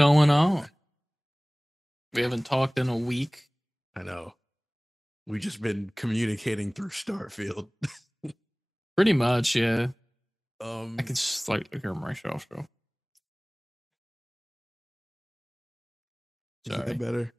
Going on? We haven't talked in a week. I know. We just been communicating through Starfield. Pretty much, yeah. Um, I can just slightly hear myself though. is that better?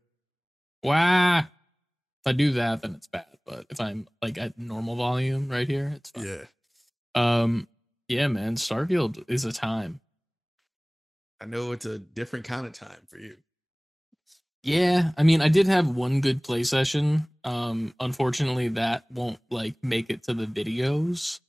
Wow. If I do that, then it's bad. But if I'm like at normal volume right here, it's fine. Yeah, Um, yeah, man. Starfield is a time. I know it's a different kind of time for you. Yeah, I mean, I did have one good play session. Um, unfortunately, that won't like make it to the videos.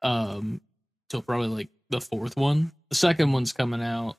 Um, till probably like the fourth one. The second one's coming out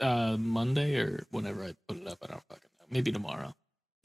uh Monday or whenever I put it up. I don't fucking know. Maybe tomorrow.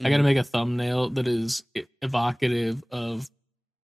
I got to make a thumbnail that is evocative of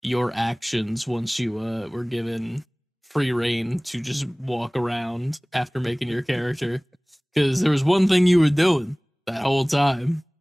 your actions once you uh were given free reign to just mm-hmm. walk around after making your character. Because there was one thing you were doing that whole time.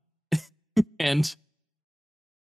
And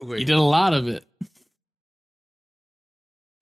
Wait, you did a lot of it.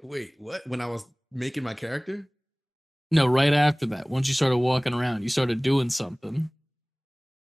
Wait, what? When I was making my character? no right after that. Once you started walking around you started doing something.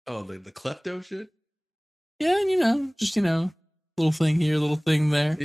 Oh, the the klepto shit. yeah and you know just you know little thing here little thing there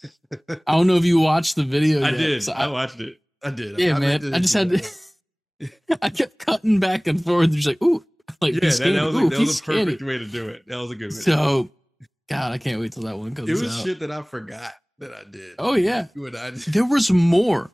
i don't know if you watched the video I yet, did. so I, watched it. I did. Yeah, I man. meant I just had to. I kept cutting back and forth. Just like, ooh, like yeah, that, that was, a, ooh, that was a perfect way to do it. That was a good. Way. So, God, I can't wait till that one comes it was out. shit that I forgot that I did. Oh yeah, You and I just, there was more,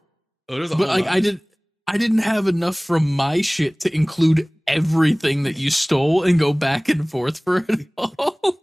oh, there's a but like lot. I did, I didn't have enough from my shit to include everything that you stole and go back and forth for it all.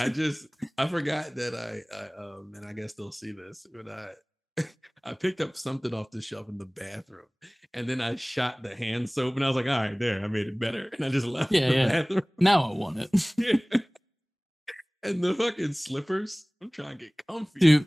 I just I forgot that I I um and I guess they'll see this but I I picked up something off the shelf in the bathroom and then I shot the hand soap and I was like all right there I made it better and I just left Yeah, the yeah. bathroom now I want it, Yeah. and the fucking slippers I'm trying to get comfy dude.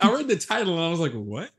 I read the title and I was like what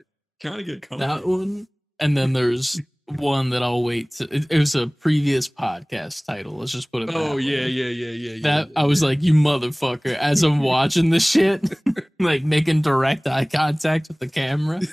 trying to get comfy That one, and then there's one that I'll wait. To, it, it was a previous podcast title. Let's just put it. oh yeah way. yeah yeah yeah yeah, that yeah, I was yeah. like, you motherfucker, as I'm watching this shit, like making direct eye contact with the camera.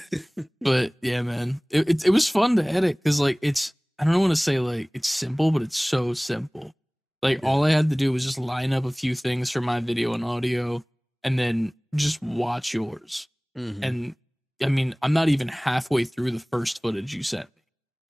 But yeah, man, it it, it was fun to edit because like it's I don't want to say like it's simple, but it's so simple. Like Yeah. all I had to do was just line up a few things for my video and audio, and then just watch yours. Mhm. And I mean, I'm not even halfway through the first footage you sent me.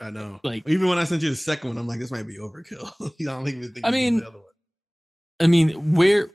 I know like- even when I sent you the second one I'm like this might be overkill I don't even think I mean, the other one. I mean, where?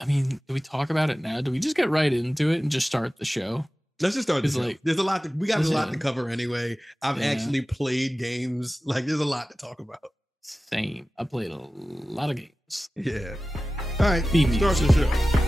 I mean, do we talk about it now? Do we just get right into it and just start the show? Let's just start. Show. like- there's a lot. To, we got a lot to cover anyway. I've Yeah. actually played games. Like there's a lot to talk about. Same. I played a lot of games. Yeah. All right. Start the show.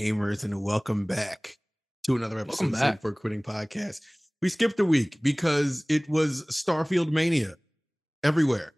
Gamers, and welcome back to another episode of for Quitting podcast. We skipped a week because it was Starfield Mania everywhere,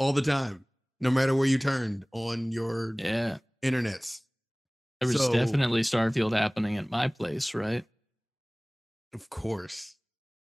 all the time, no matter where you turned on your Yeah. internets. There was So- definitely Starfield happening at my place, right? Of course.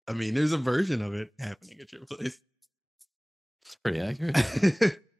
I mean, there's a version of it happening at your place. It's pretty accurate.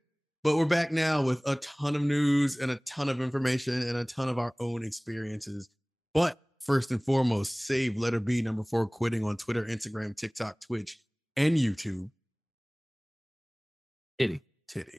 but we're back now with a ton of news and a ton of information and a ton of our own experiences. But first and foremost, save letter B number four quitting on Twitter, Instagram, TikTok, Twitch, and YouTube. Titty. Titty.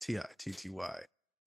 T I T T Y.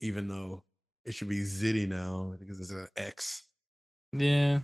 Even though it should be Zitty now because it's an X. Yeah.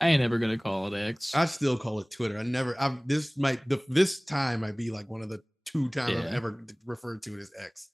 I ain't ever gonna call it X. I still call it Twitter. I never. I've this might the this time might be like one of the two times I've ever referred to it as X.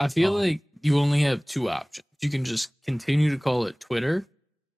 I feel um, like you only have two options. You can just continue to call it Twitter,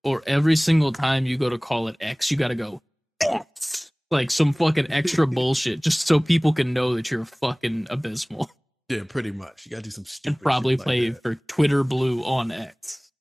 or every single time you go to call it X, you gotta go X. Like some fucking extra bullshit, just so people can know that you're fucking abysmal. Yeah, pretty much. You gotta do some stupid. And probably like play that. for Twitter Blue on X.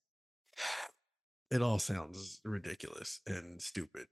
It all sounds ridiculous and stupid.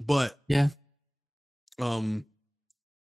But Yeah. um,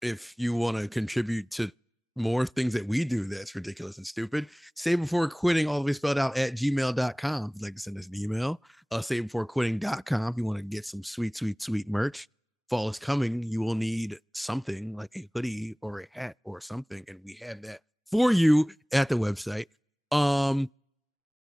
if you want to contribute to more things that we do that's ridiculous and stupid. Save before quitting, all the way spelled out at gmail.com. If you'd like to send us an email, uh, save before quitting.com. If you want to get some sweet, sweet, sweet merch, fall is coming. You will need something like a hoodie or a hat or something. And we have that for you at the website. Um,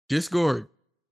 Discord,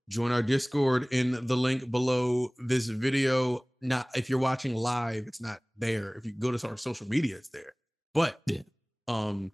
join our Discord in the link below this video. Not if you're watching live, it's not there. If you go to our social media, it's there. But Yeah. Um,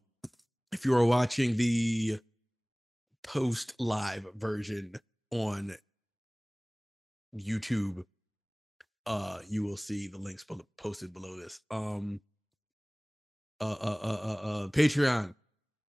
if you are watching the post live version on YouTube, uh, you will see the links posted below this. Um, uh, uh, uh, uh, uh, Patreon,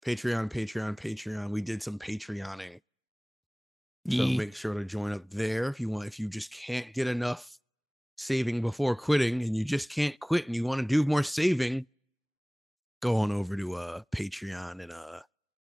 Patreon, Patreon, Patreon. We did some Patreoning. So make sure to join up there if you want. If you just can't get enough saving before quitting, and you just can't quit, and you want to do more saving, go on over to uh Patreon and uh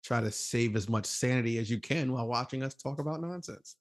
try to save as much sanity as you can while watching us talk about nonsense.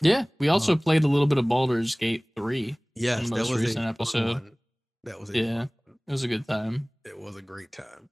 yeah, we also Uh, played a little bit of Baldur's Gate 3. Yes, that most was recent episode. one. That was a Yeah. It was a good time. It was a great time.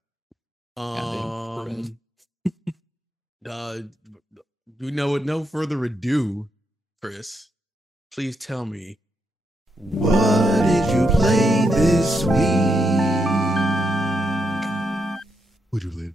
Um, uh, we know with no further ado, Chris, please tell me What did you play this week? Would you live?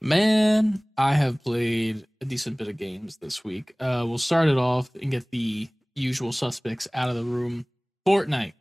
Man, I have played a decent bit of games this week. Uh, we'll start it off and get the usual suspects out of the room. Fortnite,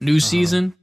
new season,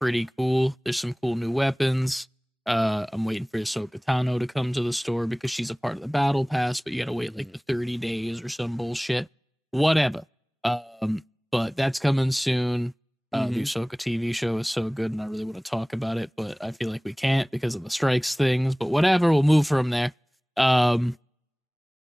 pretty cool. There's some cool new weapons. Uh, I'm waiting for Ahsoka Tano to come to the store because she's a part of the battle pass, but you gotta wait like the 30 days or some bullshit. Whatever. Um, but that's coming soon. Uh, The Ahsoka TV show is so good, and I really want to talk about it, but I feel like we can't because of the strikes things. But whatever, we'll move from there. Um,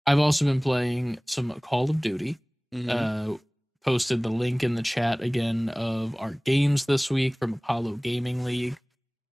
I've also been playing some Call of Duty. Mhm. Uh, posted the link in the chat again of our games this week from Apollo Gaming League.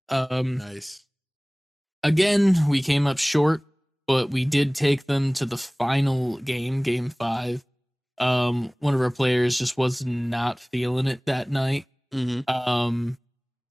Um, nice. again, we came up short, but we did take them to the final game, game five. Um, one of our players just was not feeling it that night. Mm-hmm. Um,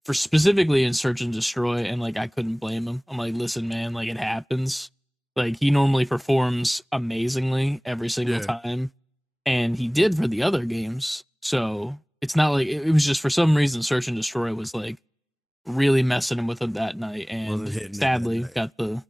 for specifically in search and destroy, and like I couldn't blame him. I'm like, listen, man, like it happens. Like he normally performs amazingly every single Yeah. time, and he did for the other games. So it's not like it, it was just for some reason search and destroy was like really messing him with him that night, and hitting it that sadly night. got the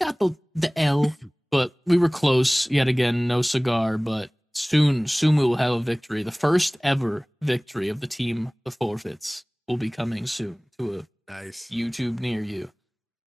got the the L. but we were close yet again. No cigar, but soon soon we will have a victory. The first ever victory of the team, the forfeits, will be coming soon to a Nice. YouTube near you.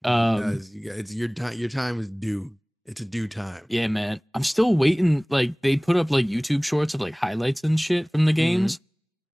Um, you guys, it's your time. Your time is due. It's a due time. yeah, man. I'm still waiting. Like they put up like YouTube shorts of like highlights and shit from the games,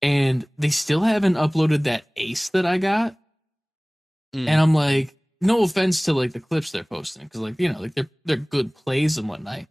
and they still haven't uploaded that ace that I got. Mm. And I'm like, no offense to like the clips they're posting, because like you know, like they're they're good plays and whatnot,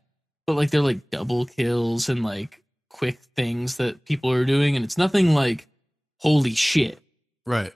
but like they're like double kills and like quick things that people are doing, and it's nothing like holy shit. right.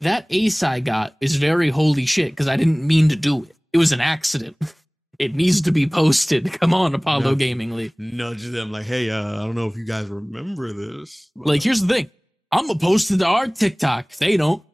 That ace I got is very holy shit because I didn't mean to do it. It was an accident. It needs to be posted. Come on, Apollo Yeah. Gaming League. Nudge them like, hey, uh, I don't know if you guys remember this. Like, here's the thing. I'm gonna post it to our TikTok. They don't.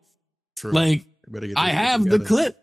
True. Like, You better get I have the clip.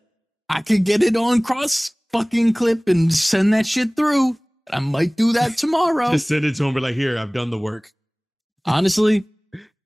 I could get it on cross fucking clip and send that shit through. I might do that tomorrow. Just send it to him. Be like, here, I've done the work. Honestly,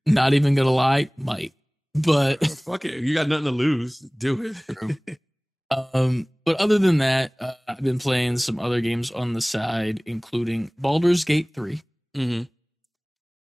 not even gonna lie, might. But Fuck it. You got nothing to lose. Do it. um, but other than that, uh, I've been playing some other games on the side, including Baldur's Gate 3, mm-hmm.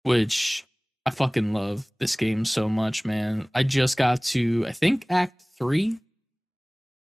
which I fucking love this game so much, man. I just got to I think Act 3,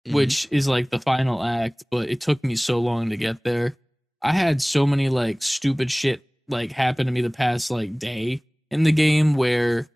Mm-hmm. which is like the final act, but it took me so long to get there. I had so many like stupid shit like happen to me the past like day in the game where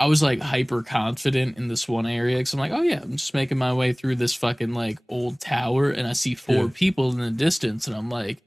I was like hyper confident in this one area because I'm like, oh yeah, I'm just making my way through this fucking like old tower and I see four Yeah. people in the distance and I'm like,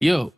yo,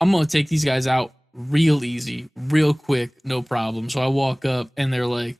I'm gonna take these guys out real easy, real quick, no problem. So I walk up and they're like,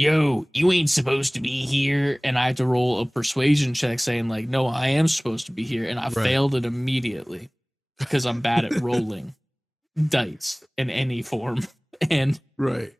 yo, you ain't supposed to be here. And I had to roll a persuasion check saying, like, no, I am supposed to be here. And I Right. failed it immediately because I'm bad at rolling dice in any form. And Right.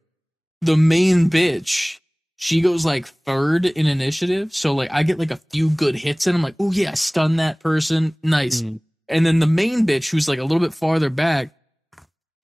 the main bitch she goes like third in initiative. So like I get like a few good hits and I'm like, oh yeah, I stun that person. Nice. Mhm. And then the main bitch who's like a little bit farther back,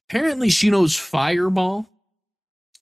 apparently she knows fireball,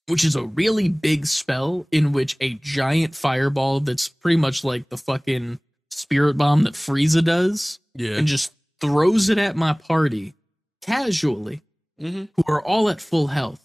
which is a really big spell in which a giant fireball that's pretty much like the fucking spirit bomb that Frieza does Yeah. and just throws it at my party casually Mhm. who are all at full health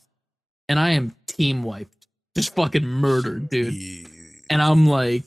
and I am team wiped. Just fucking murdered, dude. Yeah. And I'm like,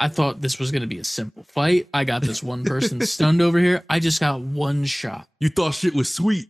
I thought this was gonna be a simple fight. I got this one person stunned over here. I just got one shot. You thought shit was sweet.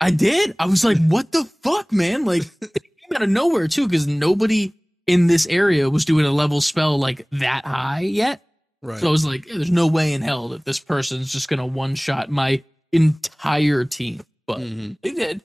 I did. I was like, what the fuck, man? Like it came out of nowhere too, because nobody in this area was doing a level spell like that high yet. Right. So I was like, yeah, there's no way in hell that this person's just gonna one shot my entire team. But Mhm. they did.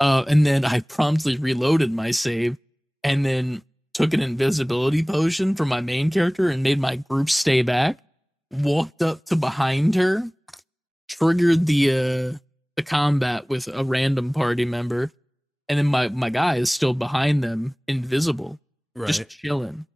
Uh, and then I promptly reloaded my save and then took an invisibility potion for my main character and made my group stay back. Walked up to behind her, triggered the uh the combat with a random party member, and then my my guy is still behind them, invisible, right. just chilling.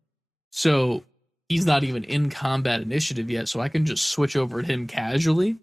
So he's not even in combat initiative yet, so I can just switch over to him casually.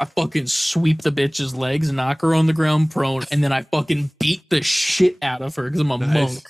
I fucking sweep the bitch's legs, knock her on the ground prone, and then I fucking beat the shit out of her because I'm a Nice. monk.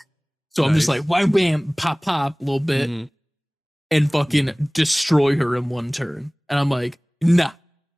So I'm just like, wham, bam, pop, pop, a little bit, Mhm. and fucking destroy her in one turn. And I'm like, nah,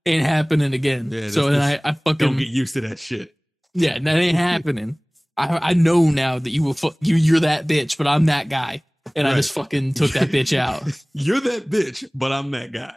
ain't happening again. Yeah, so then I, I Don't get used to that shit. yeah, that ain't happening. I I know now that you will fu- you you're that bitch, but I'm that guy, and I just fucking took that bitch out. You're that bitch, but I'm that guy.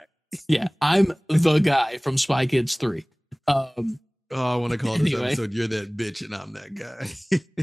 Yeah, I'm the guy from Spy Kids three. Um, Oh, I want to call this Anyway. episode "You're That Bitch" and I'm that guy.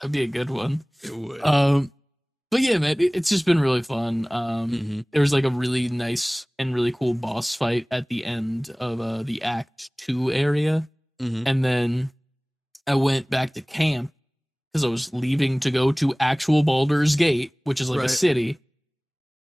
that'd be a good one. it would. Um, but yeah, man, it's just been really fun. Um, Mhm. there was like a really nice and really cool boss fight at the end of uh, the Act Two area. Mhm. and then I went back to camp because I was leaving to go to actual Baldur's Gate, which is like Right. a city.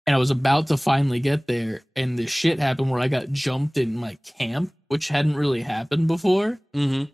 And I was about to finally get there, and this shit happened where I got jumped in my camp, which hadn't really happened before. Mhm.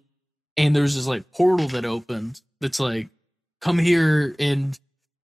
And there's this like portal that opened that's like, come here and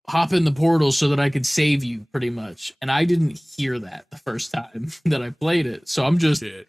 hop in the portal so that I could save you, pretty much. And I didn't hear that the first time that I played it. So I'm just Shit.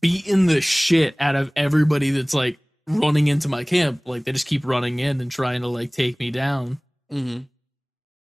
beating the shit out of everybody that's like running into my camp. Like they just keep running in and trying to like take me down. Mhm.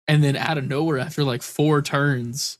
And then out of nowhere, after like four turns,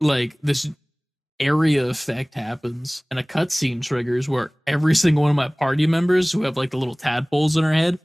like this area effect happens and a cutscene triggers where every single one of my party members who have like the little tadpoles in her head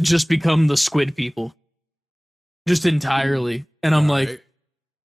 just become the squid people. Just entirely. And I'm like, Alright.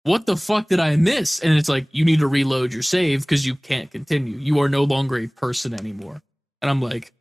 what the fuck did I miss? And it's like, you need to reload your save because you can't continue. You are no longer a person anymore. And I'm like,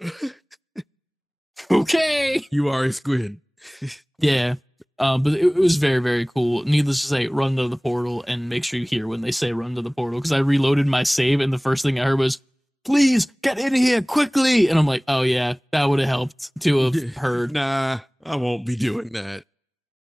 okay. you are a squid. Yeah. Um, but it, it was very, very cool. Needless to say, run to the portal and make sure you hear when they say run to the portal. Because I reloaded my save and the first thing I heard was, please get in here quickly. And I'm like, oh yeah, that would have helped to have heard. Nah, I won't be doing that.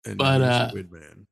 And But, uh, man.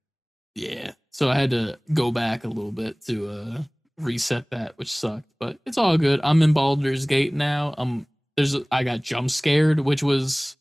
Yeah. So I had to go back a little bit to uh reset that, which sucked. But it's all good. I'm in Baldur's Gate now. Um there's I got jump scared, which was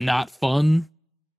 not fun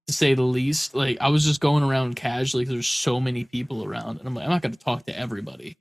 to say the least. Like I was just going around casually because there's so many people around, and I'm like, I'm not gonna talk to everybody.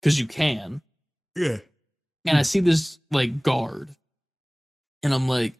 Because you can. Yeah. And I see this like guard. And I'm like,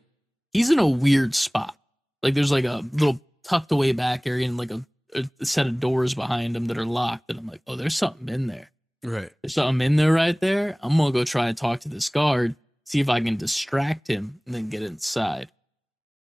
he's in a weird spot. Like there's like a little tucked away back area and like a, a set of doors behind him that are locked. And I'm like, oh, there's something in there. Right. There's something in there right there. I'm gonna go try and talk to this guard, see if I can distract him, and then get inside.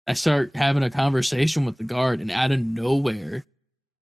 I start having a conversation with the guard, and out of nowhere,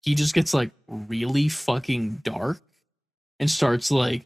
he just gets like really fucking dark and starts like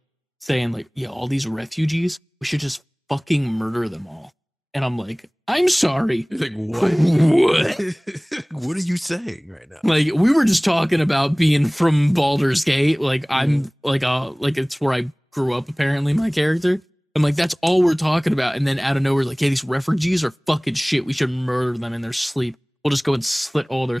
saying like, "Yeah, all these refugees, we should just fucking murder them all." And I'm like, "I'm sorry." You're like, what? What? what are you saying right now? like we were just talking about being from Baldur's Gate. Like I'm Mm. like uh like it's where I grew up. Apparently, my character. I'm like that's all we're talking about. And then out of nowhere, like, yeah, these refugees are fucking shit. We should murder them in their sleep. We'll just go and slit all their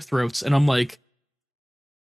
throats. And I'm like,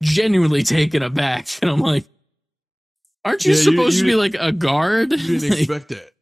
genuinely taken aback. And I'm like, aren't you Yeah, supposed you to be like a guard? You didn't Like, expect that.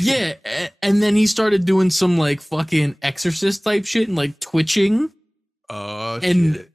Yeah, and then he started doing some like fucking exorcist type shit and like twitching Oh And- shit.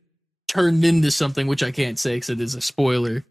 turned into something which I can't say because it is a spoiler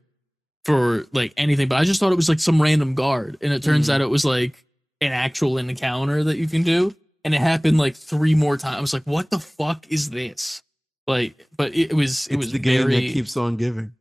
for like anything. But I just thought it was like some random guard, and it turns Mhm. out it was like an actual encounter that you can do, and it happened like three more times. I was like, "What the fuck is this?" Like, but it, it was it It's was the game very that keeps on giving.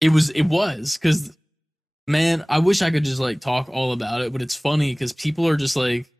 it was it was because man, I wish I could just like talk all about it, but it's funny because people are just like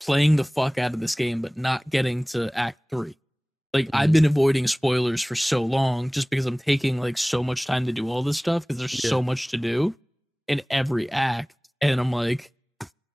playing the fuck out of this game, but not getting to Act Three. Like I've Mhm. been avoiding spoilers for so long just because I'm taking like so much time to do all this stuff because there's Yeah. so much to do in every act, and I'm like,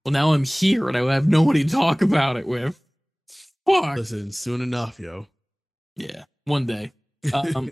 well, now I'm here and I have nobody to talk about it with. Fuck. Listen, soon enough, yo. Yeah, one day. Um,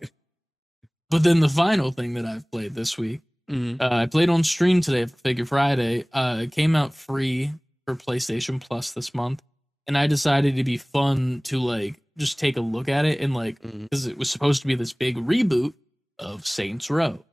But then the final thing that I've played this week Mhm. uh, I played on stream today for Figure Friday. Uh, it came out free for PlayStation Plus this month, and I decided to be fun to like just take a look at it and like because it was supposed to be this big reboot of Saints Row.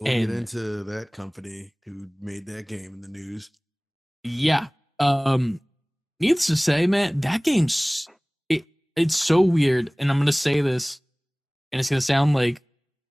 We'll get and- into that company who made that game in the news. Yeah. Um, needless to say, man, that game's it. It's so weird, and I'm gonna say this, and it's gonna sound like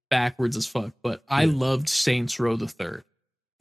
backwards as fuck, but I Yeah. loved Saints Row the Third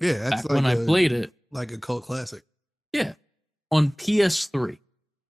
Yeah, that's back like when I a- played it. like a cult classic. Yeah, on PS3.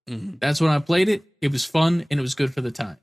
Mhm. That's when I played it. It was fun and it was good for the time.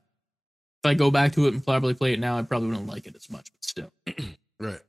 If I go back to it and probably play it now, I probably wouldn't like it as much, but still. Right.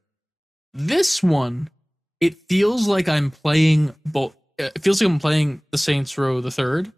This one, it feels like I'm playing both. It feels like I'm playing the Saints Row the Third.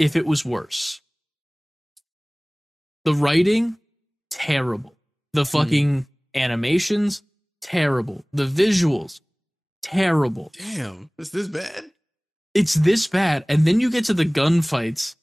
If it was worse, the writing terrible. The fucking animations terrible. The visuals terrible. Damn, it's this bad? it's this bad and then you get to the gunfights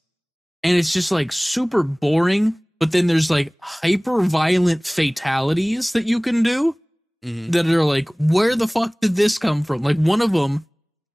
and it's just like super boring but then there's like hyper violent fatalities that you can do Mhm. that are like where the fuck did this come from like one of them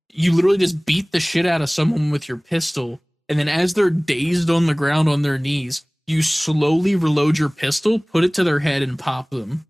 you literally just beat the shit out of someone with your pistol and then as they're dazed on the ground on their knees you slowly reload your pistol put it to their head and pop them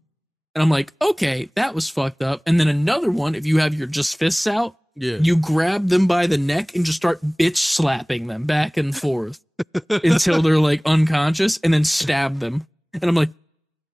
and i'm like okay that was fucked up and then another one if you have your just fists out Yeah. you grab them by the neck and just start bitch slapping them back and forth until they're like unconscious and then stab them. And I'm like,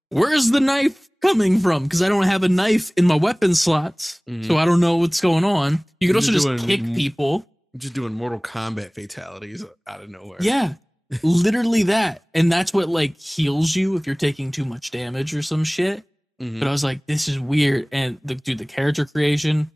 where's the knife coming from? Because I don't have a knife in my weapon slots. So Mhm. I don't know what's going on. You could also just doing kick people. just doing Mortal Kombat fatalities out of nowhere. Yeah. Literally that. And that's what like heals you if you're taking too much damage or some shit. Mhm. But I was like, this is weird. And the dude, the character creation,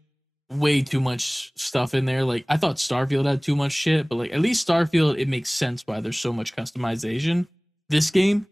way too much stuff in there. Like I thought Starfield had too much shit, but like at least Starfield, it makes sense why there's so much customization. This game,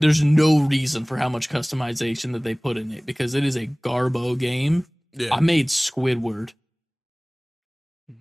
there's no reason for how much customization that they put in it because it is a Garbo game. yeah. I made Squidward.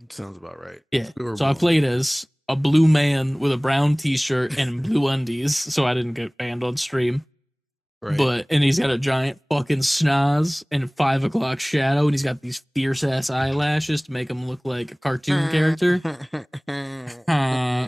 Sounds about right. Yeah. Squidward So I played as a blue man with a brown t-shirt and blue undies, so I didn't get banned on stream. Right. But and he's got a giant fucking snaz and five o'clock shadow, and he's got these fierce ass eyelashes to make him look like a cartoon character. Uh,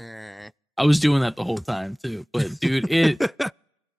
I was doing that the whole time too. But dude, it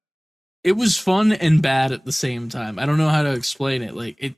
it was fun and bad at the same time. I don't know how to explain it. Like it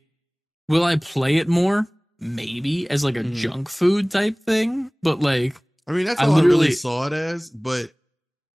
will I play it more? Maybe as like a Mhm. junk food type thing. But like I mean, that's I all I, really saw it as, but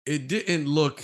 it didn't look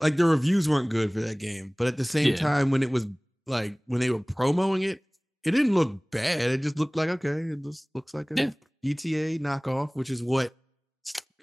like the reviews weren't good for that game. But at the same Yeah. time, when it was like when they were promoting it, it didn't look bad. It just looked like okay, it just looks like a Yeah. GTA knockoff, which is what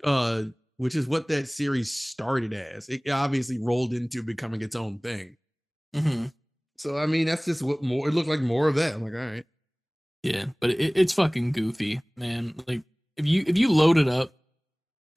uh which is what that series started as. It obviously rolled into becoming its own thing. mhm. So I mean, that's just what more it looked like more of that. I'm like, all right. Yeah, but it, it's fucking goofy, man. Like if you if you load it up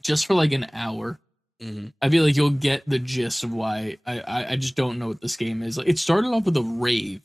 just for like an hour, Mhm. I feel like you'll get the gist of why I, I I just don't know what this game is. Like it started off with a rave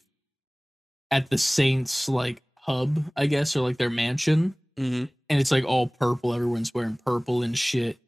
at the Saints like hub, I guess, or like their mansion, Mhm. and it's like all purple. Everyone's wearing purple and shit,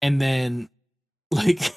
and then like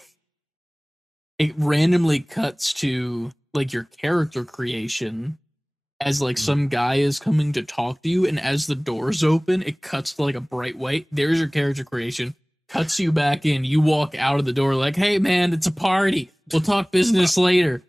it randomly cuts to like your character creation as like Mhm. some guy is coming to talk to you and as the doors open it cuts to like a bright white. There's your character creation. Cuts you back in. You walk out of the door like hey man it's a party. We'll talk business later.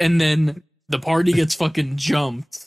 And then the party gets fucking jumped.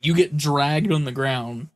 You get dragged on the ground.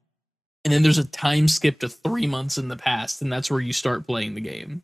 And then there's a time skip to three months in the past and that's where you start playing the game.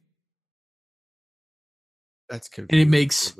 That's and it makes.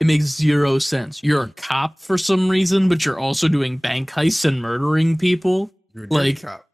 It makes zero sense. You're a cop for some reason, but you're also doing bank heists and murdering people. You're a like- cop.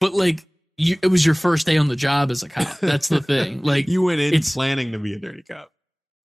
But like, you, it was your first day on the job as a cop. That's the thing. Like, you went in it's- planning to be a dirty cop.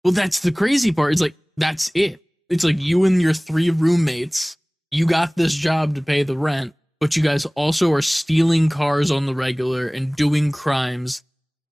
Well, that's the crazy part. It's like that's it. It's like you and your three roommates, you got this job to pay the rent, but you guys also are stealing cars on the regular and doing crimes.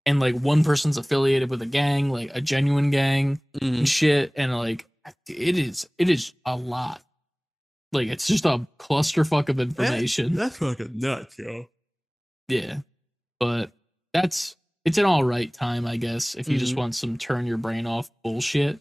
And like one person's affiliated with a gang, like a genuine gang and shit. And like it is it is a lot. Like it's just a clusterfuck of information. That's fucking nuts, yo. Yeah. But that's it's an all right time, I guess, if you just Mhm. want some turn your brain off bullshit.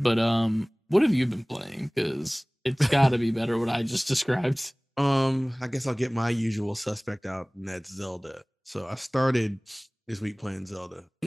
But um what have you been playing? Because it's gotta be better what I just described. Um, I guess I'll get my usual suspect out, and that's Zelda. So I started this week playing Zelda,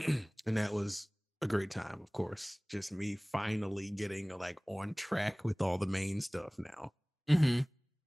and that was a great time, of course. Just me finally getting like on track with all the main stuff now. hmm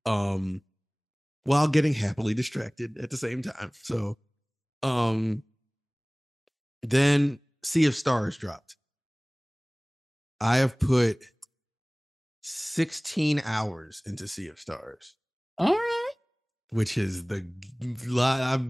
Um, while getting happily distracted at the same time. So, um, then Sea of Stars dropped. I have put 16 hours into Sea of Stars All right. which is the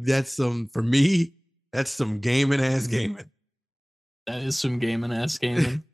That's some for me. That's some gaming ass gaming. That is some gaming ass gaming.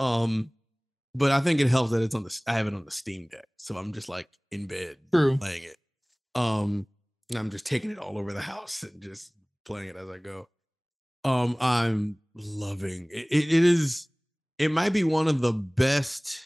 Um, but I think it helps that it's on the. I have it on the Steam Deck, so I'm just like in bed True. playing it. Um, and I'm just taking it all over the house and just playing it as I go. Um, I'm loving it. It, it is. It might be one of the best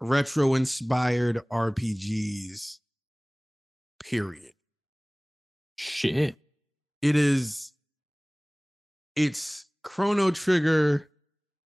retro inspired RPGs. Period. Shit. it is it's chrono trigger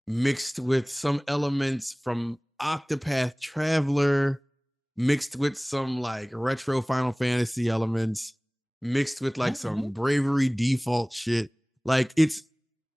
mixed with some elements from octopath traveler mixed with some like retro final fantasy elements mixed with like some bravely default shit like it's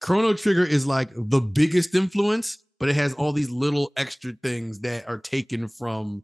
chrono trigger is like the biggest influence but it has all these little extra things that are taken from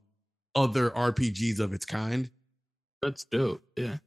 other rpgs of its kind That's dope. Yeah.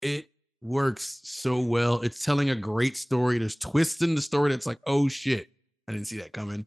it works so well. It's telling a great story. There's twists in the story that's like, oh shit, I didn't see that coming.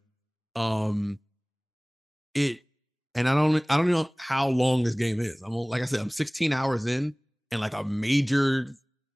Um, it and I don't I don't know how long this game is. I'm like I said, I'm 16 hours in, and like a major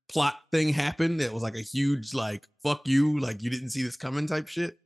plot thing happened that was like a huge like fuck you, like you didn't see this coming type shit.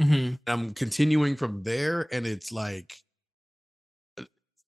hmm I'm continuing from there, and it's like,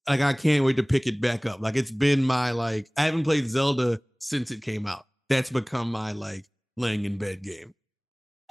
like I can't wait to pick it back up. Like it's been my like I haven't played Zelda since it came out. That's become my like laying in bed game,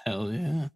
Hell yeah.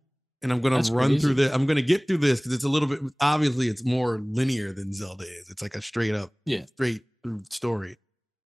and I'm gonna That's run through crazy. this. I'm gonna get through this because it's a little bit obviously it's more linear than Zelda is. It's like a straight up, Yeah. straight through story.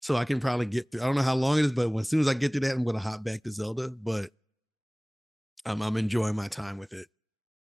So I can probably get through. I don't know how long it is, but as soon as I get through that, I'm gonna hop back to Zelda. But I'm I'm enjoying my time with it,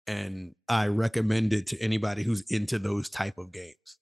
and I recommend it to anybody who's into those type of games.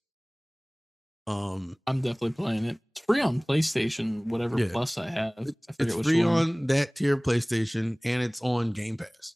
Um, I'm definitely playing it. It's free on PlayStation, whatever Yeah. plus I have. it's, I it's free one. on that tier PlayStation, and it's on Game Pass.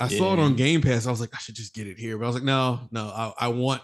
I saw it on Game Pass. I was like, I should just get it here, but I was like, no, no, I, I want,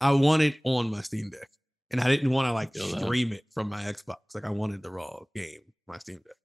I want it on my Steam Deck, and I didn't want to like feel that. stream it from my Xbox. Like I wanted the raw game, my Steam Deck.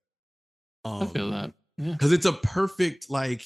Um, I feel that. Yeah. because it's a perfect like,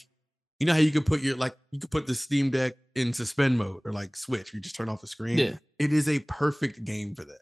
you know how you could put your like you could put the Steam Deck in suspend mode or like switch. You just turn off the screen. Yeah. It is a perfect game for that.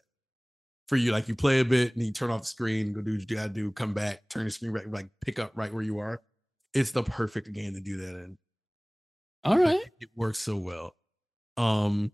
For you, like you play a bit and you turn off the screen, go do what you gotta do, come back, turn the screen back, like pick up right where you are. It's the perfect game to do that in. All right. Like, it works so well. Um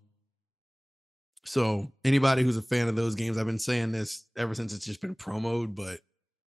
so anybody who's a fan of those games, I've been saying this ever since it's just been promoed, but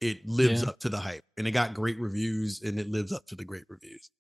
it lives Yeah. up to the hype and it got great reviews and it lives up to the great reviews.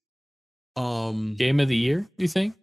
Um Game of the year, you think?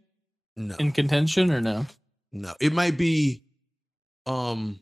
no, In contention or no? no. It might be um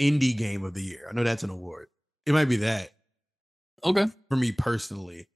indie game of the year. I know that's an award. It might be that Okay. for me personally.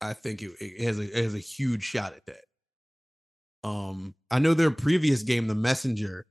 I think it, it has a it has a huge shot at that. Um, I know their previous game, The Messenger,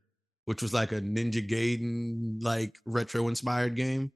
which was like a Ninja Gaiden like retro inspired game.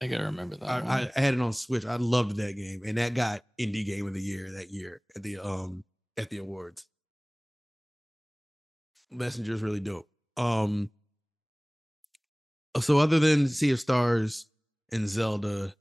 I gotta remember that. I. I, I had it on Switch. I loved that game, and that got indie game of the year that year at the um at the awards. Messenger is really dope. Um, so other than Sea of Stars and Zelda,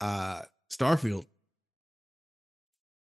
uh, Starfield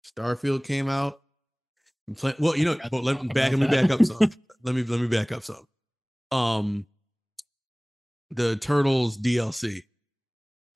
Starfield came out. play- well, you know, well, let, talk back, let me back up some. let me let me back up some. Um, the Turtles DLC,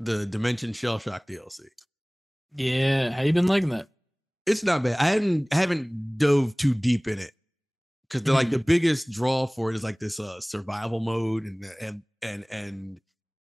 the Dimension Shell Shock DLC. Yeah, how you been liking that? It's not bad. I haven't I haven't dove too deep in it because the like Mm-hmm. the biggest draw for it is like this uh survival mode and and and and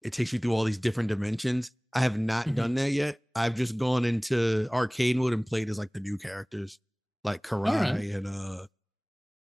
it takes you through all these different dimensions. I have not Mhm. done that yet. I've just gone into arcade mode and played as like the new characters, like Karai Alright. and uh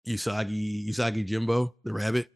Usagi Usagi Yojimbo, the rabbit.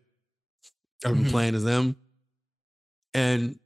I've been Mhm. playing as them. And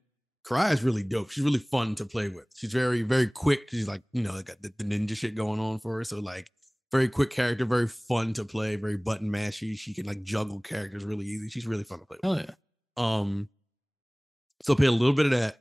Karai is really dope. She's really fun to play with. She's very, very quick. She's like, you know, got the, the ninja shit going on for her. So like very quick character, very fun to play, very button mashy. She can like juggle characters really easy. She's really fun to play with. Hell yeah. Um, so played a little bit of that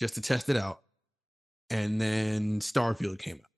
just to test it out, and then Starfield came out.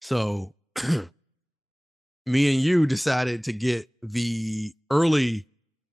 So me and you decided to get the early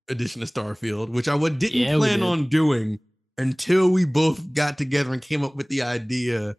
edition of Starfield, which I would didn't Yeah, plan did. on doing until we both got together and came up with the idea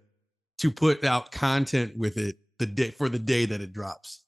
to put out content with it the day for the day that it drops,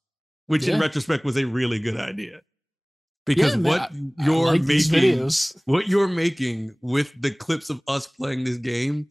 which in retrospect was a really good idea. Because Yeah, man, what I- I you're like making what you're making with the clips of us playing this game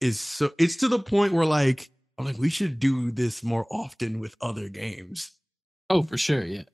is so it's to the point where like I'm like we should do this more often with other games. Oh, for sure, yeah.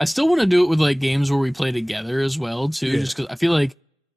I still want to do it with like games where we play together as well too, Yeah. just because I feel like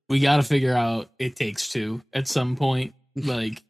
we got to figure out it takes two at some point. Like,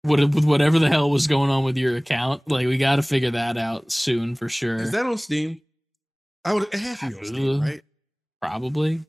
what with whatever the hell was going on with your account, like we got to figure that out soon for sure. Is that on Steam? I would it has to be on Steam, right? Probably.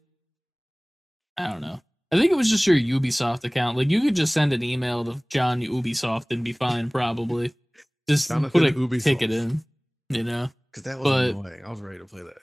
I don't know. I think it was just your Ubisoft account. Like you could just send an email to John Ubisoft and be fine. Probably. Just Sound put a Ubisoft. ticket in. You know. Because that was but- annoying. I was ready to play that.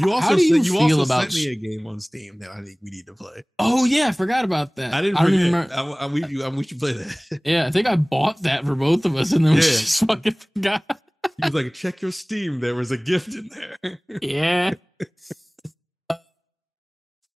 You also How do you sent, you feel also about? sent me a game on Steam that I think we need to play. oh yeah, I forgot about that. I didn't don't forget. even I, remember- I, we, you- I, we should play that. Yeah, I think I bought that for both of us, and then we Yeah. just fucking forgot. he was like, check your Steam. There was a gift in there. yeah.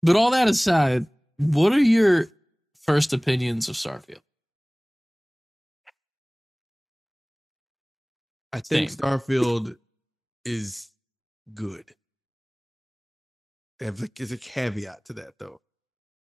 but all that aside, what are your first opinions of Starfield? I think Same. Starfield is good. There's a, there's a caveat to that though.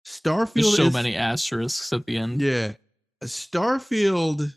Starfield There's so is, many asterisks at the end. Yeah. Starfield.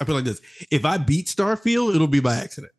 I feel like this. If I beat Starfield, it'll be by accident.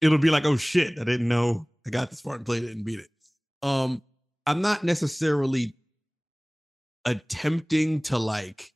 It'll be like, oh shit, I didn't know I got this far and played it and beat it. Um, I'm not necessarily attempting to like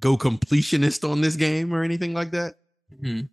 go completionist on this game or anything like that. Mhm.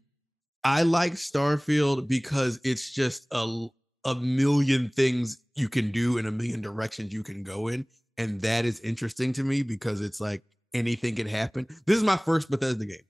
I like Starfield because it's just a a million things you can do in a million directions you can go in, and that is interesting to me because it's like anything can happen. This is my first Bethesda game.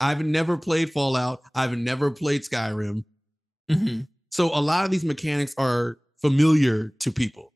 I've never played Fallout. I've never played Skyrim. Mhm. So a lot of these mechanics are familiar to people.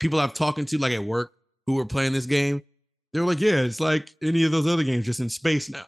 People I've talking to, like at work, who were playing this game, they were like, "Yeah, it's like any of those other games, just in space now."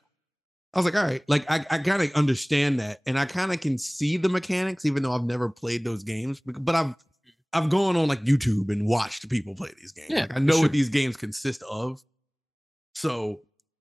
I was like, "All right," like I, I kind of understand that, and I kind of can see the mechanics, even though I've never played those games. But I've I've gone on like YouTube and watched people play these games. Yeah, like I know sure. what these games consist of, so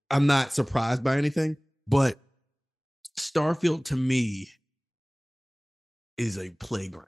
I'm not surprised by anything. But Starfield to me is a playground.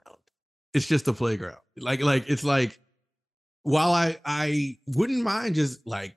It's just a playground. Like like it's like while I I wouldn't mind just like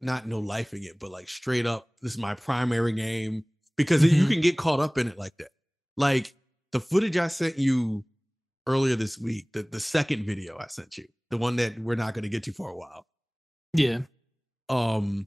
not no lifing it, but like straight up, this is my primary game because you Mhm. can get caught up in it like that. Like the footage I sent you earlier this week, the, the second video I sent you, the one that we're not going to get to for a while. Yeah, Um,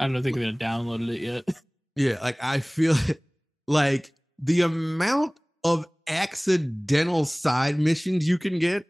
I don't think I've downloaded it yet. Yeah, like I feel like the amount of accidental side missions you can get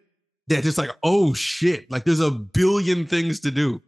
that just like, oh shit, like there's a billion things to do.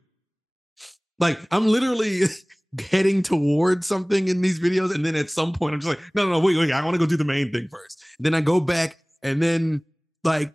Like I'm literally heading towards something in these videos, and then at some point I'm just like, no, no, no, wait, wait, I want to go do the main thing first. Then I go back, and then like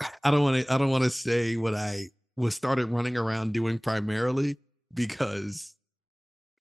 I don't want to, I don't want to say what I was started running around doing primarily because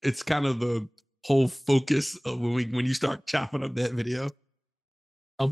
it's kind of the whole focus of when we when you start chopping up that video.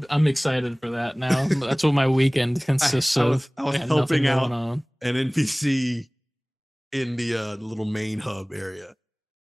I'm excited for that now. That's what my weekend consists I of. was- I was helping out. on. An NPC in the uh the little main hub area.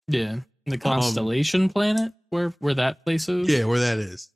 Yeah. The Constellation planet where where that place is? Yeah, where that is.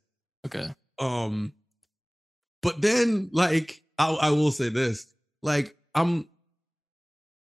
Okay. Um, but then like I, I will say this, like I'm,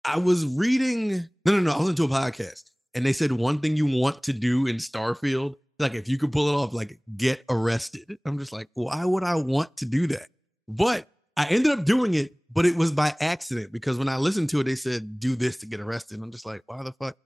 I was reading. No, no, no. I was into a podcast, and they said one thing you want to do in Starfield, like if you could pull it off, like get arrested. I'm just like, why would I want to do that? But I ended up doing it, but it was by accident because when I listened to it, they said do this to get arrested. I'm just like, why the fuck?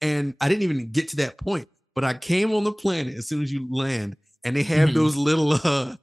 And I didn't even get to that point. But I came on the planet as soon as you land, and they have Mhm. those little uh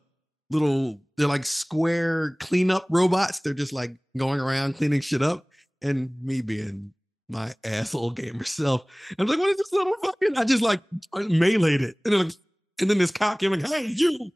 little they're like square cleanup robots. They're just like going around cleaning shit up. And me being my asshole gamer self, I'm like, what is this little fucking? I just like meleeed it. And then like, and then this cop came like, hey, you.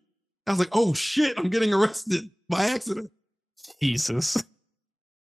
I was like, oh shit, I'm getting arrested by accident. Jesus.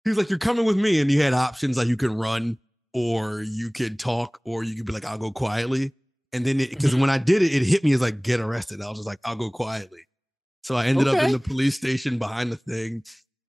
He's like, you're coming with me. And you had options like you could run or you could talk or you could be like, I'll go quietly. And then it because Mhm. when I did it, it hit me as like get arrested. I was just like, I'll go quietly. So I ended up in the police station behind the thing.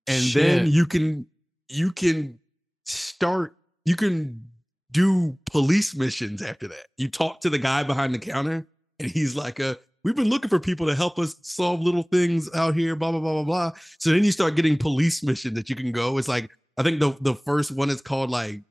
And then you can you can start, you can do police missions after that. You talk to the guy behind the counter, and he's like, uh, we've been looking for people to help us solve little things out here, blah, blah, blah, blah, blah. So then you start getting police mission that you can go. It's like, I think the the first one is called like,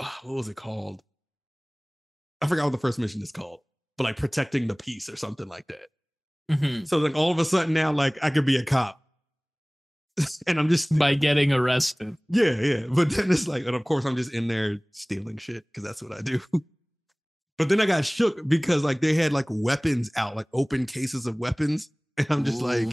ah, what was it called? I forgot what the first mission is called, but like protecting the peace or something like that. Mhm. So like all of a sudden now, like I could be a cop. and I'm just By getting arrested. yeah, yeah. But then it's like, and of course I'm just in there stealing shit because that's what I do. but then I got shook because like they had like weapons out, like open cases of weapons. And I'm just like,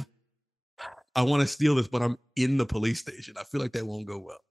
I want to steal this, but I'm in the police station. I feel like that won't go well.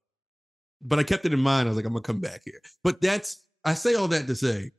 But I kept it in mind. I was like, I'm gonna come back here. But that's I say all that to say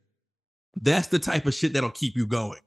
that's the type of shit that'll keep you going.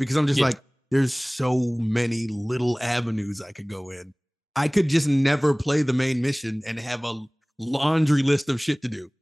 Because I'm just Yeah. like, there's so many little avenues I could go in. I could just never play the main mission and have a laundry list of shit to do.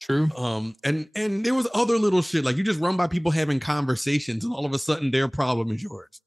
True. Um, and and there was other little shit like you just run by people having conversations, and all of a sudden their problem is yours.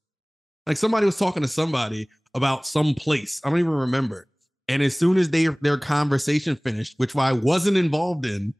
Like somebody was talking to somebody about some place. I don't even remember. And as soon as they their conversation finished, which I wasn't involved in,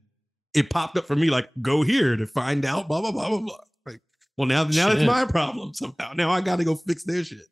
it popped up for me like, go here to find out, blah, blah, blah, blah, blah. Like, well, now now it's my problem somehow. Now I gotta go fix their shit.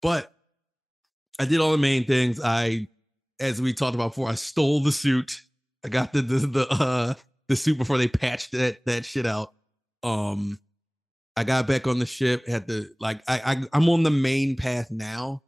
But I did all the main things. I, as we talked about before, I stole the suit. I got the the the uh the suit before they patched that that shit out. Um I got back on the ship, had to like I, I I'm on the main path now.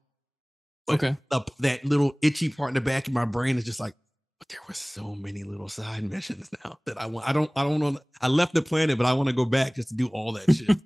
Okay. the, that little itchy part in the back of my brain is just like, but there were so many little side missions now that I want. I don't I don't know. I left the planet, but I want to go back just to do all that shit.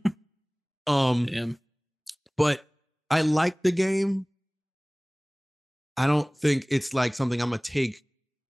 um Damn. but I like the game. I don't think it's like something I'm gonna take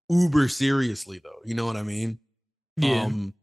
uber seriously though. You know what I mean? Yeah. Um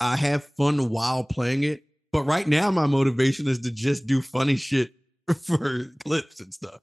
I have fun while playing it, but right now my motivation is to just do funny shit for clips and stuff.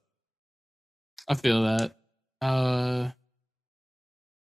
I feel that. Uh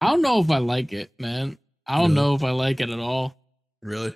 I don't know if I like it, man. I don't Really? know if I like it at all. Really?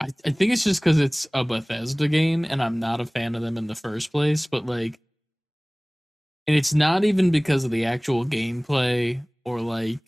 I, I think it's just because it's a Bethesda game and I'm not a fan of them in the first place, but like and it's not even because of the actual gameplay or like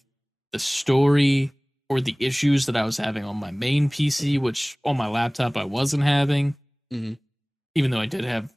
the story or the issues that I was having on my main PC, which on my laptop I wasn't having. Mhm. Even though I did have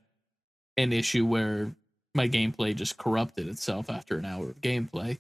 an issue where my gameplay just corrupted itself after an hour of gameplay.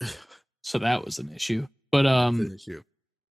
so that was an issue. But um issue.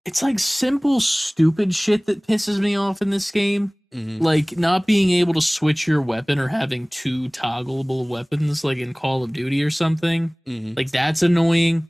it's like simple stupid shit that pisses me off in this game Mhm. like not being able to switch your weapon or having two toggleable weapons like in call of duty or something Mhm. like that's annoying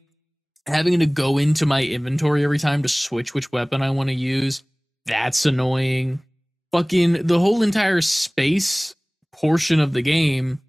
having to go into my inventory every time to switch which weapon i want to use that's annoying fucking the whole entire space portion of the game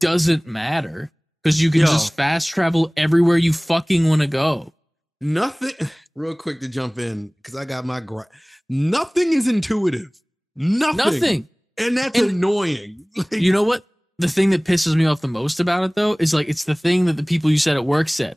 doesn't matter because you can Yo. just fast travel everywhere you fucking want to go Nothing. Real quick to jump in because I got my gri Nothing is intuitive. Nothing. nothing And that's And- annoying. Like, You know what? The thing that pisses me off the most about it though is like it's the thing that the people you said at work said.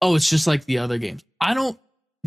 Oh, it's just like the other games. I don't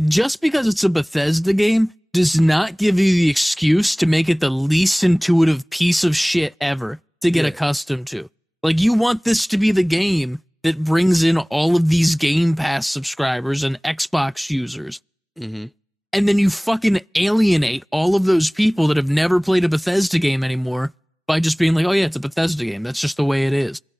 just because it's a Bethesda game does not give you the excuse to make it the least intuitive piece of shit ever to get Yeah. accustomed to. Like you want this to be the game that brings in all of these Game Pass subscribers and Xbox users. Mm-hmm. And then you fucking alienate all of those people that have never played a Bethesda game anymore by just being like, oh yeah, it's a Bethesda game. That's just the way it is.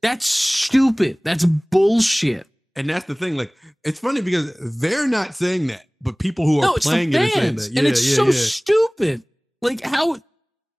That's stupid. That's bullshit. And that's the thing. Like, it's funny because they're not saying that, but people who are No, playing it are saying that. Yeah, and it's yeah, so yeah. stupid. Like how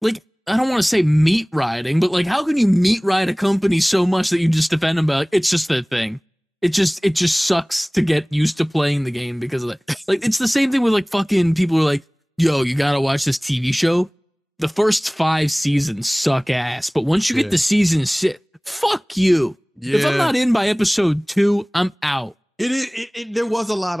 like I don't want to say meat riding, but like how can you meat ride a company so much that you just defend them by like it's just their thing. It just it just sucks to get used to playing the game because of that. Like it's the same thing with like fucking people who are like, yo, you gotta watch this TV show. The first five seasons suck ass, but once you Yeah. get the season six, fuck you. If I'm not in by episode two, I'm out. It is. It, it, there was a lot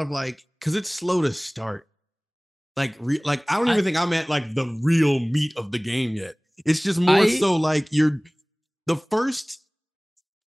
of like, because it's slow to start. Like, re, like I don't I- even think I'm at like the real meat of the game yet. It's just more I- so like you're the first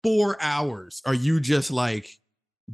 four hours. Are you just like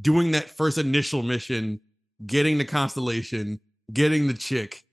doing that first initial mission, getting the constellation, getting the chick,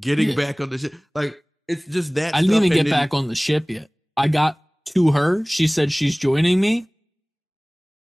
getting Yeah. back on the ship? Like it's just that. I didn't even get then- back on the ship yet. I got to her. She said she's joining me,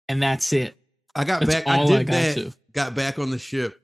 and that's it. I got That's back. I did I got that. to. Got back on the ship,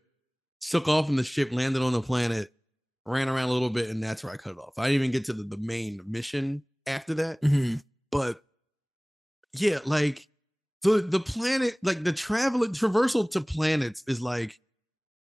took off from the ship, landed on the planet, ran around a little bit, and that's where I cut it off. I didn't even get to the, the main mission after that. hmm But yeah, like the the planet, like the travel traversal to planets is like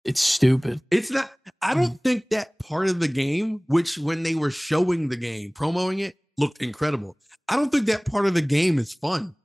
It's stupid. it's not. I don't mm. think that part of the game, which when they were showing the game, promoting it, looked incredible. I don't think that part of the game is fun.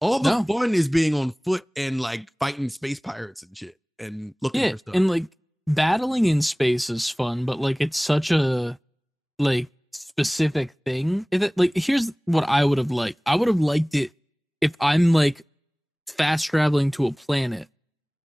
All the No. fun is being on foot and like fighting space pirates and shit and looking Yeah, for stuff. and like battling in space is fun, but like it's such a like specific thing. If it, like here's what I would have liked. I would have liked it if I'm like fast traveling to a planet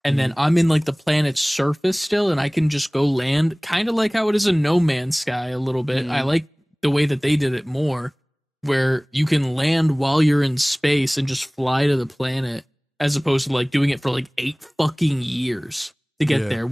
and then I'm in like the planet's surface still and I can just go land kind of like how it is in No Man's Sky a little bit. I Mhm. like the way that they did it more where you can land while you're in space and just fly to the planet as opposed to like doing it for like 8 fucking years to get Yeah. there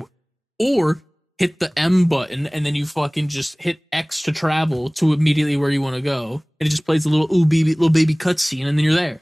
or hit the M button and then you fucking just hit X to travel to immediately where you want to go and it just plays a little ooh baby little baby cutscene and then you're there.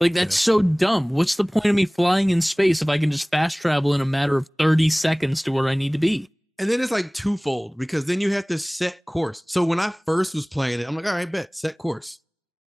Like that's Yeah. so dumb. What's the point of me flying in space if I can just fast travel in a matter of 30 seconds to where I need to be? And then it's like twofold because then you have to set course. So when I first was playing it, I'm like, all right, bet, set course.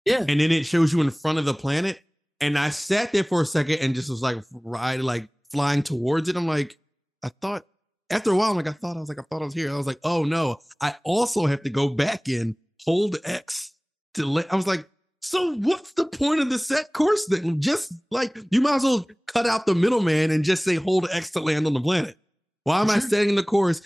Yeah. And then it shows you in front of the planet. And I sat there for a second and just was like ride, like flying towards it. I'm like, I thought after a while, I'm like, I thought I was like, I thought I was here. I was like, oh no, I also have to go back in, hold X to let I was like, so what's the point of the set course thing? Just like you might as well cut out the middleman and just say hold X to land on the planet. Why am I setting the course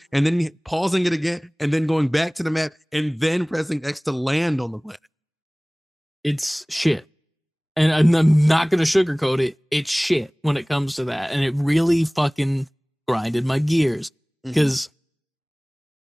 and then pausing it again and then going back to the map and then pressing X to land on the planet? it's shit. And I'm- I'm not gonna sugarcoat it. It's shit when it comes to that, and it really fucking grinded my gears because,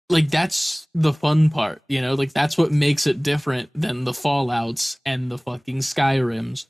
like, that's the fun part, you know. Like that's what makes it different than the Fallout's and the fucking Skyrim's,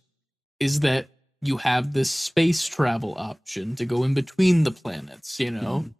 is that you have this space travel option to go in between the planets, you know. Mhm.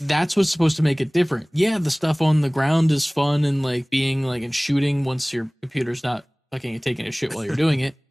That's what's supposed to make it different. Yeah, the stuff on the ground is fun and like being like and shooting once your computer's not fucking taking a shit while you're doing it.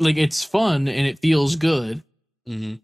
Like it's fun and it feels good, Mhm.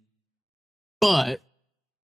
but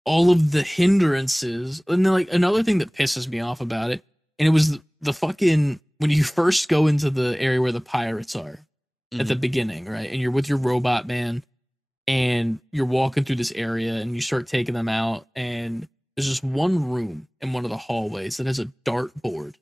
all of the hindrances and then like another thing that pisses me off about it, and it was the, the fucking when you first go into the area where the pirates are at the Mhm. beginning, right? And you're with your robot man and you're walking through this area and you start taking them out and there's just one room in one of the hallways that has a dartboard.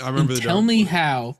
I remember And the tell me board. how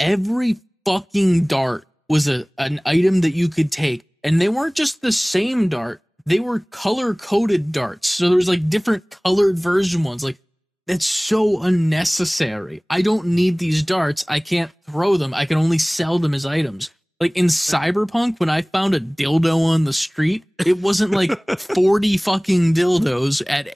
every fucking dart was a an item that you could take and they weren't just the same dart they were color coded darts. So there was like different colored version ones. Like that's so unnecessary. I don't need these darts. I can't throw them. I can only sell them as items. Like in cyberpunk when i found a dildo on the street it wasn't like 40 fucking dildos at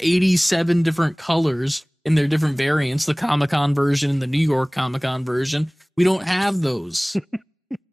87 different colors in their different variants the comic-con version and the new york comic-con version. We don't have those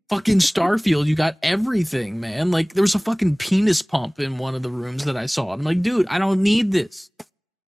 fucking starfield you got everything man like there was a fucking penis pump in one of the rooms that i saw i'm like dude i don't need this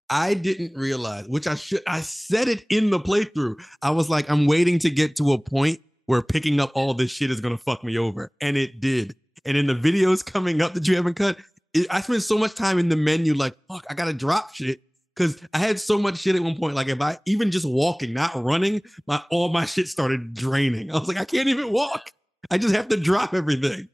I didn't realize, which I should I said it in the playthrough. I was like, I'm waiting to get to a point where picking up all this shit is gonna fuck me over, and it did. And in the videos coming up that you haven't cut, it, I spent so much time in the menu, like fuck, I gotta drop shit because I had so much shit at one point. Like if I even just walking, not running, my all my shit started draining. I was like, I can't even walk. I just have to drop everything.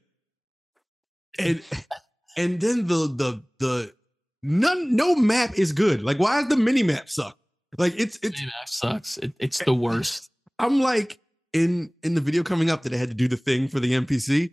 And and then the the the none no map is good. Like why does the mini map suck? Like it's it's That sucks. It, it's the worst. I'm like in in the video coming up that I had to do the thing for the NPC.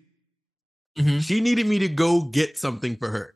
Mhm. She needed me to go get something for her.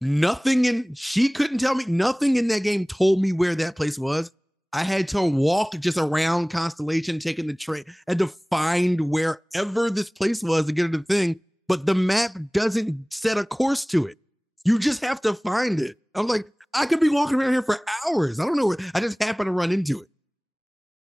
Nothing in she couldn't tell me nothing in that game told me where that place was. I had to walk just around Constellation, taking the train, had to find wherever this place was to get to the thing. But the map doesn't set a course to it. You just have to find it. I'm like, I could be walking around here for hours. I don't know where I just happen to run into it.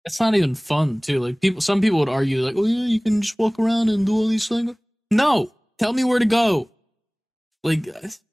It's not even fun too. Like people, some people would argue like, "Oh yeah, you can just walk around and do all these things." No, tell me where to go. Like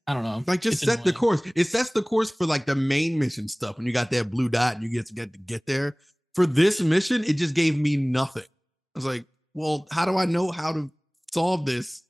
I don't know. Like just It's set the course. It sets the course for like the main mission stuff when you got that blue dot and you get to get to get there. For this mission, it just gave me nothing. I was like, well, how do I know how to solve this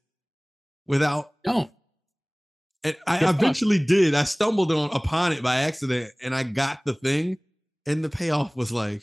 without Don't. and I You're fucked. eventually did. I stumbled on upon it by accident and I got the thing. And the payoff was like,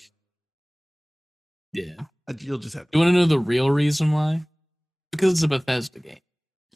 Yeah. you'll just have To You want to know the real reason why? Because it's a Bethesda game.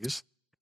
dumb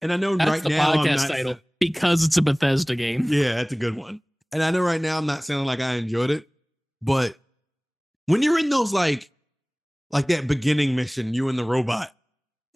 and I know That's right the now I'm podcast not title. Because it's a Bethesda game. Yeah, that's a good one. And I know right now I'm not sounding like I enjoyed it, but when you're in those like like that beginning mission, you and the robot,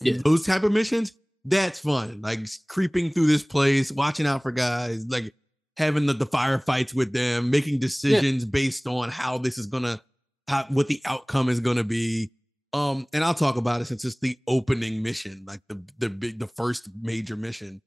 Yeah. those type of missions, that's fun. Like creeping through this place, watching out for guys, like having the, the firefights with them, making decisions based on how this is gonna how what the outcome is gonna be. Um, and I'll talk about it since it's the opening mission, like the the big the first major mission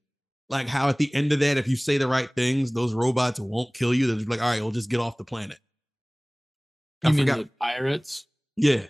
like how at the end of that, if you say the right things, those robots won't kill you. They're just like, all right, we'll just get off the planet. I mean forgot. the pirates? Yeah.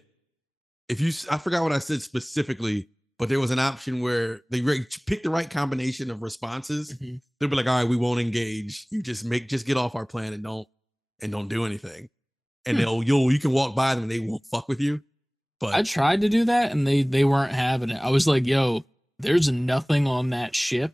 If you, I forgot what I said specifically, but there was an option where they re- pick the right combination of responses. Mhm. They'll be like, all right, we won't engage. You just make, just get off our planet. Don't, and don't do anything. And Hmm. they'll, you'll, you can walk by them and they won't fuck with you. But I tried to do that and they they weren't having it. I was like, "Yo, there's nothing on that ship.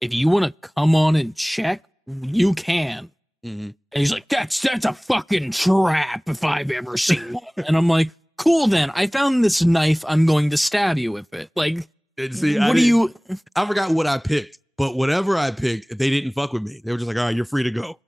If you want to come on and check, you can." Mhm. And he's like, "That's that's a fucking trap if I've ever seen one." and I'm like, "Cool, then. I found this knife. I'm going to stab you with it." Like, see, what do you? I forgot what I picked, but whatever I picked, they didn't fuck with me. They were just like, all right, you're free to go.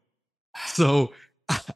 So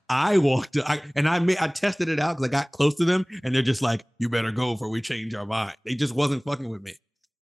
I walked, I, and I made, I tested it out because I got close to them, and they're just like, you better go before we change our mind. They just wasn't fucking with me.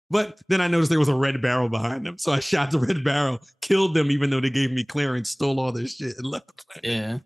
But then I noticed there was a red barrel behind them, so I shot the red barrel, killed them, even though they gave me clearance, stole all their shit, and left the. Yeah,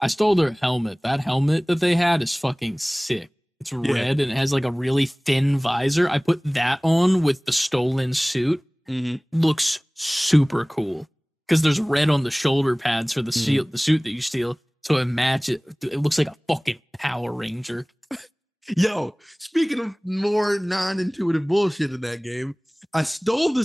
I stole their helmet. That helmet that they had is fucking sick. It's red and it has like a really thin visor. I put that on with the stolen suit. Mhm. looks super cool because there's red on the shoulder pads for the Mhm. seal, the suit that you steal. So it matches. It looks like a fucking Power Ranger. Yo, speaking of more non-intuitive bullshit in that game, I stole the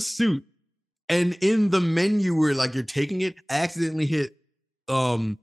suit, and in the menu where like you're taking it, I accidentally hit um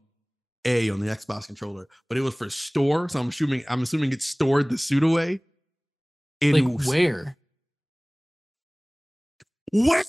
A on the Xbox controller, but it was for store, so I'm assuming I'm assuming it stored the suit away. In Like where? Where?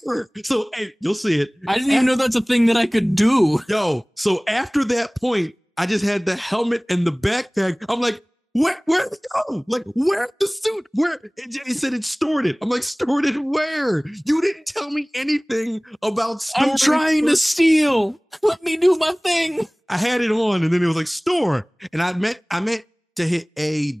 So hey, you'll see it. I didn't even know that's a thing that I could do. Yo, so after that point, I just had the helmet and the backpack. I'm like, where, where'd it go? Like, where's the suit? Where it, it said it stored it. I'm like, stored it where? You didn't tell me anything about. I'm trying to steal. Let me do my thing. I had it on, and then it was like store, and I meant I meant to hit A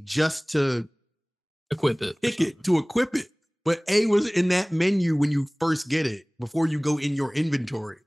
just to Equip it. pick it to equip it, but A was in that menu when you first get it before you go in your inventory.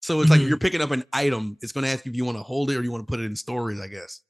So it's like Mhm. you're picking up an item. It's going to ask you if you want to hold it or you want to put it in storage, I guess.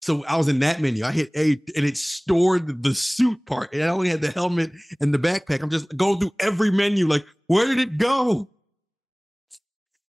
So I was in that menu. I hit A and it stored the suit part. And I only had the helmet and the backpack. I'm just going through every menu, like, where did it go?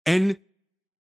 And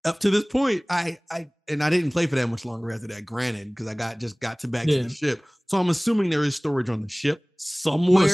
up to this point, I I and I didn't play for that much longer after that, granted, because I got just got to back to the ship. So I'm assuming there is storage on the ship somewhere.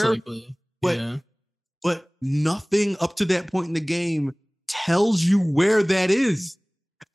But- yeah. but nothing up to that point in the game tells you where that is.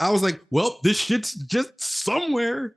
I was like, well, this shit's just somewhere.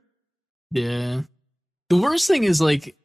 Yeah. The worst thing is like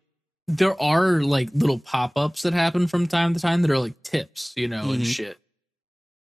there are like little pop-ups that happen from time to time that are like tips, you know, and Mhm. shit.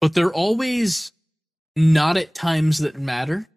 But they're always not at times that matter.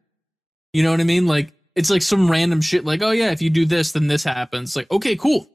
You know what I mean? Like it's like some random shit like, "Oh yeah, if you do this then this happens." Like, "Okay, cool."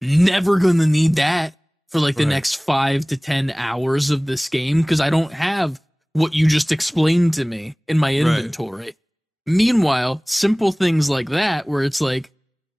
Never going to need that for like the Right. next 5 to 10 hours of this game because I don't have what you just explained to me in my Right. inventory. Meanwhile, simple things like that where it's like,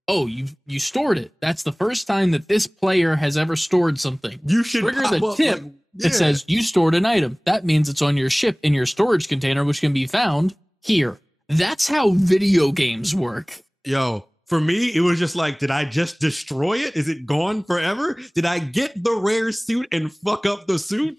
"Oh, you you stored it. That's the first time that this player has ever stored something." You should Trigger the tip like, It yeah. says you stored an item. That means it's on your ship in your storage container, which can be found here. That's how video games work. Yo, for me, it was just like, did I just destroy it? Is it gone forever? Did I get the rare suit and fuck up the suit?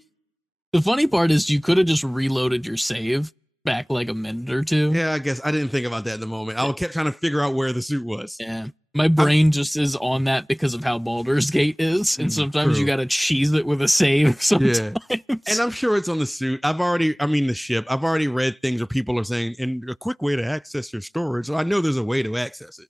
The funny part is you could have just reloaded your save back like a minute or two. Yeah, I guess I didn't think about that in the moment. I kept trying to figure out where the suit was. Yeah. My brain just is on that because of how Baldur's Gate is. And Mm, sometimes you gotta cheese it with a save sometimes. And I'm sure it's on the suit. I've already, I mean, the ship. I've already read things where people are saying, and a quick way to access your storage. So I know there's a way to access it.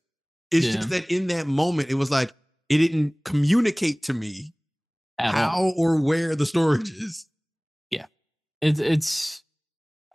It's Yeah. just that in that moment, it was like, it didn't communicate to me At all. how or where the storage is. Yeah, it's it's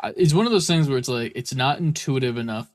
uh, it's one of those things where it's like it's not intuitive enough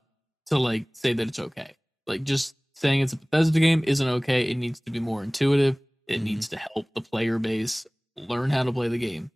to like say that it's okay. Like just saying it's a Bethesda game isn't okay. It needs to be more intuitive. It Mhm. needs to help the player base learn how to play the game.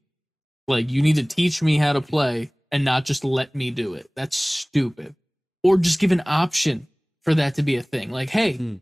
Like you need to teach me how to play and not just let me do it. That's stupid. Or just give an option for that to be a thing. Like, hey, Hmm.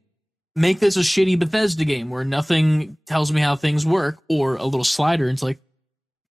make this a shitty Bethesda game where nothing tells me how things work, or a little slider. And it's like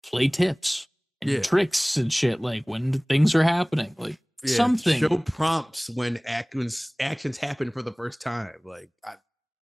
play tips and Yeah. tricks and shit. Like when things are happening. Like Yeah, something. Show prompts when actions actions happen for the first time. Like I,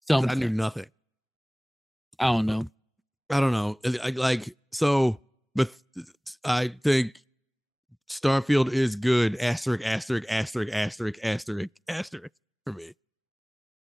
something. I knew nothing. I don't know. I don't know. I- Like so, but I think Starfield is good. Asterisk, asterisk, asterisk, asterisk, asterisk, asterisk for me.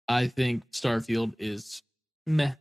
I think Starfield is meh.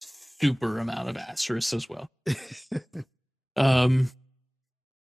Super amount of asterisks as well. Um,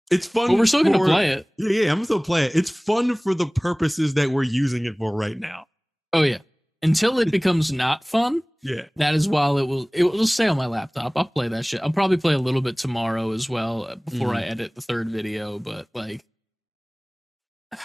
it's fun. but we're still gonna play it. Yeah, yeah, I'm still play it. It's fun for the purposes that we're using it for right now. Oh yeah. Until it becomes not fun, Yeah, that is while it will it will stay on my laptop. I'll play that shit. I'll probably play a little bit tomorrow as well uh, before I edit the third video. But like,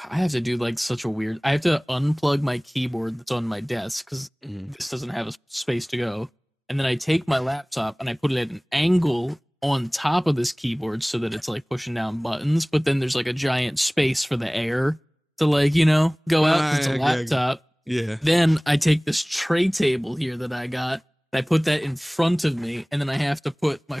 I have to do like such a weird. I have to unplug my keyboard that's on my desk because Mhm. this doesn't have a space to go. And then I take my laptop and I put it at an angle on top of this keyboard so that it's like pushing down buttons. But then there's like a giant space for the air to like you know go out. 'cause It's a yeah, yeah. laptop. Yeah. Then I take this tray table here that I got, I put that in front of me, and then I have to put my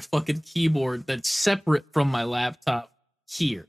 fucking keyboard that's separate from my laptop here.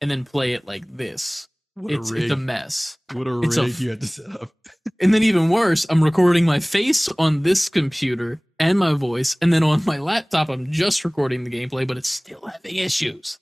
And then play it like this. What It's a rig! it's a mess. what a it's rig f- you had to set up. And then even worse, I'm recording my face on this computer and my voice, and then on my laptop I'm just recording the gameplay, but it's still having issues.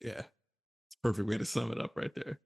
Yeah, a perfect way to sum it up right there.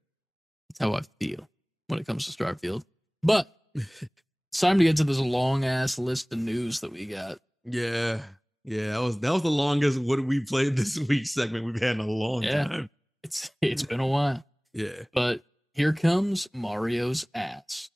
That's how I feel when it comes to Starfield. But it's time to get to this long ass list of news that we got. Yeah, yeah. That was that was the longest what we played this week segment we've had in a long Yeah. time. It's it's been a while. Yeah. But here comes Mario's ass.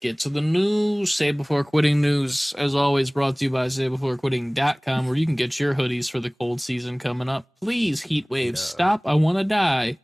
Get to the news. Save Before Quitting news, as always, brought to you by SaveBeforeQuitting.com, where you can get your hoodies for the cold season coming up. Please, heat waves, Yeah. stop. I want to die.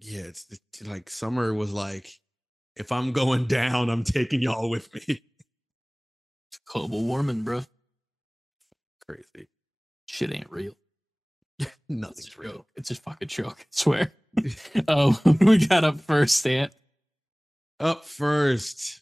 Yeah, it's, it's like summer was like, if I'm going down, I'm taking y'all with me. Global warming, bro. Crazy. Shit ain't real. Nothing's a real. joke. It's a fucking joke. I swear. oh, we got up first, Ant? Up first,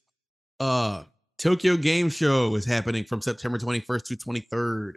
uh, Tokyo Game Show is happening from September 21st to 23rd.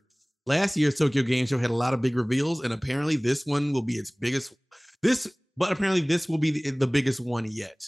Last year's Tokyo Game Show had a lot of big reveals, and apparently this one will be its biggest. This, but apparently this will be the, the biggest one yet.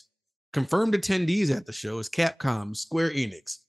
Confirmed attendees at the show is Capcom, Square Enix,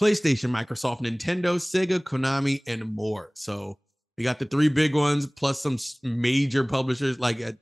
PlayStation, Microsoft, Nintendo, Sega, Konami, and more. So We got the three big ones plus some major publishers. Like uh,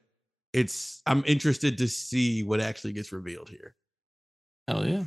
it's, I'm interested to see what actually gets revealed here, Hell yeah.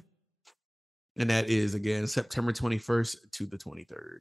And that is again September 21st to the 23rd.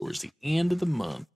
Towards the end of the month.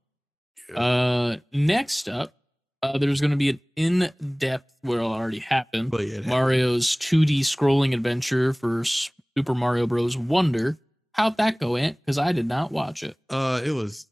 Yeah. Uh, next up, uh, there's going to be an in-depth, where well, already happened. But yeah, it. Mario's 2D scrolling adventure for Super Mario Bros. Wonder. How'd that go, Ant? Because I did not watch it. Uh, it was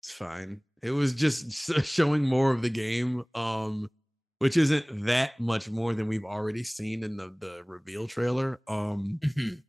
it's fine. It was just showing more of the game, um, which isn't that much more than we've already seen in the the reveal trailer. Um, Mhm.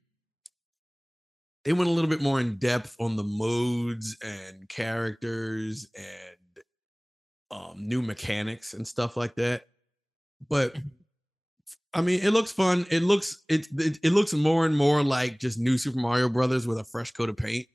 They went a little bit more in depth on the modes and characters and um new mechanics and stuff like that. But Mhm. I mean, it looks fun. It looks it, it it looks more and more like just new Super Mario Brothers with a fresh coat of paint.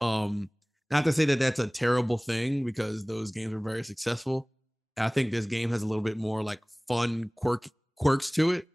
Um, not to say that that's a terrible thing because those games were very successful. I think this game has a little bit more like fun quirk quirks to it.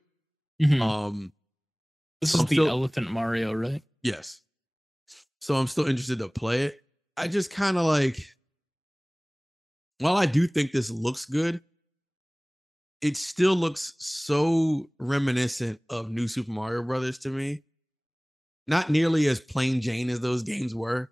Mhm. Um, this is I'm the still- Elephant Mario, right? Yes. So I'm still interested to play it. I just kind of like, while I do think this looks good, it still looks so reminiscent of New Super Mario Brothers to me. Not nearly as plain Jane as those games were.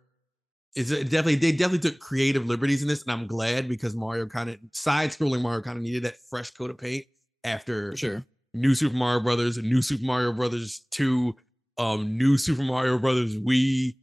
It's it definitely they definitely took creative liberties in this, and I'm glad because Mario kind of side scrolling Mario kind of needed that fresh coat of paint after For sure. New Super Mario Brothers, New Super Mario Brothers 2, um, New Super Mario Brothers Wii,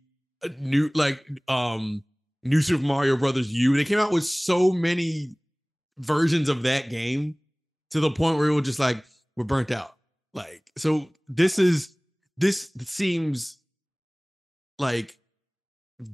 uh, new like um New Super Mario Brothers U. They came out with so many versions of that game to the point where it was just like we're burnt out. Like so this is this seems like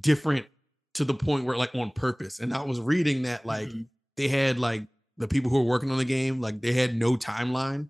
different to the point where like on purpose. And I was reading that like Mhm. they had like the people who were working on the game, like they had no timeline.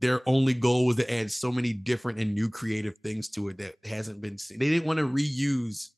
Their only goal was to add so many different and new creative things to it that hasn't been seen. They didn't want to reuse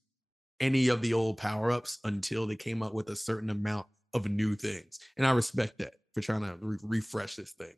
any of the old power ups until they came up with a certain amount of new things. And I respect that for trying to re- refresh this thing.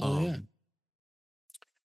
Oh, yeah. Um,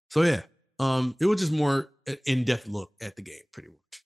So yeah, um, it was just more an in-depth look at the game, pretty much.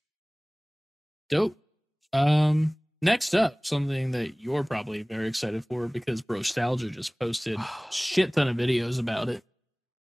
Dope. Um, next up, something that you're probably very excited for because Brostalgia just posted a shit ton of videos about it.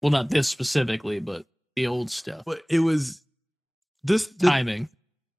Well, not this specifically, but the old stuff. But it was this the, Timing.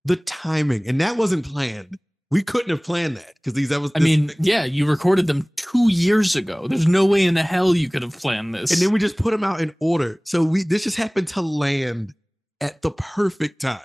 the timing, and that wasn't planned. We couldn't have planned that because these that was I mean, yeah, you recorded them two years ago. There's no way in the hell you could have planned this. and then we just put them out in order. So we this just happened to land at the perfect time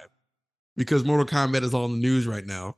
because Mortal Kombat is on the news right now.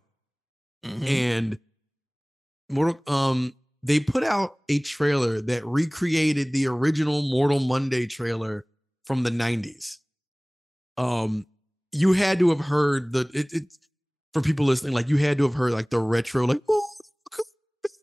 Mhm. and Mortal um they put out a trailer that recreated the original Mortal Monday trailer from the 90s. Um you had to have heard the it, it's for people listening like you had to have heard like the retro like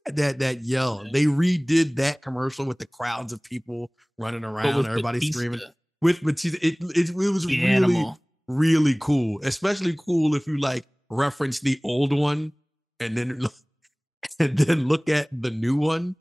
that that yell. They redid that commercial with the crowds of people running around, everybody Batista, screaming with Batista. It, it, it was the really animal. really cool. Especially cool if you like reference the old one and then and then look at the new one.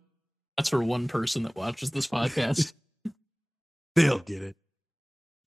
That's for one person that watches this podcast. They'll get it.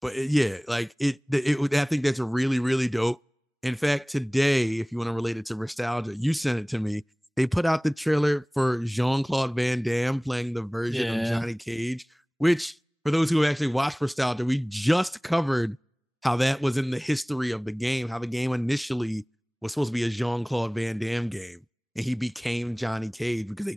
But it- yeah, like it, it, would- I think that's really, really dope. In fact, today, if you want to relate it to nostalgia, you sent it to me. They put out the trailer for Jean Claude Van Damme playing the version of Johnny Cage, which, for those who have actually watched Nostalgia, we just covered how that was in the history of the game, how the game initially was supposed to be a Jean Claude Van Damme game, and he became Johnny Cage because they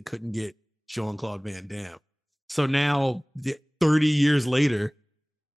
couldn't get Jean Claude Van Damme. So now, 30 years later,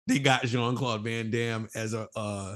they got Jean Claude Van Damme as a uh,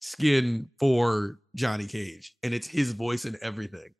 skin for Johnny Cage, and it's his voice and everything.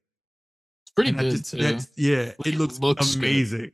It's pretty And good just- too. that's- yeah, it it looks, looks good. amazing,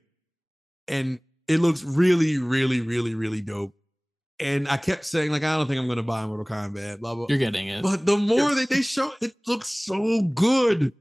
and it looks really, really, really, really dope. And I kept saying like, I don't think I'm gonna buy Mortal Kombat, blah blah. You're getting it. But the more that they show, it looks so good.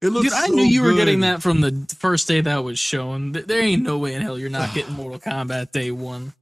It looks. Dude, I knew you were getting that from the first day that was shown. There ain't no way in hell you're not getting Mortal Kombat day one.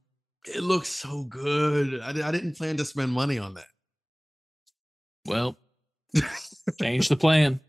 It looks so good. I, I didn't plan to spend money on that. Well, change the plan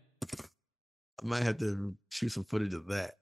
I might have to shoot some footage of that.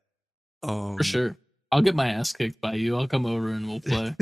Um, for sure. I'll get my ass kicked by you. I'll come over and we'll play.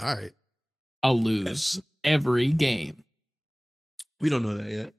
All right. I'll lose every game. We don't know that yet.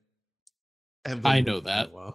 I know Mortal Kombat in that.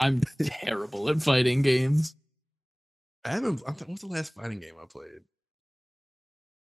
I'm terrible at fighting games. I haven't. I'm, what's the last fighting game I played?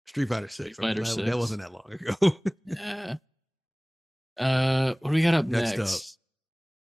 Street Fighter Six. Street Fighter that, 6. that wasn't that long ago. Yeah. Uh, what do we got up next? Next up.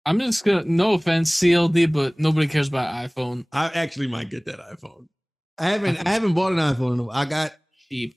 I'm just gonna. No offense, CLD, but nobody cares about iPhone. I actually might get that iPhone. I haven't. I haven't bought an iPhone. In a, while. I got. Cheap.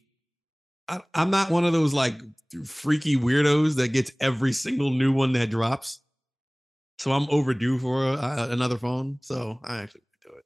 I, I'm not one of those like freaky weirdos that gets every single new one that drops. So I'm overdue for a, a- another phone. So I actually do it.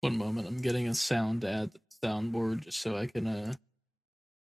One moment, I'm getting a sound ad soundboard just so I can, uh,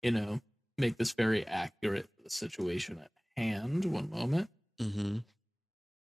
you know, make this very accurate to the situation at hand. One moment. Mm-hmm.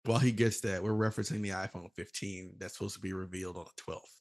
While he gets that, we're referencing the iPhone 15 that's supposed to be revealed on the 12th.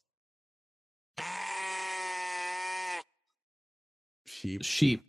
Sheep. Sheep.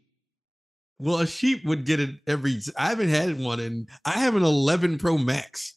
Well, a sheep would get it every. I haven't had one, and I have an 11 Pro Max.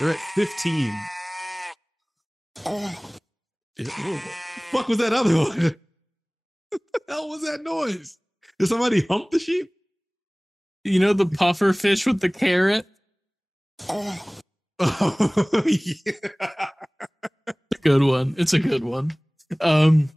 They're at 15. Yeah, whoa, fuck was that other one? what the hell was that noise? Did somebody hump the sheep? You know the puffer fish with the carrot? Oh, yeah. good one. It's a good one. Um,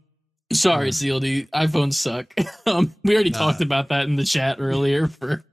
sorry, CLD. iPhones suck. um, we already Nah. talked about that in the chat earlier for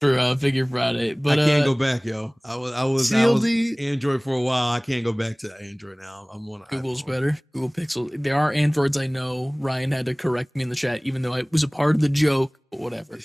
for uh, Figure Friday. But I can't uh, go back, yo. I was, I was, I was Android for a while. I can't go back to Android now. I'm on Google's iPhone. better. Google Pixel. There are Androids I know. Ryan had to correct me in the chat, even though I was a part of the joke. But whatever.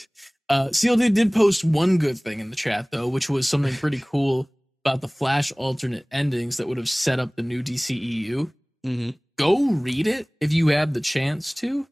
Uh, CLD did post one good thing in the chat though, which was something pretty cool about the Flash alternate endings that would have set up the new DCEU. Mhm. Go read it if you have the chance to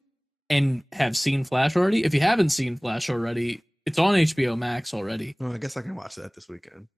and have seen Flash already. If you haven't seen Flash already, it's on HBO Max already. Well, I guess I can watch that this weekend.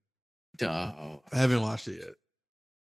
Duh. I haven't watched it yet.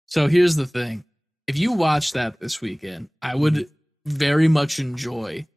So here's the thing. If you watch that this weekend, I would very much enjoy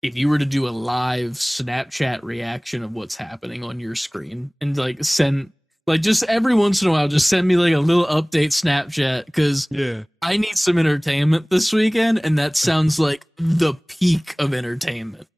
if you were to do a live Snapchat reaction of what's happening on your screen and like send like just every once in a while just send me like a little update Snapchat cuz Yeah. I need some entertainment this weekend, and that sounds like the peak of entertainment.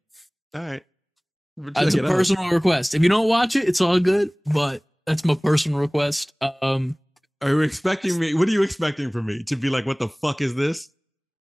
All right. That's a it out. personal request. If you don't watch it, it's all good, but that's my personal request. Um, Are you expecting me? What are you expecting from me? To be like, what the fuck is this?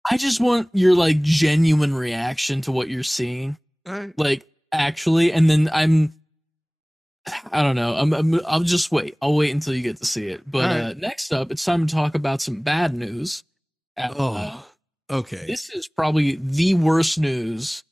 I just want your like genuine reaction to what you're seeing, All right. like actually, and then I'm. I don't know. I'm, I'm. I'll just wait. I'll wait until you get to see it. But All uh, next up, it's time to talk about some bad news. Uh, Oh, okay. this is probably the worst news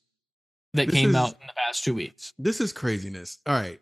that This came is- out in the past two weeks. this is craziness. All right.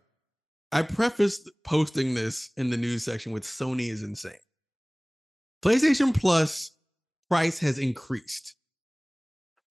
I prefaced posting this in the news section with Sony is insane. PlayStation Plus price has increased.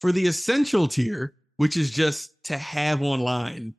For the essential tier, which is just to have online.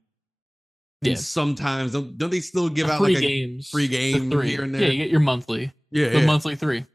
Yeah. Sometimes don't, don't they still give The out free like a games, free game three. here and Yeah, you get your monthly, yeah, the yeah. monthly three.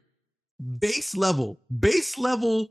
base level, base level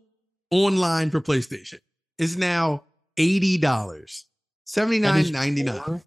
online for PlayStation is now $80. That is $79.99. more-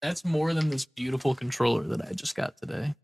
That's more than this beautiful controller that I just got today.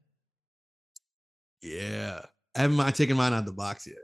Yeah. I haven't mind taken mine out of the box yet.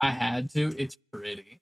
I had to. It's pretty.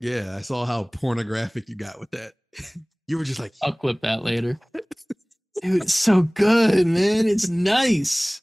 Yeah, I saw how pornographic you got with that. you were just like, I'll clip that later. Dude, it's so good, man. It's nice.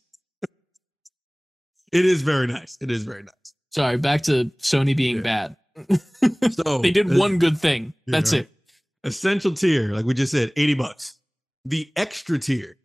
it is very nice. It is very nice. Sorry, back to Sony being Yeah. bad. So they did uh, one good thing. That's right. it. essential tier, like we just said, 80 bucks. The extra tier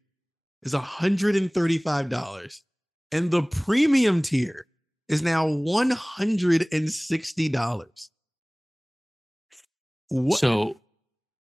is $135. And the premium tier is now $160. What? So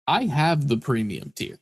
I have the premium tier.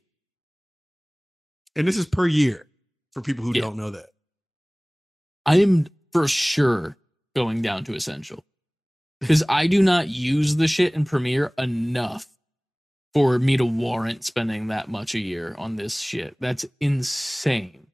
and this is per year for people who Yeah. don't know that. I am for sure going down to essential because I do not use the shit in Premiere enough for me to warrant spending that much a year on this shit. That's insane.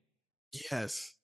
Yes.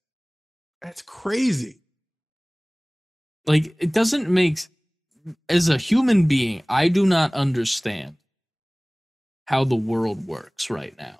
That's crazy. Like it doesn't make as a human being, I do not understand how the world works right now.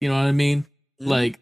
You know what I mean? Mhm. Like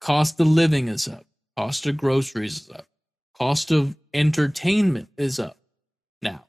cost of living is up, cost of groceries is up, cost of entertainment is up now.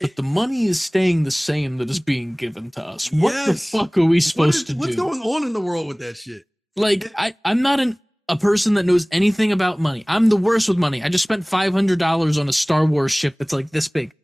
But the money is staying the same that is being given to us. What the fuck are we supposed is- to do? what's going on in the world with that shit? Like I, I'm not an a person that knows anything about money. I'm the worst with money. I just spent five hundred dollars on a Star Wars ship that's like this big.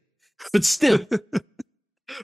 But still,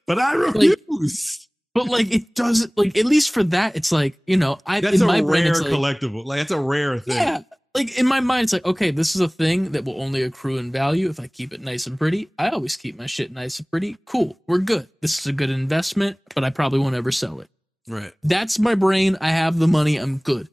but I refuse. but like it doesn't like at least for that, it's like, you know, I that's in a my rare brain it's like, collectible. Like that's a rare thing. Yeah. Like in my mind, it's like, okay, this is a thing that will only accrue in value if I keep it nice and pretty. I always keep my shit nice and pretty. Cool. We're good. This is a good investment, but I probably won't ever sell it. Right. That's my brain. I have the money. I'm good.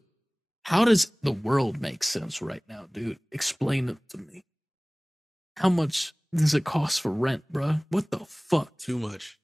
How does the world make sense right now, dude? Explain it to me. How much does it cost for rent, bruh? What the fuck? Too much.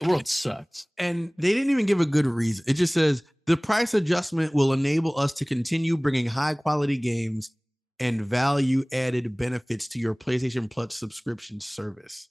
The world sucks. And they didn't even give a good reason. It just says the price adjustment will enable us to continue bringing high quality games and value added benefits to your PlayStation Plus subscription service.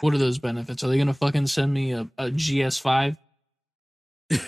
What are those benefits? Are they gonna fucking send me a, a GS5? they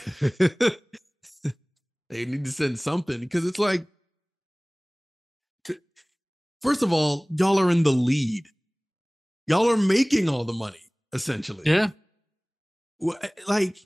need to send something because it's like, first of all, y'all are in the lead. Y'all are making all the money essentially. Yeah. Eh, like,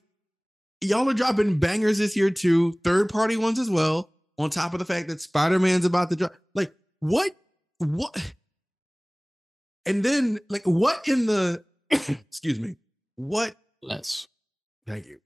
y'all are dropping bangers this year too, third party ones as well. On top of the fact that Spider Man's about to drop, like, what, what, and then like, what in the, excuse me, what Less. Thank you.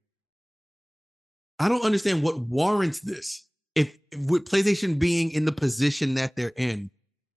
I don't understand what warrants this. If, if with PlayStation being in the position that they're in,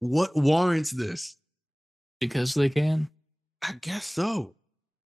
what warrants this? Because they can. I guess so.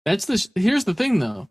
That's the here's the thing though.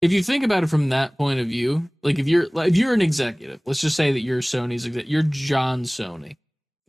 If you think about it from that point of view, like if you're like if you're an executive, let's just say that you're Sony's exec, you're John Sony,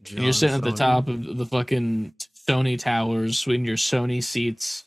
and you're sitting at the top of the fucking Sony towers in your Sony seats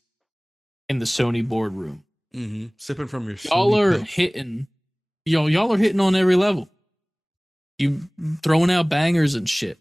in the Sony boardroom. Mhm. sipping from your. Y'all Sony are cup. hitting, y'all y'all are hitting on every level. You throwing out bangers and shit.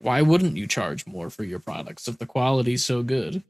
Why wouldn't you charge more for your products if the quality's so good?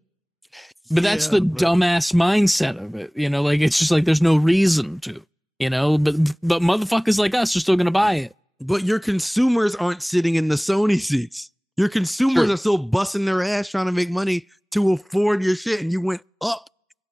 But that's Yeah, the but- dumbass mindset of it. You know, like it's just like there's no reason to. You know, but but motherfuckers like us are still gonna buy it. But your consumers aren't sitting in the Sony seats. Your consumers are still busting their ass trying to make money to afford your shit, and you went up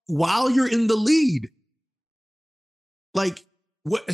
while you're in the lead. Like what?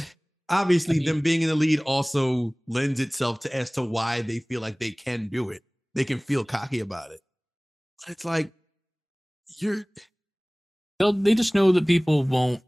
Obviously, I mean- them being in the lead also lends itself to as to why they feel like they can do it. They can feel cocky about it. But it's like you're They'll they just know that people won't.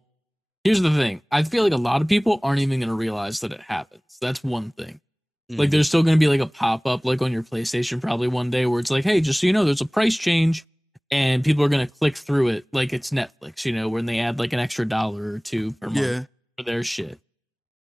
Here's the thing. I feel like a lot of people aren't even gonna realize that it happens. That's one thing. Like Mm. there's still gonna be like a pop up like on your PlayStation probably one day where it's like, hey, just so you know, there's a price change, and people are gonna click through it like it's Netflix, you know, when they add like an extra dollar or two per month yeah. for their shit.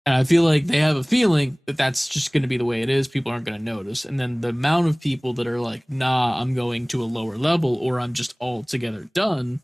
And I feel like they have a feeling that that's just gonna be the way it is. People aren't gonna notice, and then the amount of people that are like, nah, I'm going to a lower level, or I'm just altogether done.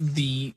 The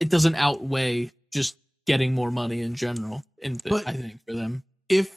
it doesn't outweigh just getting more money in general. In th- But- I think for them. if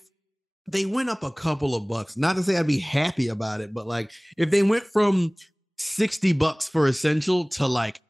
they went up a couple of bucks, not to say I'd be happy about it, but like if they went from 60 bucks for essential to like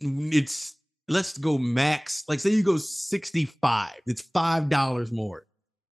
it's let's go max, like say you go 65, it's five dollars more.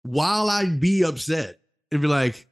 While I'd be upset, it'd be like,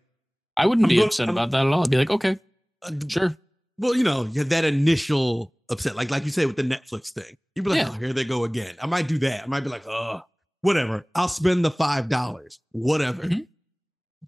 I wouldn't I'm be go- upset I'm- about that at all. I'd be like, okay, uh, sure. well, you know, you that initial upset, like like you said with the Netflix thing. You'd be like, Yeah. oh, here they go again. I might do that. I might be like, oh, whatever. I'll spend the five dollars. Whatever. Mhm.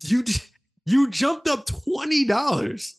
You you jumped up twenty dollars.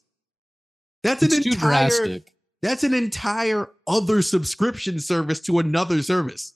That's It's an too entire. drastic. That's an entire other subscription service to another service.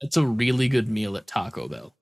That's a really good meal at Taco Bell.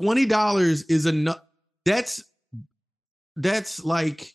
Twenty dollars is enough. That's that's like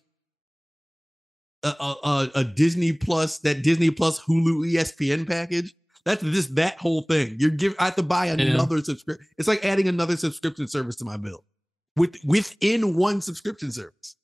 a, a, a- Disney Plus, that Disney Plus Hulu ESPN package. That's just that whole thing. You're give I have to buy another subscription. It's like adding another subscription service to my bill. With within one subscription service.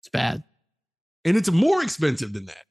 It's bad. And it's more expensive than that.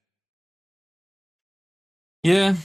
Yeah.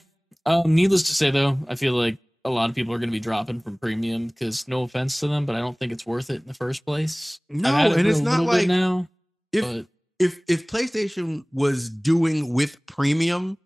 Um, needless to say, though, I feel like a lot of people are going to be dropping from premium because no offense to them, but I don't think it's worth it in the first place. No, it and it's not like now. if but if if PlayStation was doing with premium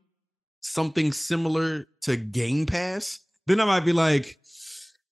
something similar to Game Pass, then I might be like,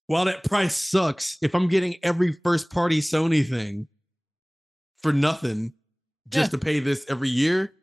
while that price sucks, if I'm getting every first party Sony thing for nothing just to pay this every year,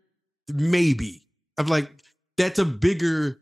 maybe. I'm like, that's a bigger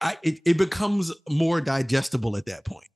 I it, it becomes more digestible at that point.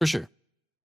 For sure.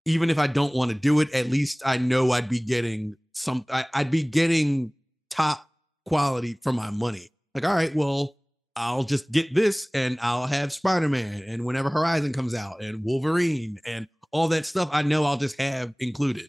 Even if I don't want to do it, at least I know I'd be getting some. I, I'd be getting top quality for my money. Like, all right, well, I'll just get this, and I'll have Spider Man, and whenever Horizon comes out, and Wolverine, and all that stuff, I know I'll just have included.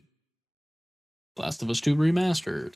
Last of Us 2 remastered.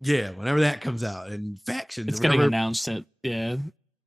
Yeah, whenever that comes out, and factions. It's getting whatever- announced at yeah.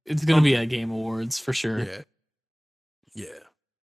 It's gonna Um, be at Game Awards for sure. Yeah. Yeah.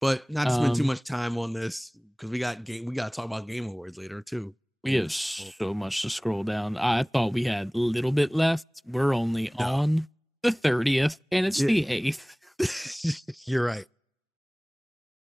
But not to spend too Um, much time on this because we got game we gotta talk about game awards later too. We have so much to scroll down. I thought we had a little bit left. We're only No. on the 30th and it's Yeah. the 8th. You're right.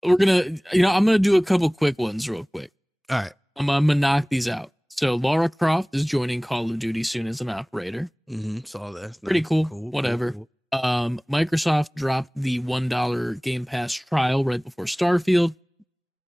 We're gonna you know, I'm gonna do a couple quick ones real quick. All right. I'm, I'm gonna knock these out. So Lara Croft is joining Call of Duty soon as an operator. Mm-hmm. Saw that. That's Pretty nice. cool. Whatever. Um, Microsoft dropped the one dollar Game Pass trial right before Starfield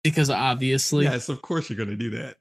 because obviously Yes, of course you're gonna do that.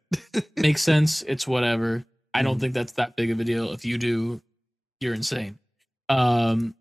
makes sense. It's whatever. I don't Mhm. think that's that big of a deal. If you do, you're insane. Um,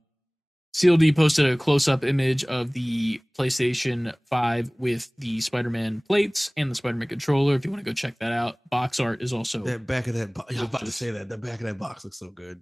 CLD posted a close-up image of the PlayStation 5 with the Spider-Man plates and the Spider-Man controller. If you want to go check that out, box art is also that back of that box. I was about to say that. The back of that box looks so good.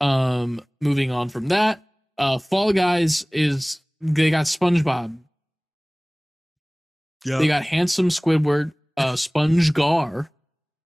Um, moving on from that, uh, Fall Guys is they got SpongeBob, Yeah. they got handsome Squidward, uh, SpongeGar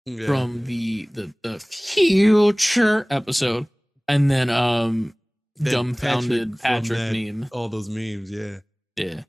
yeah. from the the the future episode, and then um, dumbfounded Patrick, that- meme, all those memes. Yeah. yeah,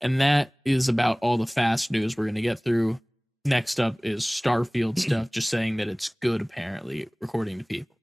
and that is about all the fast news we're gonna get through. Next up is Starfield stuff, just saying that it's good apparently, according to people.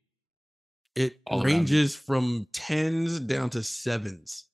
It All ranges from tens down to sevens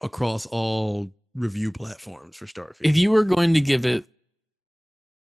across all review platforms for Starfield. if you were going to give it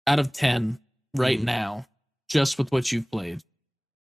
out of 10 right Mhm. now just with what you've played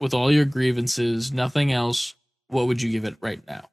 with all your grievances nothing else what would you give it right now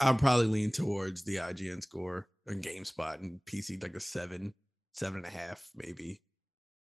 I'd probably lean towards the IGN score and GameSpot and PC like a seven, seven and a half, maybe.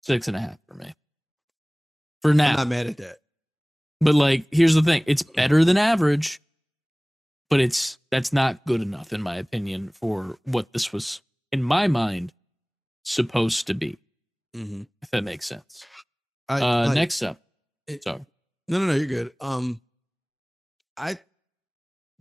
six and a half for me for now. I'm not mad at that. but like here's the thing it's better than average but it's that's not good enough in my opinion for what this was in my mind supposed to be Mm-hmm. if that makes sense I, uh like- next up it- sorry No, no, no, you're good. Um, I,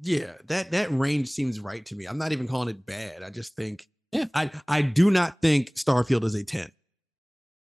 yeah, that that range seems right to me. I'm not even calling it bad. I just think, Yeah. I I do not think Starfield is a ten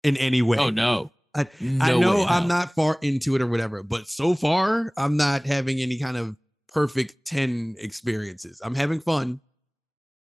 in any way. oh no I- I know way, I'm not far into it or whatever, but so far I'm not having any kind of perfect 10 experiences. I'm having fun.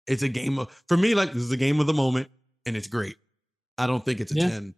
It's a game of for me, like this is a game of the moment, and it's great. I don't think it's a Yeah. 10.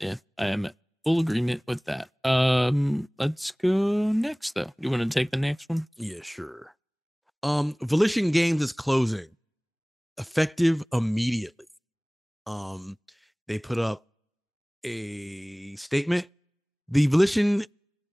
Yeah, I am full agreement with that. Um, let's go next though. You want to take the next one? Yeah, sure. Um, Volition Games is closing, effective immediately. Um, they put up a statement. The Volition,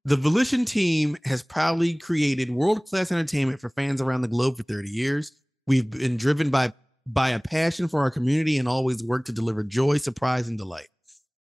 the Volition team has proudly created world-class entertainment for fans around the globe for 30 years. We've been driven by by a passion for our community and always work to deliver joy, surprise, and delight.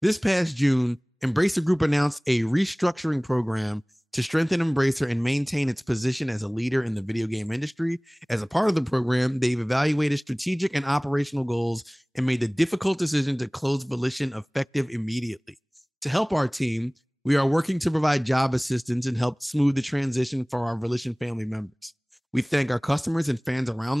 This past June, Embracer Group announced a restructuring program to strengthen Embracer and maintain its position as a leader in the video game industry. As a part of the program, they've evaluated strategic and operational goals and made the difficult decision to close Volition effective immediately. To help our team, we are working to provide job assistance and help smooth the transition for our Volition family members. We thank our customers and fans around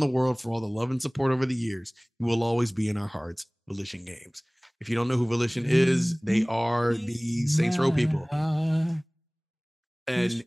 the world for all the love and support over the years. You will always be in our hearts, Volition Games. If you don't know who Volition is, they are the Saints Row people. And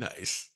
nice.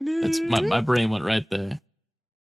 That's my, my brain went right there.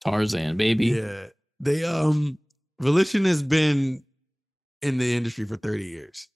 Tarzan, baby. Yeah. They um Volition has been in the industry for 30 years.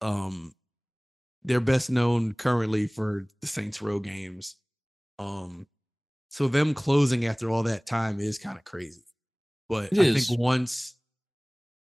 Um they're best known currently for the Saints Row games. Um so them closing after all that time is kind of crazy. But It I is. think once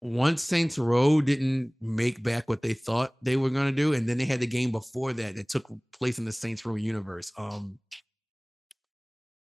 once Saints Row didn't make back what they thought they were going to do and then they had the game before that that took place in the Saints Row universe. Um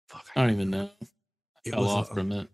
fuck, I don't even know. it Fell was, off uh, from it.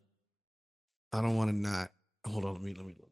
I don't want to not. Hold on, let me let me look.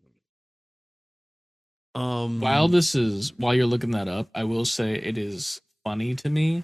Um, while this is while you're looking that up, I will say it is funny to me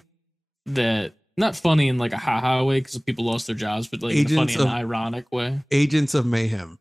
that not funny in like a haha way because people lost their jobs, but like in a funny Agents and ironic way. Agents of Mayhem.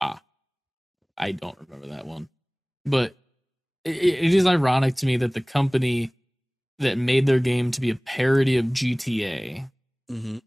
Ah, I don't remember that one, but it, it is ironic to me that the company that made their game to be a parody of GTA Mm-hmm.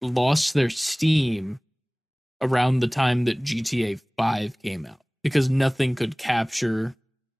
lost their steam around the time that GTA 5 came out because nothing could capture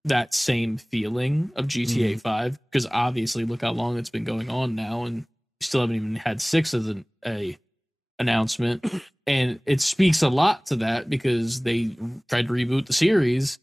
that same feeling of GTA mm-hmm. 5 because obviously look how long it's been going on now and we still haven't even had 6 as an a announcement and it speaks a lot to that because they tried to reboot the series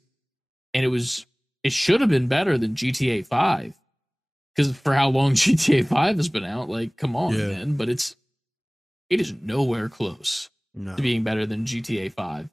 and it was it should have been better than GTA 5 because for how long GTA 5 has been out like come on Yeah. man but it's it is nowhere close No. to being better than GTA 5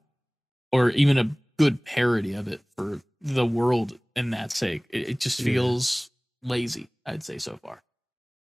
or even a good parody of it for the world in that sake. It, it just Yeah. feels lazy, I'd say so far.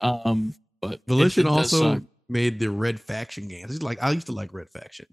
Um, but Volition it does also made the Red Faction games. Like I used to like Red Faction.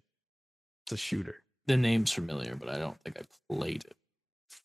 It's a shooter. the name's familiar, but I don't think I played it.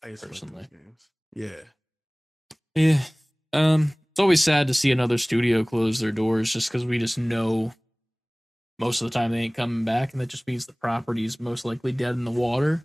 I used to like Personally. games. Yeah. Yeah. Um, it's always sad to see another studio close their doors just because we just know most of the time they ain't coming back, and that just means the property's most likely dead in the water.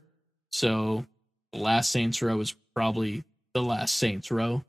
So, last Saints Row is probably the last Saints Row.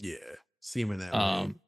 Yeah. Seeming that way. Um,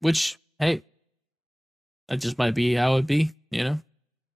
which hey, that just might be how it be, you know.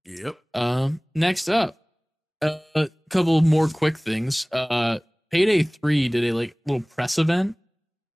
Yep. Um, next up, uh, a couple more quick things. Uh, Payday Three did a like little press event.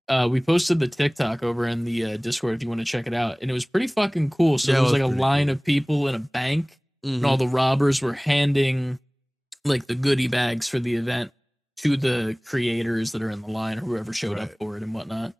Uh, we posted the TikTok over in the uh, Discord if you want to check it out, and it was pretty fucking cool. So Yeah, it there was was like a line cool. of people in a bank, and Mhm. all the robbers were handing like the goodie bags for the event to the creators that are in the line or whoever showed up for it and whatnot.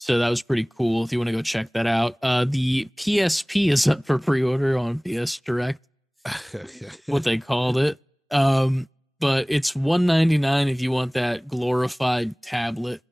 So that was pretty cool. If you want to go check that out, uh, the PSP is up for pre-order on PS Direct what they called it. Um, but it's one ninety nine if you want that glorified tablet,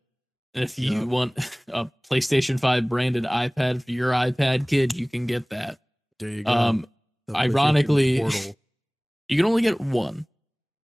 and if you Yep. want a PlayStation Five branded iPad for your iPad kid, you can get that. there you go. Um, ironically- you can only get one.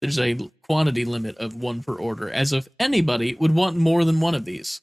There's a quantity limit of one per order, as if anybody would want more than one of these.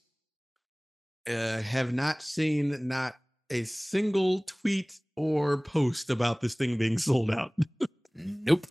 uh, have not seen not a single tweet or post about this thing being sold out. Nope.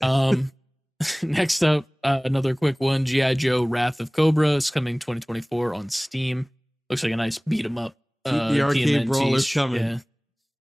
Um, next up, uh, another quick one: GI Joe: Wrath of Cobra is coming 2024 on Steam. Looks like a nice beat 'em up. Uh, the arcade TMNT brawlers coming. yeah.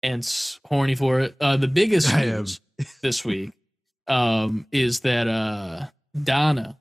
and horny for it. Uh, the biggest news this week um, is that uh, Donna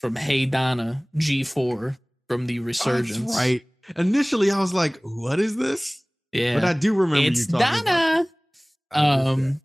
from Hey Donna G4 from the Resurgence. That's right. Initially, I was like, "What is this?" Yeah. But I do remember it's you talking. Donna. Um,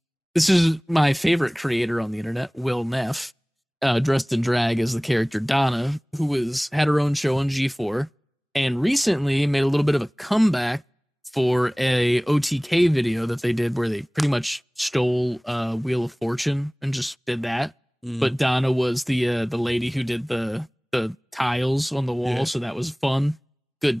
this is my favorite creator on the internet, Will Neff, uh, dressed in drag as the character Donna, who was had her own show on G4, and recently made a little bit of a comeback for a OTK video that they did where they pretty much stole uh, Wheel of Fortune and just did that. Mm, But Donna was the uh, the lady who did the the tiles on the wall, Yeah. so that was fun, good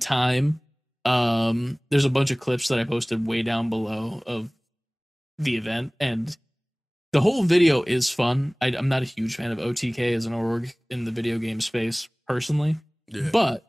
time. Um, there's a bunch of clips that I posted way down below of the event, and the whole video is fun. I, I'm not a huge fan of OTK as an org in the video game space personally, yeah. but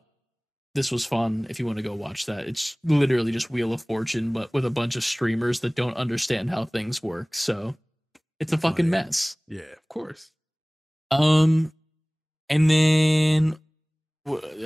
this was fun. If you want to go watch that, it's literally just Wheel of Fortune, but with a bunch of streamers that don't understand how things work. So it's a fucking Funny. mess. yeah, of course. Um, and then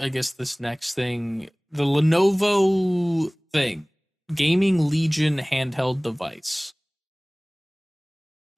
I guess this next thing, the Lenovo thing, Gaming Legion handheld device.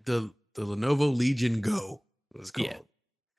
The the Lenovo Legion Go was called. Yeah.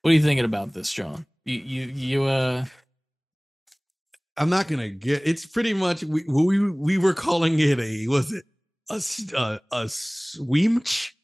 What are you thinking about this, John? You you you uh I'm not gonna get. It's pretty much we we we were calling it a was it a a, a swimch,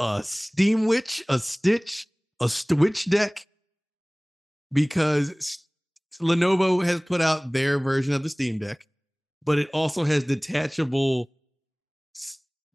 a steam witch, a stitch, a switch deck, because Lenovo has put out their version of the Steam Deck, but it also has detachable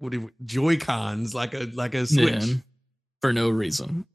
what do you, Joy Cons like a like a switch. yeah, for no reason.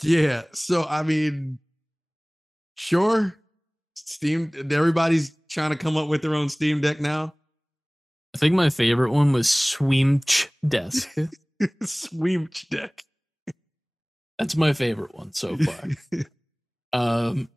Yeah. So I mean, sure. Steam. Everybody's trying to come up with their own Steam Deck now. I think my favorite one was Swimch Desk. Swimch deck. That's my favorite one so far. um,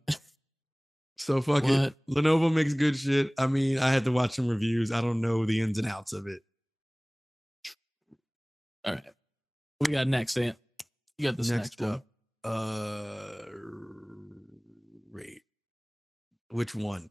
so fuck What? it. Lenovo makes good shit. I mean, I had to watch some reviews. I don't know the ins and outs of it. all right. What we got next, Ant? You got this Next next, one. uh, which one?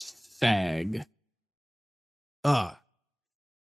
SAG. Ah,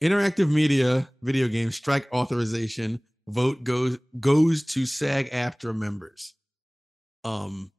interactive media video game strike authorization vote goes goes to SAG-AFTRA members. Um,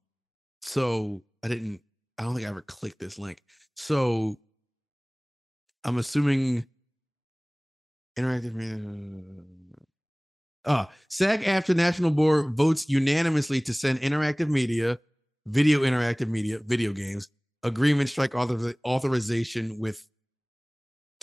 so I didn't. I don't think I ever clicked this link. So I'm assuming interactive media. Ah, SAG-AFTRA National Board votes unanimously to send interactive media, video interactive media, video games agreement strike author- authorization with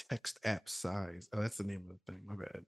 text app size. Oh, that's the name of the thing. My bad.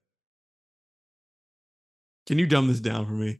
Can you dumb this down for me?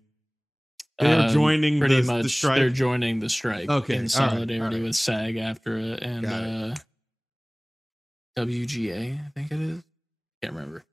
They're Um, joining pretty the, the much. They're joining the strike. Okay, in solidarity all right. with SAG-AFTRA it and Got uh, WGA, I think it is. Can't remember.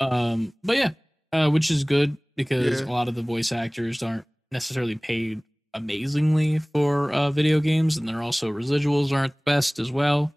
Um, but yeah, uh, which is good because Yeah. a lot of the voice actors aren't necessarily paid amazingly for uh, video games, and they're also residuals aren't the best as well.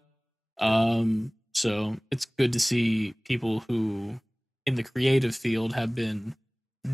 Um, so it's good to see people who in the creative field have been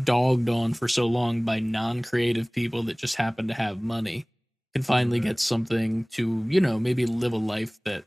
dogged on for so long by non-creative people that just happen to have money can finally get something to you know maybe live a life that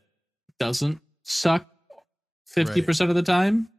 doesn't suck 50% of the time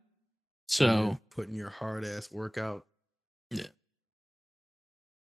so You're putting your hard ass workout.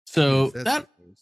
So That's that is.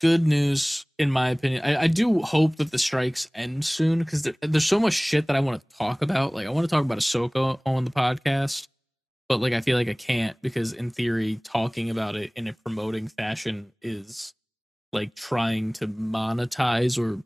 good news in my opinion i, I do hope that the strikes end soon because there, there's so much shit that i want to talk about like i want to talk about ahsoka on the podcast but like i feel like i can't because in theory talking about it in a promoting fashion is like trying to monetize or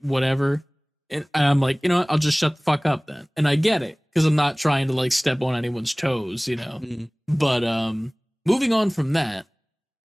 whatever and i'm like you know what, i'll just shut the fuck up then and i get it because i'm not trying to like step on anyone's toes you know Mhm. but um moving on from that,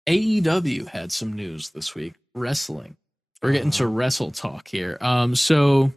AEW had some news this week. Wrestling. We're getting to Uh-huh. wrestle talk here. Um so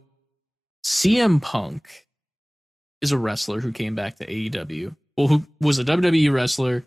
CM Punk is a wrestler who came back to AEW. Well, who was a WWE wrestler,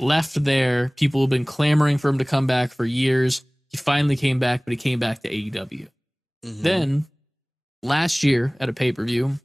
left there. People have been clamoring for him to come back for years. He finally came back, but he came back to AEW. Mhm. Then last year at a pay per view,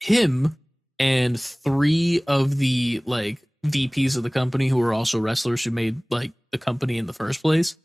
him and three of the like VPs of the company who were also wrestlers who made like the company in the first place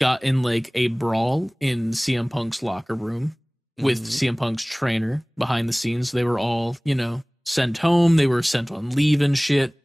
got in like a brawl in CM Punk's locker room with Mhm. CM Punk's trainer behind the scenes. They were all, you know, sent home. They were sent on leave and shit.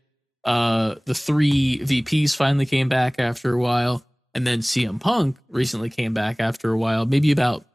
Uh, the three VPs finally came back after a while, and then CM Punk recently came back after a while, maybe about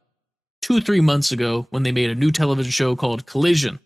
two or three months ago, when they made a new television show called Collision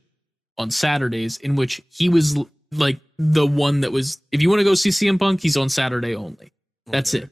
on Saturdays, in which he was like the one that was. If you want to go see CM Punk, he's on Saturday only. That's Okay.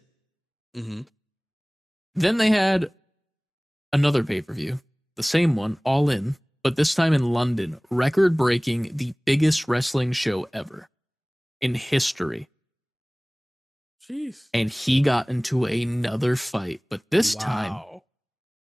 it. Mm-hmm. Then they had another pay per view, the same one, all in, but this time in London, record breaking, the biggest wrestling show ever in history. Jeez. And he got into another fight, but this time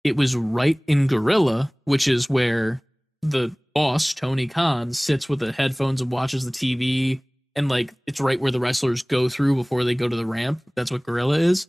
it was right in Gorilla, which is where the boss, Tony Khan, sits with the headphones and watches the TV. And like it's right where the wrestlers go through before they go to the ramp. That's what Gorilla is.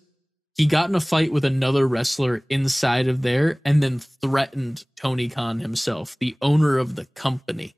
He got in a fight with another wrestler inside of there and then threatened Tony Khan himself, the owner of the company.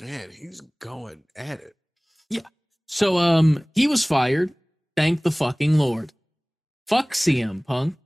Man, he's going at it. Yeah. So um he was fired. Thank the fucking Lord. Fuck CM Punk.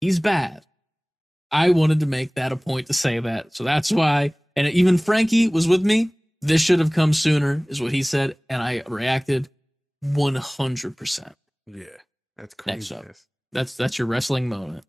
He's bad. I wanted to make that a point to say that. So that's why and even Frankie was with me. This should have come sooner is what he said and I reacted 100%. Yeah, that's Next up. That's that's your wrestling moment.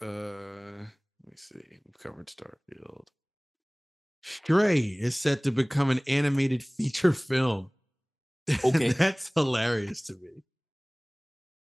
Uh, let me see. We've covered Starfield. Stray is set to become an animated feature film. Okay. that's hilarious to me.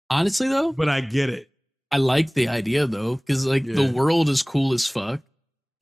Honestly though, But I get it. I like the idea though cuz like the world is cool as fuck.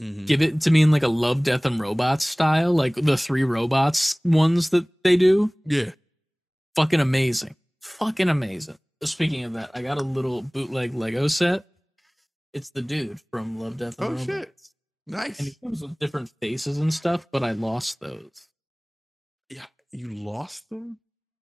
Mhm. Give it to me in like a Love, Death and Robots style, like the three robots ones that they do. Yeah. fucking amazing. Fucking amazing. Speaking of that, I got a little bootleg Lego set. It's the dude from Love, Death, and Oh, Robots. shit. Nice. And it comes with different faces and stuff, but I lost those. yeah, you lost them.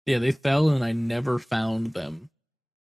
Yeah, they fell and I never found them.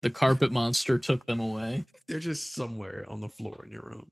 The carpet monster took them away. They're just somewhere on the floor in your room.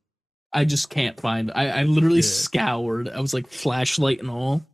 I just can't find. I, I literally Yeah. scoured. I was like flashlight and all.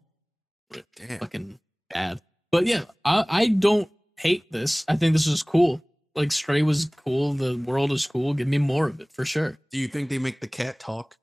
Damn. Fucking bad. But yeah, I, I don't hate this. I think this is cool. Like Stray was cool. The world is cool. Give me more of it for sure. Do you think they make the cat talk?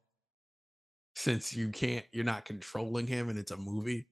Since you can't, you're not controlling him, and it's a movie.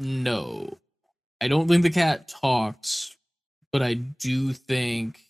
No, I don't think the cat talks, but I do think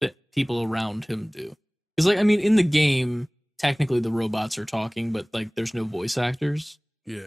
that people around him do. Because, like, I mean, in the game, technically the robots are talking, but like, there's no voice actors. Yeah.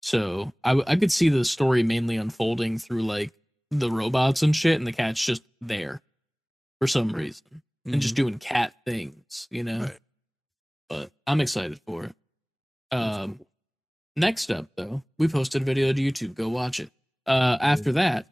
So I, w- I could see the story mainly unfolding through like the robots and shit, and the cat's just there for some reason and just doing cat things, you know. Mm-hmm. Right. But I'm excited for it. Um, cool. next up though, we posted a video to YouTube. Go watch it. Uh, after that,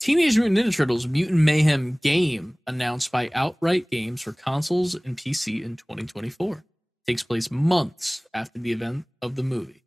Teenage Mutant Ninja Turtles Mutant Mayhem game announced by Outright Games for consoles and PC in 2024. Takes place months after the event of the movie.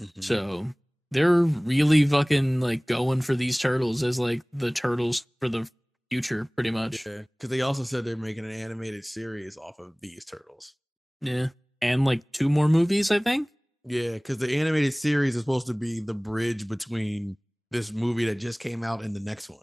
Mhm. So they're really fucking like going for these turtles as like the turtles for the future, pretty much. yeah, because they also said they're making an animated series off of these turtles. Yeah. And like two more movies, I think. Yeah, because the animated series is supposed to be the bridge between this movie that just came out and the next one.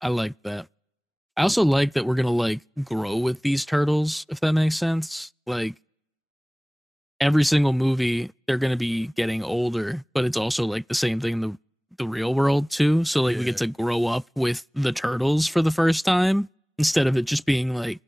I like that. I also like that we're gonna like grow with these turtles, if that makes sense. Like every single movie, they're gonna be getting older, but it's also like the same thing in the the real world too. So like we get to grow up with the turtles for the first time instead of it just being like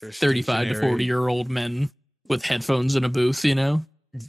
They're 35 to 40 year old men with headphones in a booth, you know?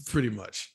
pretty much.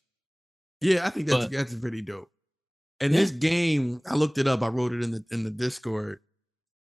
Yeah, I think that's But- that's pretty dope. And Yeah. this game, I looked it up. I wrote it in the in the Discord.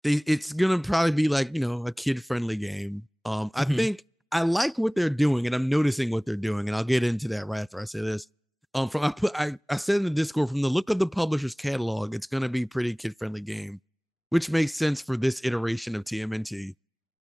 They, it's gonna probably be like you know a kid friendly game. Um, I Mhm. think I like what they're doing, and I'm noticing what they're doing, and I'll get into that right after I say this. Um, from I put I I said in the Discord from the look of the publisher's catalog, it's gonna be pretty kid friendly game, which makes sense for this iteration of TMNT.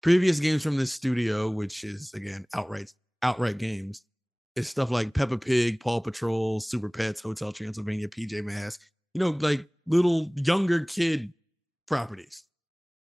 Previous games from this studio, which is again outright outright games, is stuff like Peppa Pig, Paw Patrol, Super Pets, Hotel Transylvania, PJ Masks. You know, like little younger kid properties.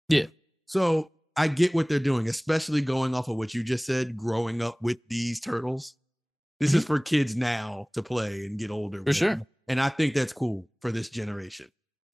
Yeah. So I get what they're doing, especially going off of what you just said, growing up with these turtles. This is for kids now to play and get older. For with. sure. And I think that's cool for this generation.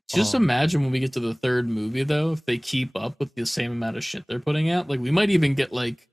Just Um, imagine when we get to the third movie, though, if they keep up with the same amount of shit they're putting out, like we might even get like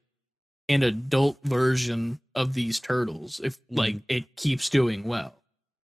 an adult version of these turtles if hmm. like it keeps doing well.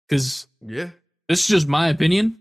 Because Yeah. this is just my opinion.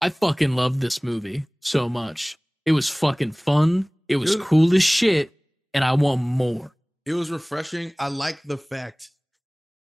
I fucking love this movie so much. It was fucking fun. It was Dude. cool as shit, and I want more. It was refreshing. I like the fact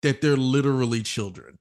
that they're literally children.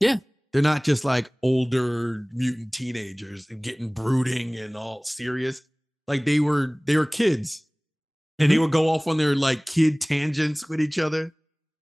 Yeah. They're not just like older mutant teenagers and getting brooding and all serious. Like they were they were kids. And they would go off on their like kid tangents with each other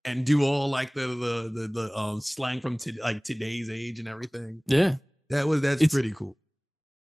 and do all like the the the, the um slang from to, like today's age and everything. Yeah. That was that's It's- pretty cool.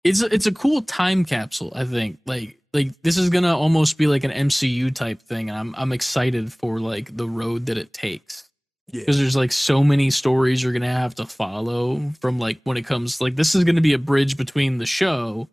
it's a, it's a cool time capsule i think like like this is gonna almost be like an mcu type thing and i'm i'm excited for like the road that it takes Yeah. because there's like so many stories you're gonna have to follow from like when it comes like this is gonna be a bridge between the show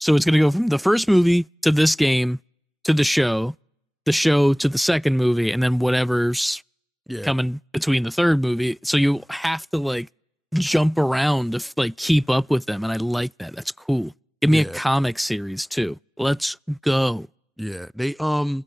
so it's gonna go from the first movie to this game to the show the show to the second movie and then whatever's Yeah. coming between the third movie so you have to like jump around to like keep up with them and i like that that's cool give me Yeah. a comic series too let's go Yeah, they um,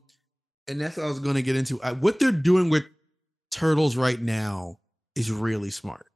and that's what I was going to get into. I, what they're doing with turtles right now is really smart.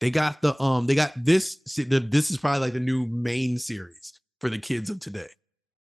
They got the um, they got this. The, this is probably like the new main series for the kids of today,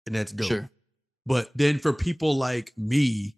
and that's dope. sure But then for people like me,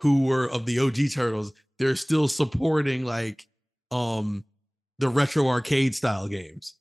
who were of the OG turtles, they're still supporting like um the retro arcade style games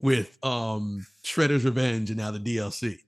with um Shredder's Revenge and now the DLC.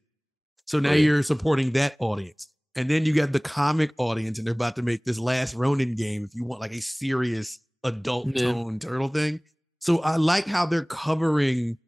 So now Oh, yeah. you're supporting that audience. And then you got the comic audience, and they're about to make this last Ronin game if you want like a serious adult Yeah. tone turtle thing. So I like how they're covering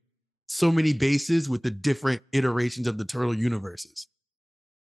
so many bases with the different iterations of the turtle universes.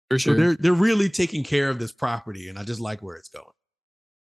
For So sure they're they're really taking care of this property, and I just like where it's going.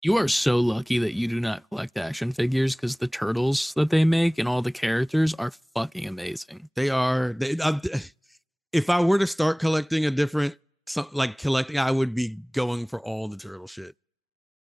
You are so lucky that you do not collect action figures because the turtles that they make and all the characters are fucking amazing. They are. They. I, if I were to start collecting a different, some, like collecting, I would be going for all the turtle shit.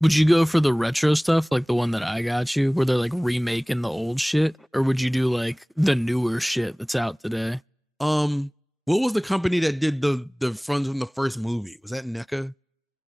Would you go for the retro stuff like the one that I got you, where they're like remaking the old shit, or would you do like the newer shit that's out today? Um, what was the company that did the the fronts from the first movie? Was that NECA?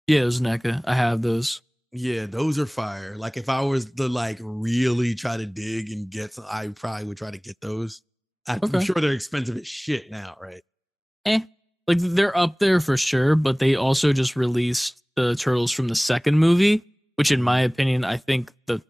Yeah, it was NECA. I have those. Yeah, those are fire. Like if I was to like really try to dig and get some, I probably would try to get those. I'm Okay. sure they're expensive as shit now, right? Eh, like they're up there for sure, but they also just released the turtles from the second movie, which in my opinion, I think the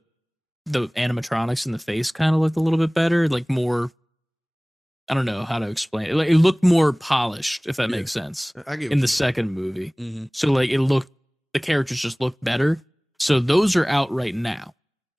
the animatronics in the face kind of looked a little bit better, like more. I don't know how to explain it. Like, it looked more polished, if that Yeah. makes sense, I get in the second movie. hmm So like it looked, the characters just looked better. So those are out right now,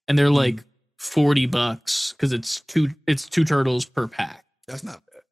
and they're like forty bucks because it's two it's two turtles per pack. That's not bad.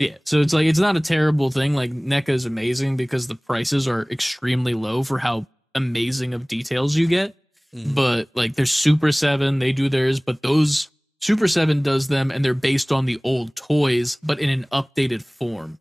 Yeah, so it's like it's not a terrible thing. Like NECA is amazing because the prices are extremely low for how amazing of details you get. Mhm. But like there's Super 7, they do theirs, but those Super 7 does them and they're based on the old toys but in an updated form.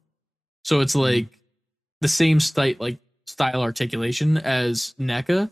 So it's hmm. like the same style like style articulation as NECA,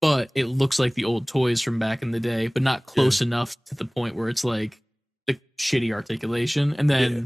but it looks like the old toys from back in the day, but not close enough to the point where it's like the shitty articulation. And then Yeah.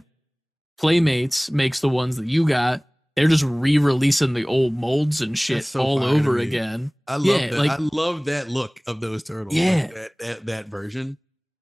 Playmates makes the ones that you got. They're just re-releasing the old molds and shit so all over again. I love Yeah, that. like- I love that look of those turtles. like Yeah. that, that that version.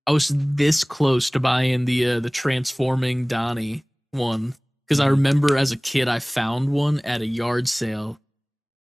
I was this close to buying the uh, the transforming Donnie one because I Mm-hmm. remember as a kid I found one at a yard sale,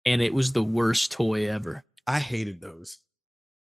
and it was the worst toy ever. I hated those.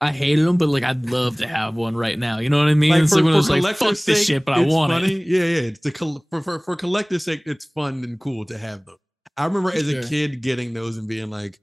I hated them, but like I'd love to have one right now. You know what I mean? Like it's for, like when I was like, "Fuck this sake, shit," but I want funny. it. Yeah, yeah. It's the for, for for collector's sake, it's fun and cool to have them. I remember as a kid getting those and being like,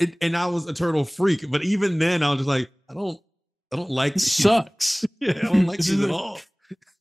it, and I was a turtle freak. But even then, I was just like, I don't, I don't like It sucks. Yeah, I don't like these at all.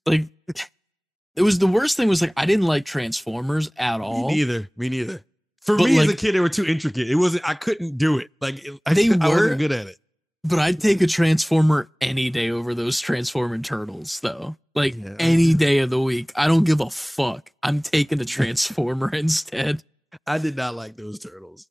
Like it was the worst thing was like I didn't like Transformers at all. Me neither. Me neither. For But, me as a kid, they were too intricate. It wasn't. I couldn't do it. Like it- I, They I were- wasn't good at it. But I'd take a Transformer any day over those Transforming Turtles, though. Like Yeah. any day of the week. I don't give a fuck. I'm taking a Transformer instead. I did not like those turtles.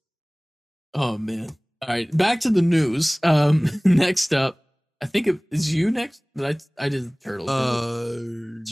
Oh man. All right, back to the news. Um next up, I think it is you next. Did I I did turtles. Uh,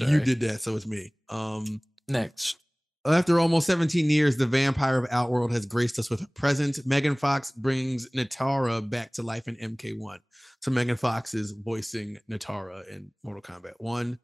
you did that, so it's me. Um, next. After almost 17 years, the vampire of Outworld has graced us with a presence. Megan Fox brings Nitara back to life in MK1. So Megan Fox is voicing Nitara in Mortal Kombat 1.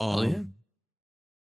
Um, Hell yeah.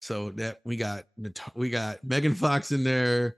So that we got Nat- we got Megan Fox in there,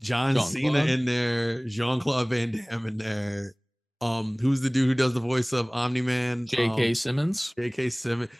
John Cena Jean-Claude. in there, Jean Claude Van Damme in there. Um, who's the dude who does the voice of Omni Man? J.K. Um, Simmons. J.K. Simmons.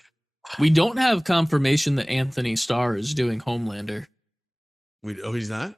We don't have confirmation that Anthony Starr is doing Homelander. We oh he's not.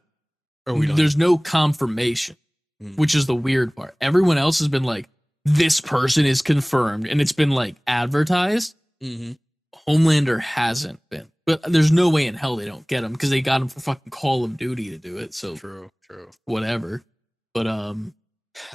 Or we don't. There's no confirmation, Mm. which is the weird part. Everyone else has been like, this person is confirmed, and it's been like advertised. Mhm. Homelander hasn't been, but there's no way in hell they don't get him because they got him for fucking Call of Duty to do it. So True. True. whatever. But um,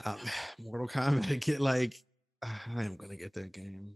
um, Mortal Kombat get like I am gonna get that game.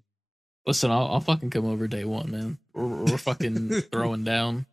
listen, I'll, I'll fucking come over day one, man. We're, we're fucking throwing down.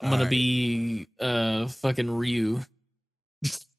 I'm gonna Alright. be uh fucking Ryu.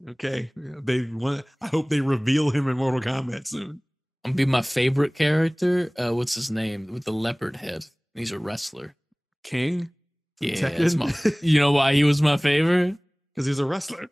Okay, they want. I hope they reveal him in Mortal Kombat soon. I'm gonna be my favorite character. Uh, what's his name with the leopard head? He's a wrestler. King, Yeah, my, you know why he was my favorite? because he's a wrestler.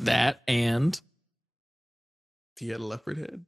That and He had a leopard head.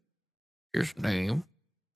here's his name.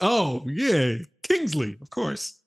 Oh yeah, Kingsley, of course.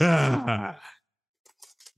ah.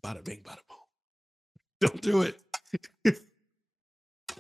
Bada bing, bada boom. Don't do it. my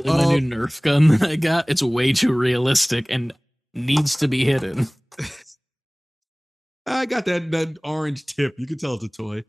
Oh. new Nerf gun that I got. It's way too realistic and needs to be hidden. I got that that orange tip. You can tell it's a toy.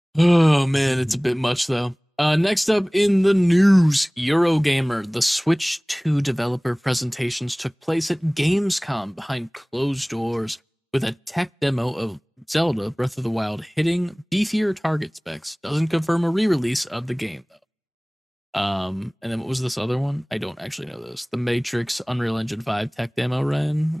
Oh man, it's a bit much though. Uh, next up in the news, Eurogamer, the Switch 2 developer presentations took place at Gamescom behind closed doors with a tech demo of Zelda Breath of the Wild hitting beefier target specs. Doesn't confirm a re release of the game though. Um, and then what was this other one? I don't actually know this. The Matrix Unreal Engine 5 tech demo ran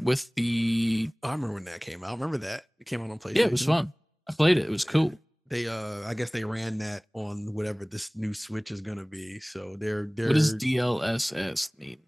with the I remember when that came out. Remember that. It came out on PlayStation. Yeah, it was fun. I played it. It was cool. They uh I guess they ran that on whatever this new Switch is gonna be. So they're they're What does DLSS mean?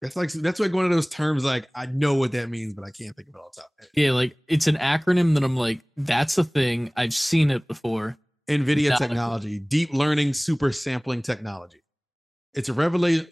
that's like that's like one of those terms like I know what that means, but I can't think of it all the time. Yeah, like it's an acronym that I'm like, that's a thing. I've seen it before. NVIDIA Not technology, deep learning super sampling technology. It's a revelation.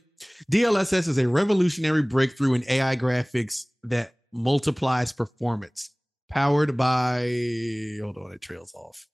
DLSS is a revolutionary breakthrough in AI graphics that multiplies performance, powered by. Hold on, it trails off.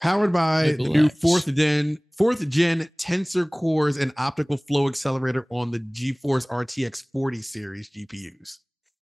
Powered by the new fourth gen fourth gen tensor cores and optical flow accelerator on the GeForce RTX 40 series GPUs.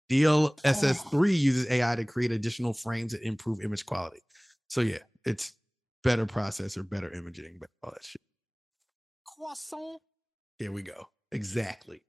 DLSS 3 uses AI to create additional frames and improve image quality. So yeah, it's better processor, better imaging, but all that shit. Croissant. Here we go. Exactly.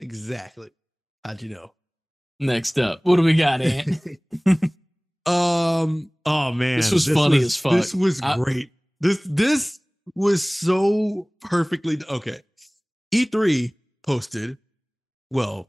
Exactly. How'd you know? Next up, what do we got, Ant? um. Oh man, This was funny as fuck. This was I- great. This this was so perfectly okay. E3 posted. Well,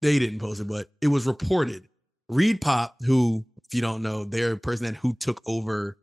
they didn't post it, but it was reported. ReedPop, who, if you don't know, they're a person that who took over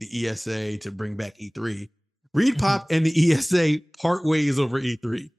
the ESA to bring back E3. Reed Mhm. Pop and the ESA part ways over E3.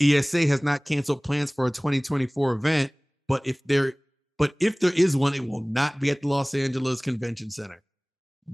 ESA has not canceled plans for a 2024 event, but if there but if there is one, it will not be at the Los Angeles Convention Center.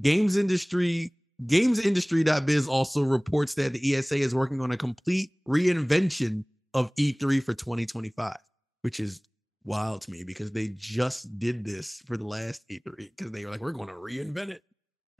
Games industry gamesindustry.biz also reports that the ESA is working on a complete reinvention of E3 for 2025, which is wild to me because they just did this for the last E3 because they were like, we're going to reinvent it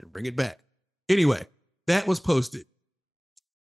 and bring it back. Anyway, that was posted.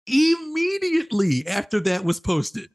Immediately after that was posted,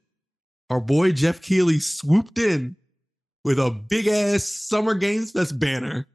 our boy Jeff Keighley swooped in with a big ass Summer Games Fest banner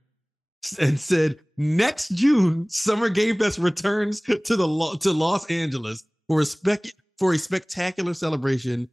and said, "Next June, Summer Game Fest returns to the to Los Angeles for a spec for a spectacular celebration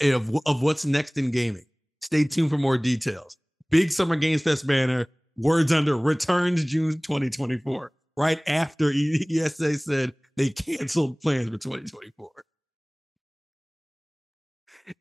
of of what's next in gaming. Stay tuned for more details. Big Summer Games Fest banner, words under returns June 2024. Right after ESA said they canceled plans for 2024.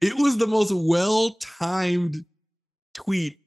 It was the most well timed tweet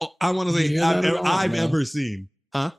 oh, I want to say I've, ever, all? I've No. ever seen. Huh?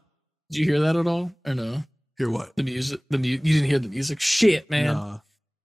Did you hear that at all? Or no? Hear what? The music the mu- you didn't hear the music. Shit, man. Nah,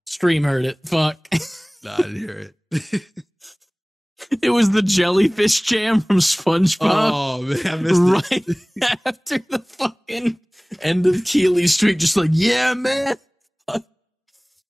Stream heard it. Fuck. nah, I didn't hear it. it was the jellyfish jam from SpongeBob. oh man, I missed it. right after the fucking end of Keighley Street, just like, yeah, man.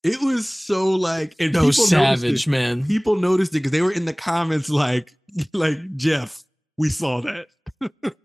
It was so like and noticed savage, it. man. People noticed it because they were in the comments like like Jeff, we saw that.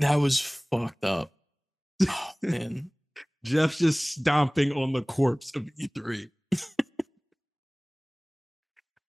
That was fucked up. Oh, man. Jeff's just stomping on the corpse of E3.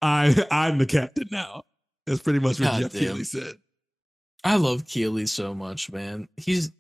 I I'm the captain now. That's pretty much what God Jeff damn. Keighley said. I love Keighley so much, man. He's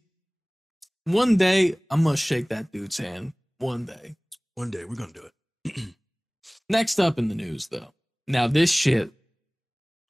one day I'm gonna shake that dude's hand. One day. One day we're gonna do it. Next up in the news, though. Now this shit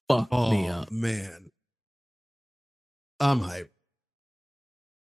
fucked me Oh up. man. I'm hyped.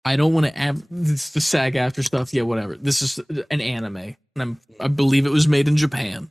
I don't want to add this the SAG-AFTRA stuff. Yeah, whatever. This is an anime, and I'm I believe it was made in Japan.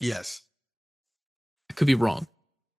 Yes. I could be wrong.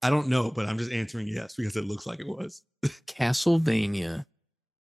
I don't know, but I'm just answering yes because it looks like it was. Castlevania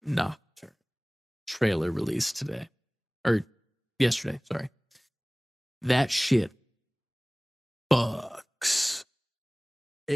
Nocturne trailer released today or yesterday. Sorry, that shit fucks.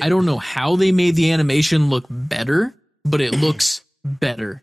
I don't know how they made the animation look better, but it looks better.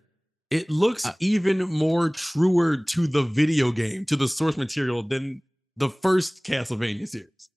It looks Uh, even more truer to the video game, to the source material than the first Castlevania series.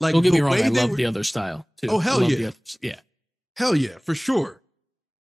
Like Don't get me wrong, I love were- the other style too. Oh, hell yeah. the others. yeah. Hell yeah, for sure.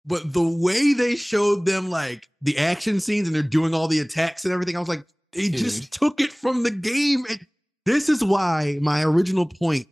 But the way they showed them like the action scenes and they're doing all the attacks and everything, I was like, they Dude. just took it from the game. And this is why my original point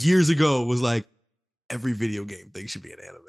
years ago was like, every video game thing should be an anime.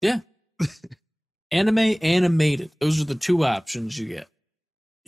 Yeah. anime, animated. Those are the two options you get.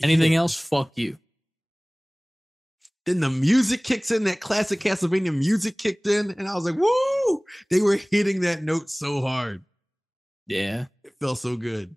Anything Yeah. else, fuck you. Then the music kicks in, that classic Castlevania music kicked in, and I was like, woo! They were hitting that note so hard. Yeah, It felt so good.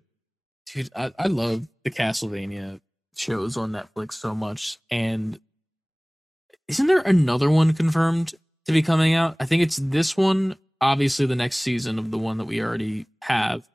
dude, I, I love the Castlevania shows on Netflix so much. And isn't there another one confirmed to be coming out? I think it's this one. Obviously, the next season of the one that we already have,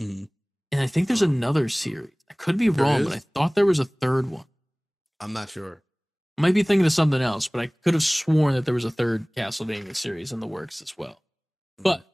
Mhm. and I think there's another series. I could be There wrong, but I thought there was a third one. I'm not sure. I might be thinking of something else, but I could have sworn that there was a third Castlevania series in the works as well. Mm. But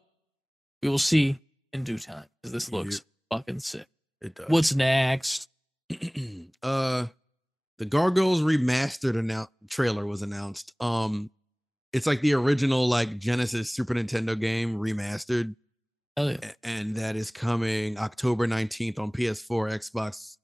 we will see in due time because this looks Yep. fucking sick. It does. What's next? uh the Gargoyles remastered annou- trailer was announced. Um it's like the original like Genesis Super Nintendo game remastered Hell yeah. and that is coming October 19th on PS4, Xbox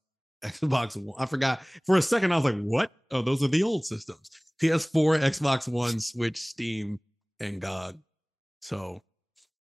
Xbox One. I forgot. For a second I was like, "What? Oh, those are the old systems." PS4, Xbox One, Switch, Steam, and GOG. So,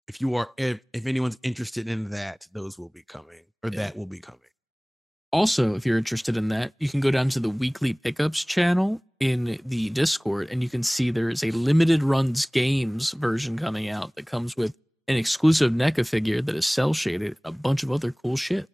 if you are if, if anyone's interested in that, those will be coming or Yeah. that will be coming. Also, if you're interested in that, you can go down to the weekly pickups channel in the Discord and you can see there is a limited runs games version coming out that comes with an exclusive NECA figure that is cel shaded a bunch of other cool shit.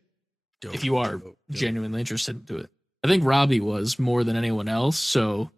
if you are dope, dope. genuinely interested in it. I think Robbie was more than anyone else. So,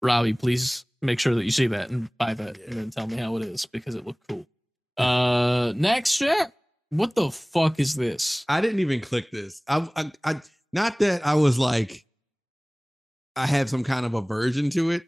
Robbie, please make sure that you see that and buy that and then tell me how it is because it looked cool. Uh, next, yeah. What the fuck is this? I didn't even click this. I, I, I, not that I was like, I had some kind of aversion to it.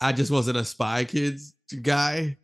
I just wasn't a Spy Kids guy,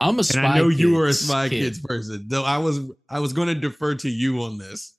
I'm a Spy and I know you were a Spy kid. Kids person. Though I was, I was going to defer to you on this.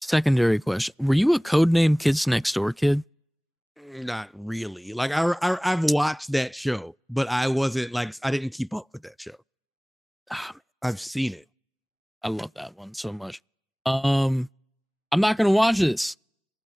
Secondary question: Were you a codename Kids Next Door kid? Not really. Like I, I, I've watched that show, but I wasn't like I didn't keep up with that show. Man, I've seen it. I love that one so much. Um, I'm not gonna watch this.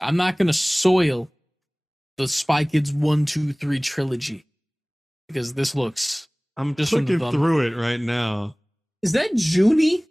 I'm not gonna soil the Spy Kids one, two, three trilogy because this looks. I'm Just from the clicking thumb- through it right now. Is that Juni?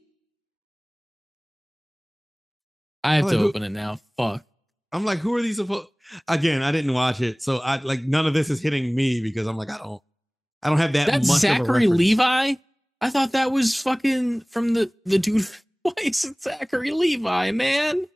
I have Oh, to open it now. Fuck. I'm like, who are these supposed? Again, I didn't watch it, so I like none of this is hitting me because I'm like, I don't, I don't have that That's much of a Zachary. Levi. I thought that was fucking from the the dude. Why is it Zachary Levi, man?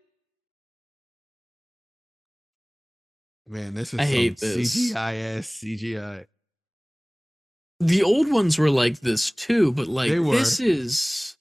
Man, this is I hate this. CGI ass CGI. The old ones were like this too, but like this is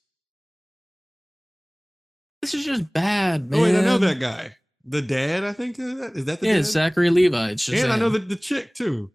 this is just bad, man. Oh wait, I know that guy. The dad, I think is that, is that the Yeah, dad? Zachary Levi. It's just and I know the, the chick too.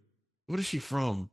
What is she from?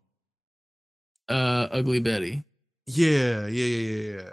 uh, Ugly Betty. Yeah, yeah, yeah, yeah.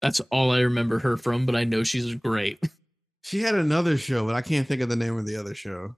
That's all I remember her from, but I know she's great. She had another show, but I can't think of the name of the other show.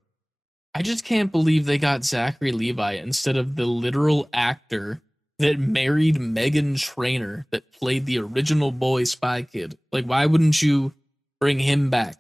I just can't believe they got Zachary Levi instead of the literal actor that married Meghan Trainor that played the original boy Spy Kid. Like, why wouldn't you bring him back?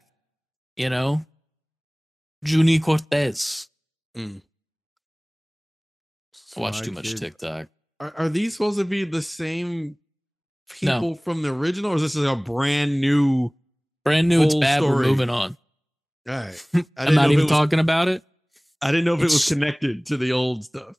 You know? Juni Cortez. Mm. I watch too much. TikTok. Are, are these supposed to be the same No. people from the original, or is this a brand new? Brand new, it's bad. We're moving on. All right, I'm not even was- talking about it. I didn't know if it was connected to the old stuff.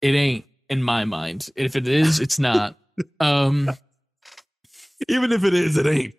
It ain't in my mind. If it is, it's not. um, Even if it is, it ain't.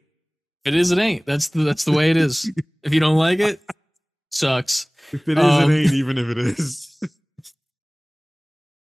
If it is, it ain't. That's the that's the way it is. If you don't like it, sucks. If it is, Um, it ain't. Even if it is.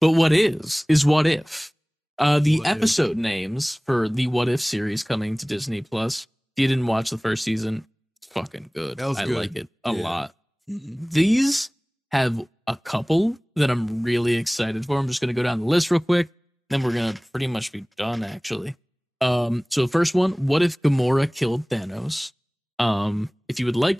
But what is is what if? Uh, the What if? episode names for the What If series coming to Disney Plus. If you didn't watch the first season, it's fucking good. I good. like it a Yeah. lot. Mhm. These have a couple that I'm really excited for. I'm just gonna go down the list real quick, then we're gonna pretty much be done actually. Um, so first one, what if Gamora killed Thanos? Um, if you would like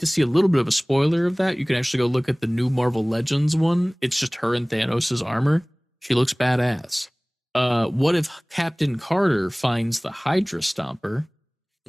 to see a little bit of a spoiler of that, you can actually go look at the new Marvel Legends one. It's just her and Thanos' armor. She looks badass. Uh, what if Captain Carter finds the Hydra Stomper?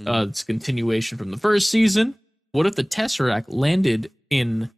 Uh, it's a continuation from the first season. What if the Tesseract landed in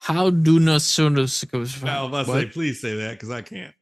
How do I was about to say, please say that because I can't.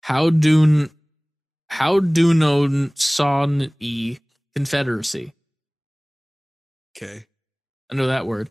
How do How do no son e Confederacy? Okay. I know that word.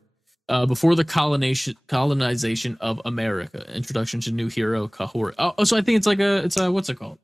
Uh, before the colonization colonization of America, introduction to new hero Kahor. Oh, oh, so I think it's like a it's a what's it called?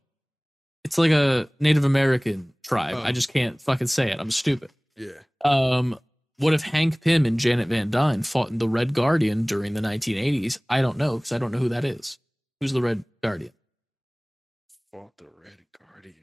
It's like a Native American tribe. I Oh. just can't fucking say it. I'm stupid. Yeah. Um, what if Hank Pym and Janet Van Dyne fought in the Red Guardian during the 1980s? I don't know because I don't know who that is. Who's the Red Guardian? Fought the Red Guardian.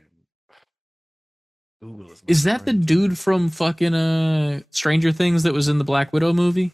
Google is, Is that the dude from fucking uh Stranger Things that was in the Black Widow movie?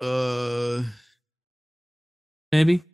Uh, Maybe.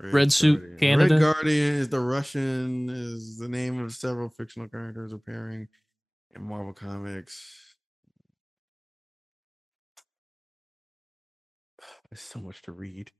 Red Suit Guardian. Canada? Red Guardian is the Russian. Is the name of several fictional characters appearing in Marvel Comics. There's so much to read.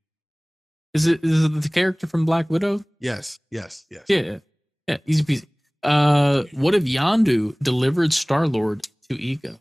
Is it is it the character from Black Widow? Yes, yes, yes. Yeah, yeah, easy peasy. Uh, what if Yondu delivered Star Lord to Ego?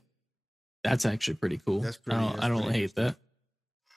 That's actually pretty cool. That's I don't, I don't pretty hate that.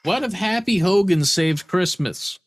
What if Happy Hogan saved Christmas?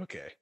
Okay.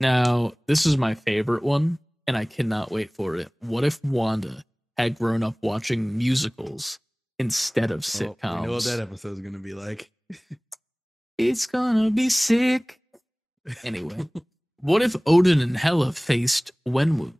Now, this is my favorite one, and I cannot wait for it. What if Wanda had grown up watching musicals instead of sitcoms? we know what that episode's gonna be like. It's gonna be sick. Anyway, what if Odin and Hela faced Wenwu?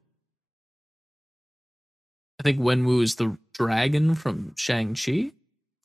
I think Wenwu is the dragon from Shang-Chi.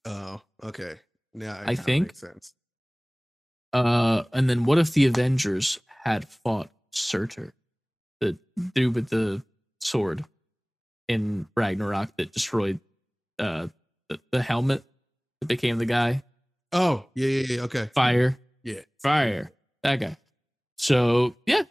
Oh, okay. It I think-. Uh, and then what if the Avengers had fought Surtur, the dude with the sword in Ragnarok that destroyed uh the, the helmet that became the guy? Oh, yeah, yeah, yeah. Okay. Fire. Yeah. Fire. That guy. So yeah,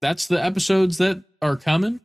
that's the episodes that are coming.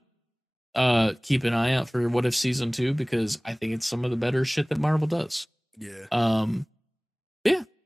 Uh keep an eye out for what if season two because I think it's some of the better shit that Marvel does. Yeah. Um yeah,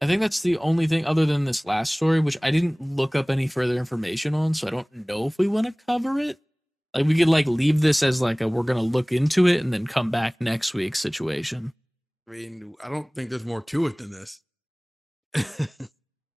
I think that's the only thing other than this last story, which I didn't look up any further information on, so I don't know if we want to cover it. Like we could like leave this as like a we're gonna look into it and then come back next week situation. I mean, I don't think there's more to it than this.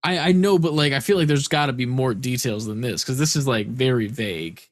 I I know, but like I feel like there's got to be more details than this because this is like very vague.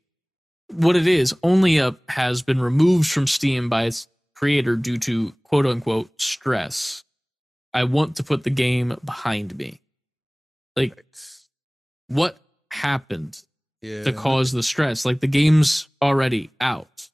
What it is, Only Up has been removed from Steam by its creator due to quote unquote stress. I want to put the game behind me. Like what happened yeah. to cause the stress? Like the game's already out.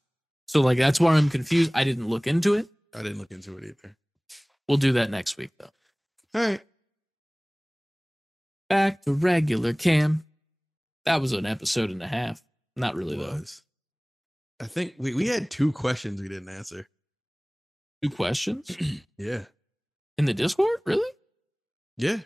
So like that's why I'm confused. I didn't look into it. I didn't look into it either. We'll do that next week though. All right. Back to regular cam. That was an episode and a half. Not really It though. I think we, we had two questions we didn't answer. Two questions Yeah. In the Discord? Really? Yeah.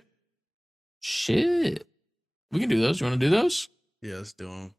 Shit. We can do those. You want to do those? Yeah, let's do them.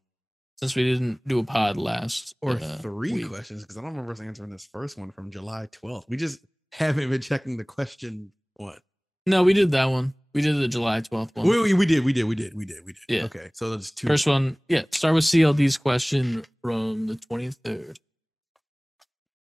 Since we didn't do a pod last Or uh, three week. questions because I don't remember us answering this first one from July 12th. We just haven't been checking the question one. No, we did that one. We did the July 12th one. We, we, we did, we did, we did, we did, we did. Yeah. Okay. So that's two. First one, yeah. Start with CLD's question from the 23rd.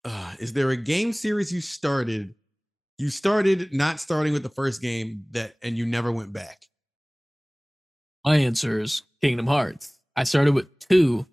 uh, is there a game series you started you started not starting with the first game that and you never went back My answer is Kingdom Hearts. I started with two,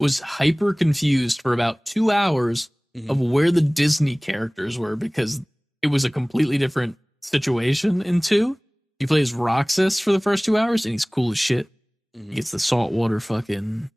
was hyper confused for about two hours Mhm. of where the Disney characters were because it was a completely different situation in two. He plays Roxas for the first two hours and he's cool as shit. Mhm. He gets the saltwater fucking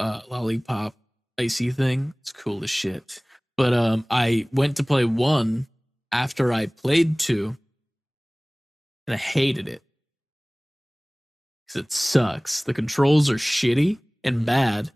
uh lollipop icy thing. It's cool as shit. But um I went to play one after I played two and I hated it. Cuz it sucks. The controls are shitty and bad.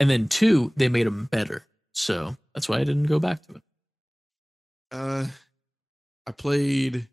And then two, they made them better. So that's why I didn't go back to it. uh i played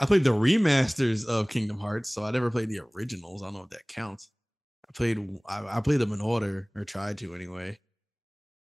i played the remasters of kingdom hearts so i never played the originals i don't know if that counts i played i, I played them in order or tried to anyway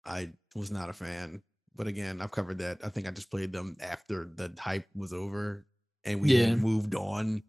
i was not a fan but again i've covered that i think i just played them after the hype was over and we Yeah. moved on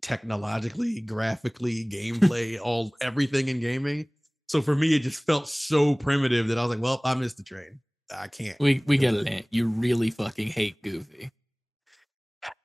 technologically graphically gameplay all everything in gaming so for me it just felt so primitive that i was like well i missed the train i can't We we get it. You really fucking hate Goofy.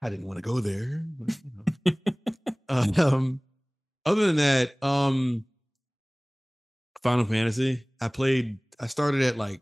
I didn't want to go there. but, you know. um, other than that, um, Final Fantasy. I played. I started at like,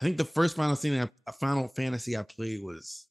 I think the first Final Scene I, uh, uh, Final Fantasy I played was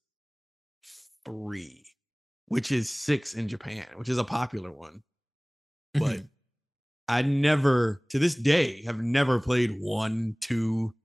three, which is six in Japan, which is a popular one. but Mhm. I never to this day have never played one, two.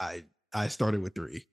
I I started with three.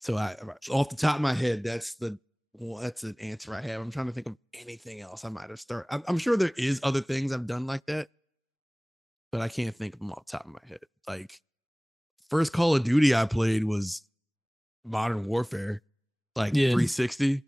So I uh, off the top of my head, that's the well, that's an answer I have. I'm trying to think of anything else I might have started. I'm, I'm sure there is other things I've done like that, but I can't think of them off the top of my head. Like first Call of Duty I played was Modern Warfare, like Yeah. 360.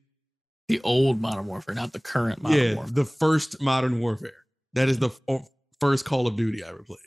the old Modern Warfare, not the current Modern yeah, Warfare. the first Modern Warfare. That is the f- o- first Call of Duty I ever played,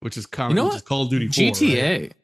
which is kind You know which what? is Call of Duty 4, GTA. right?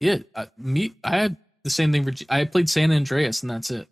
Yeah, I, me. I had the same thing for. G- I played San Andreas, and that's it.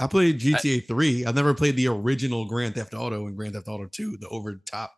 I played GTA 3. I've never played the original Grand Theft Auto and Grand Theft Auto 2, the over top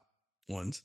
ones.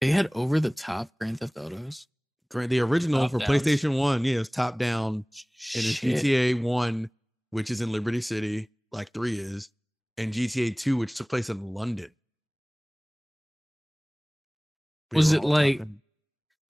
They had over the top Grand Theft Autos. Grand, the original Top for. PlayStation 1, yeah, it's top down. And it's GTA 1, which is in Liberty City, like 3 is, and GTA 2, which took place in London. Was it like- down.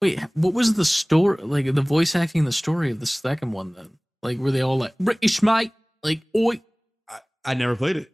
Wait, what was the story? Like the voice acting, the story of the second one. Then, like, were they all like British mate? Like, oi, I, I never played it.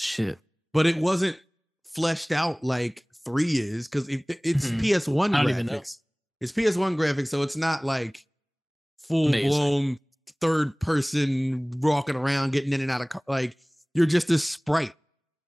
shit. but it wasn't fleshed out like three is because it, it's Mhm. PS1 I don't even know. graphics. It's PS1 graphics, so it's not like full Amazing. blown third person walking around, getting in and out of car. Like you're just a sprite.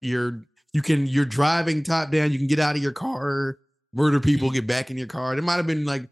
You're you can you're driving top down. You can get out of your car, murder people, Mm-hmm. get back in your car. There might have been like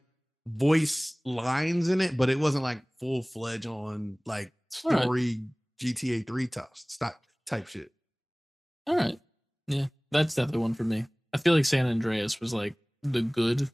voice lines in it, but it wasn't like full fledged on like All right. story GTA three type type shit. All right, yeah, that's definitely one for me. I feel like San Andreas was like the good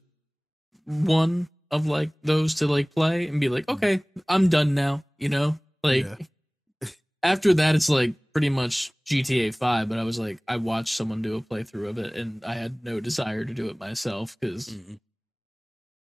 one of like those to like play and be like, mm-hmm. okay, I'm done now. You know, like Yeah. after that, it's like pretty much GTA Five. But I was like, I watched someone do a playthrough of it, and I had no desire to do it myself because Mm-mm.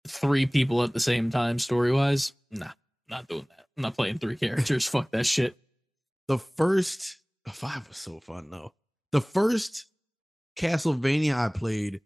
three people at the same time, story wise, nah, not doing that. I'm not playing three characters. Fuck that shit. the first the five was so fun though. The first Castlevania I played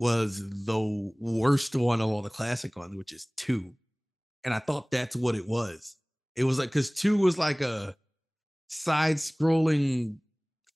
was the worst one of all the classic ones, which is two. And I thought that's what it was. It was like because two was like a side-scrolling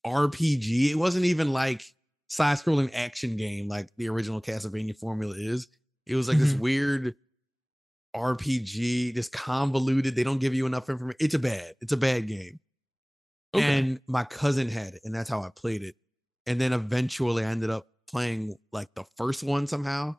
RPG. It wasn't even like side-scrolling action game like the original Castlevania formula is. It was like this Mhm. weird RPG, just convoluted. They don't give you enough information. It's a bad, it's a bad game. Okay. And my cousin had it, and that's how I played it. And then eventually I ended up playing like the first one somehow.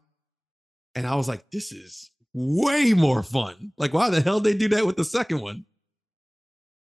And I was like, this is way more fun. Like, why the hell they do that with the second one?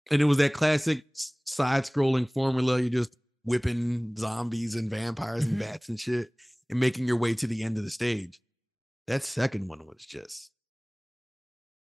And it was that classic side scrolling formula. You're just whipping zombies and vampires and mm-hmm. bats and shit and making your way to the end of the stage. That second one was just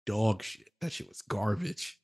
dog shit. That shit was garbage.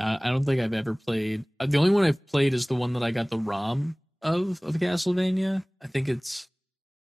Uh, I don't think I've ever played. uh, The only one I've played is the one that I got the ROM of of Castlevania. I think it's.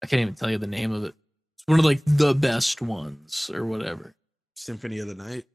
I can't even tell you the name of it. It's one of like the best ones or whatever. Symphony of the Night.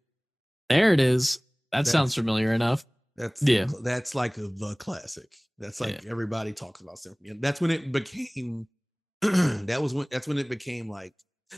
There it is. That That's- sounds familiar enough. That's Yeah. that's like the classic. That's like everybody talks about Symphony. That's when it became that was when that's when it became like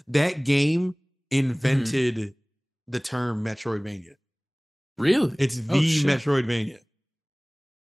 that game invented the term Metroidvania. Really, It's Oh, the shit. Metroidvania.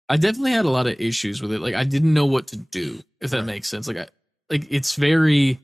I definitely had a lot of issues with it. Like I didn't know what to do, if that Right. makes sense. Like I like it's very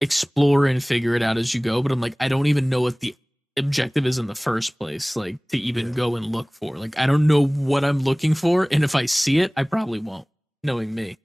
explore and figure it out as you go, but I'm like, I don't even know what the objective is in the first place, like to even Yeah. go and look for. Like I don't know what I'm looking for, and if I see it, I probably won't, knowing me.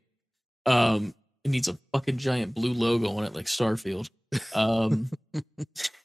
Um it needs a fucking giant blue logo on it like Starfield. Um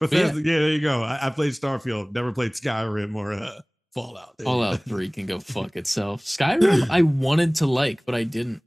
But yeah. yeah. there you go. I, I played Starfield, never played Skyrim or uh, Fallout. There. Fallout 3 can go fuck itself. Skyrim I wanted to like, but I didn't.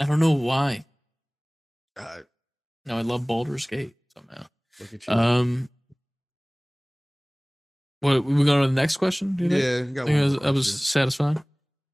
I don't know why. Uh, Now I love Baldur's Gate somehow. look at you. Um, what we go to the next question? Do you think? yeah, got I was, I was satisfied.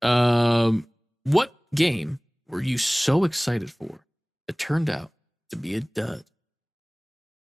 Um, what game were you so excited for that turned out to be a dud?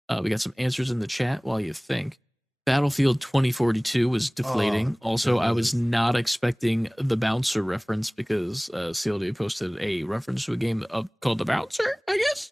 Uh, we got some answers in the chat while you think. Battlefield 2042 was deflating. also, I was not expecting the bouncer reference because uh, CLD posted a reference to a game of, called The Bouncer, I guess.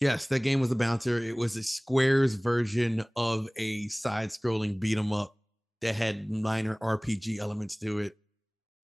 Yes, that game was the bouncer. It was a Square's version of a side-scrolling beat 'em up that had minor RPG elements to it.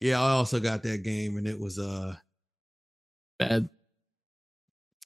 Yeah, I also got that game and it was uh Bad.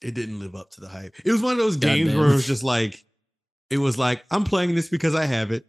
It didn't live up to the hype. It was one of those games where it was just like it was like I'm playing this because I have it.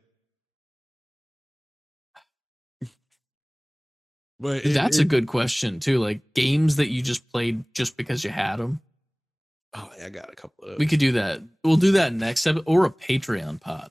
But it- That's a good question too. Like games that you just played just because you had them. Oh, yeah, I got a couple of We could do that. We'll do that next episode or a Patreon pod.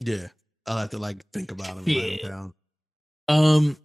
Yeah, I'll have to like think about them. Yeah. Um,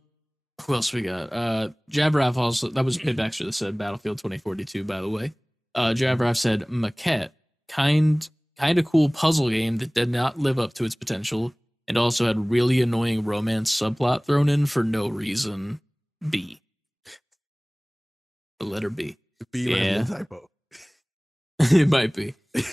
who else we got? Uh, Jabraff also that was Pit Baxter that said Battlefield 2042. By the way, uh, Jabraff said Maquette, kind kind of cool puzzle game that did not live up to its potential, and also had really annoying romance subplot thrown in for no reason. B. The letter B. B might be a typo. it might be.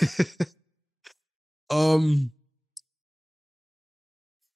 um,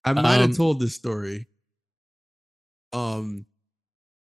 I might Um, have told this story. Um,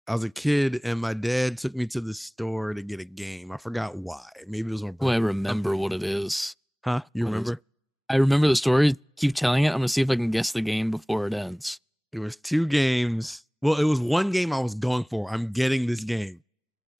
I was a kid and my dad took me to the store to get a game. I forgot why. Maybe it was my Oh, I remember what it is. Huh? You it? remember? I remember the story. Keep telling it. I'm gonna see if I can guess the game before it ends. It was two games. Well, it was one game I was going for. I'm getting this game.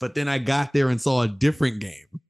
But then I got there and saw a different game.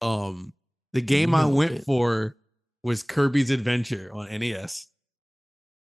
Um, the game I went bit. for was Kirby's Adventure on NES.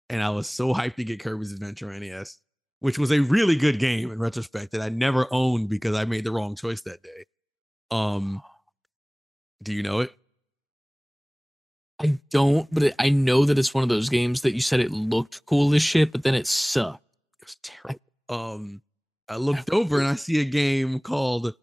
And I was so hyped to get Kirby's Adventure on NES, which was a really good game in retrospect that I never owned because I made the wrong choice that day. Um, do you know it? I don't, but it, I know that it's one of those games that you said it looked cool as shit, but then it sucked. It was terrible. Um, I looked over and I see a game called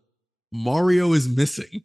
Mario is Missing.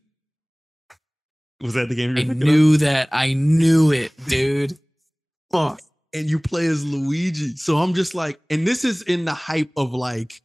Was that the game I knew that. I knew it, dude. Fuck. And you play as Luigi. So I'm just like, and this is in the hype of like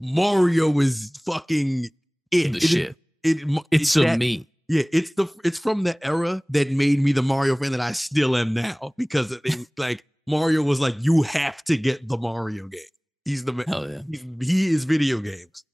Mario is fucking it. The It shit. It, It's it, a me. Yeah, it's the it's from the era that made me the Mario fan that I still am now because it, like Mario was like you have to get the Mario game. He's the ma- Hell yeah. he, he is video games.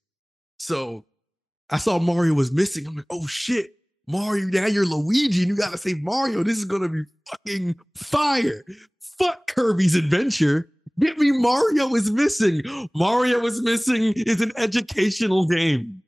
So I saw Mario was missing. I'm like, oh shit, Mario, now you're Luigi and you gotta save Mario. This is gonna be fucking fire. Fuck Kirby's adventure. Get me Mario is missing. Mario is missing is an educational game.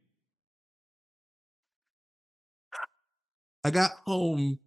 I got home.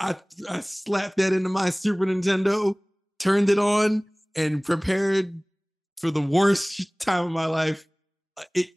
I I slapped that into my Super Nintendo, turned it on, and prepared for the worst time of my life. Uh, It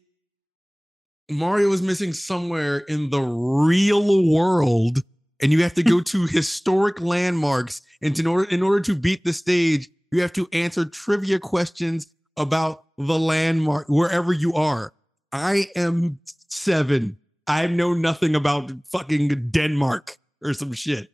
Mario is missing somewhere in the real world, and you have to go to historic landmarks. And in order in order to beat the stage, you have to answer trivia questions about the landmark wherever you are. I am seven. I know nothing about fucking Denmark or some shit.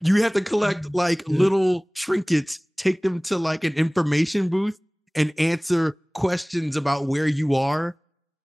You have to collect mm, like little trinkets, take them to like an information booth and answer questions about where you are.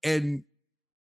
And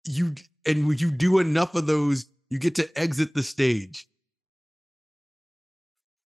you and when you do enough of those, you get to exit the stage.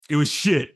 It was shit.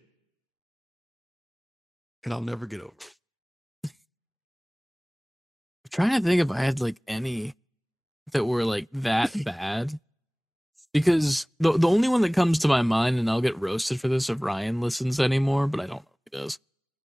And I'll never get over it. I'm trying to think if I had like any that were like that bad. Because the the only one that comes to my mind, and I'll get roasted for this if Ryan listens anymore, but I don't know if he does.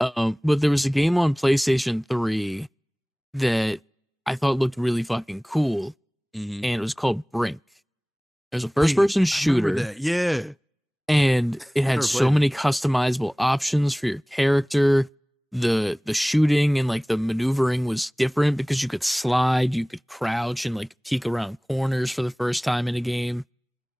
Um, but there was a game on PlayStation 3 that I thought looked really fucking cool, mm-hmm. and it was called Brink. It was a first person Hey, I remember shooter. Yeah. and it had so many customizable options for your character the the shooting and like the maneuvering was different because you could slide you could crouch and like peek around corners for the first time in a game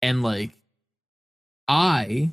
and like i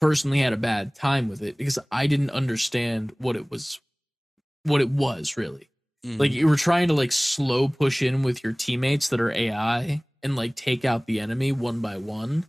personally had a bad time with it because i didn't understand what it was what it was really like Mhm. you were trying to like slow push in with your teammates that are AI and like take out the enemy one by one.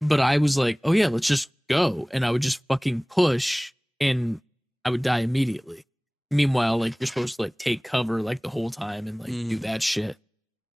But I was like, oh yeah, let's just go. And I would just fucking push and I would die immediately. Meanwhile, like you're supposed to like take cover like the whole time and like do Mm. that shit.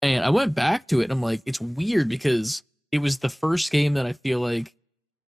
And I went back to it and I'm like, it's weird because it was the first game that I feel like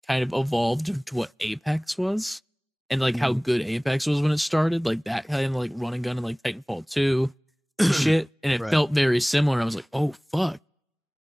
kind of evolved to what Apex was and like how Mhm. good Apex was when it started, like that kind of like running gun and like Titanfall 2 and shit. And it Right. felt very similar. I was like, oh fuck.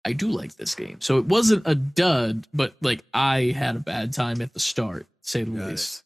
I do like this game. So it wasn't a dud, but like I had a bad time at the start, say the Got it. least.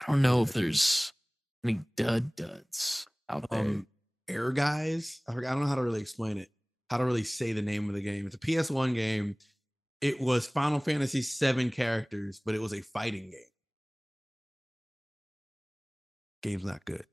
I don't know if there's any dud duds out there. um Ehrgeiz I, forgot, I don't know how to really explain it how to really say the name of the game it's a ps1 game it was final fantasy 7 characters but it was a fighting game game's not good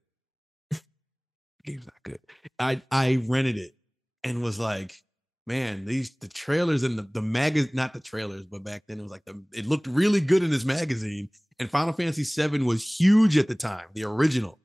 game's not good i i rented it and was like man these the trailers and the the mag not the trailers but back then it was like the it looked really good in this magazine and final fantasy 7 was huge at the time the original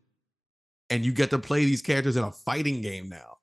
and you get to play these characters in a fighting game now.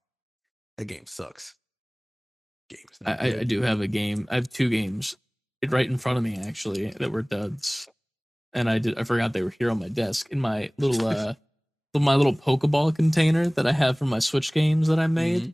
That game sucks. Game's I, I, I do have a game. I have two games it- right in front of me actually that were duds, and I did I forgot they were here on my desk in my little uh my little Pokeball container that I have for my Switch games that I made. Mhm.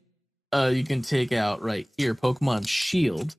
Uh, you can take out right here Pokemon Shield.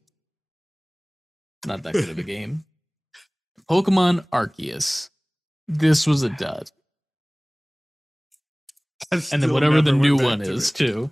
Not that good of a game. Pokemon Arceus. This was a dud, and then whatever the new one to is it. too.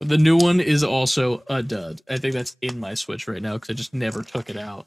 The new one is also a dud. I think that's in my Switch right now because I just never took it out.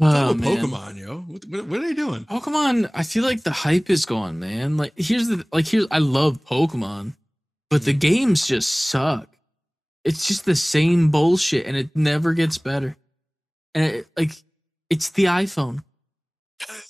Oh. Pokemon, yo? What, what, what are they doing? Pokemon, I feel like the hype is gone, man. Like here's the like here's I love Pokemon, but the mm-hmm. games just suck. It's just the same bullshit and it never gets better. And it, like it's the iPhone.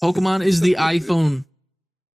Pokemon is the iPhone.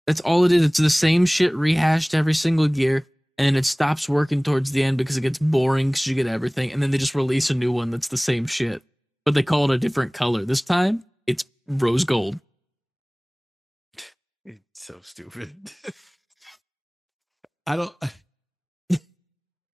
That's all it is. It's the same shit rehashed every single year and then it stops working towards the end because it gets boring because you get everything and then they just release a new one that's the same shit. But they call it a different color. This time it's rose gold. It's so stupid. I don't. A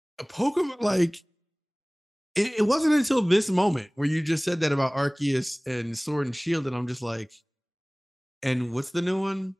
Pokemon like it, it wasn't until this moment where you just said that about Arceus and Sword and Shield, and I'm just like, and what's the new one?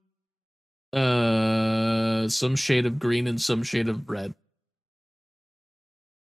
uh some shade of green and some shade of red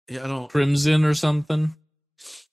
Yeah, I don't. crimson or something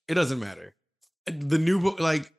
It doesn't matter. The new book, like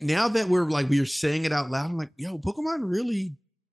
now that we're like we're saying it out loud, I'm like, yo, Pokemon really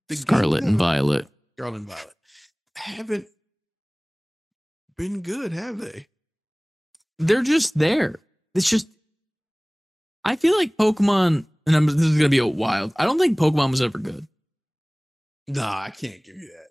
the scarlet games and violet. Scarlet and Violet. Haven't been good, have they? they're just there. It's just i feel like pokemon and I'm, this is gonna be a wild i don't think pokemon was ever good. Nah, I can't give you that.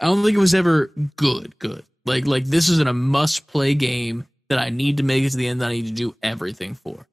i don't think it was ever good good. Like like this isn't a must play game that i need to make it to the end that i need to do everything for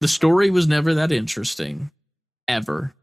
the story was never that interesting ever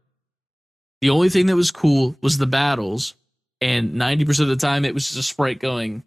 the only thing that was cool was the battles and 90% of the time it was just a sprite going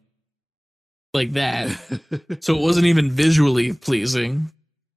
like that so it wasn't even visually pleasing.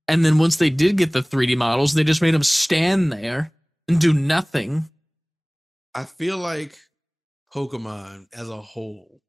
And then once they did get the 3D models, they just made them stand there and do nothing. I feel like Pokemon as a whole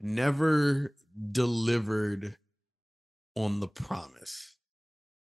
never delivered on the promise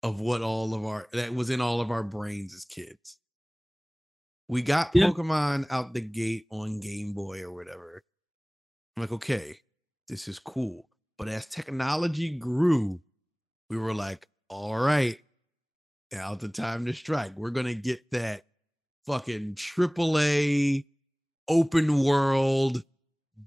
of what all of our that was in all of our brains as kids. We got Yeah. Pokemon out the gate on Game Boy or whatever. I'm like, okay, this is cool. But as technology grew, we were like, all right, now's the time to strike. We're gonna get that fucking AAA open world,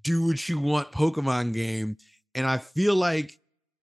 do what you want Pokemon game. And I feel like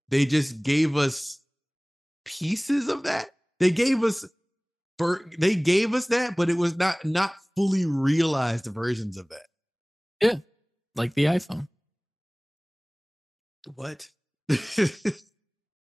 they just gave us pieces of that. They gave us ver- they gave us that, but it was not not fully realized versions of that. Yeah. Like the iPhone. What?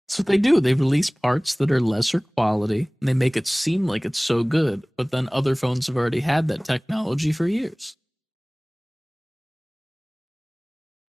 That's what they do. They release parts that are lesser quality and they make it seem like it's so good, but then other phones have already had that technology for years.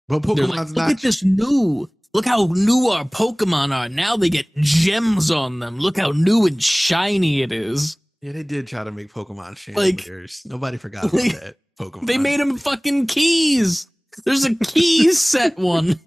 But Pokemon's like, look not at this new. Look how new our Pokemon are. Now they get gems on them. Look how new and shiny it is. Yeah, they did try to make Pokemon Like- Nobody forgot about like, that. Pokemon. They made them fucking keys. There's a keys set one.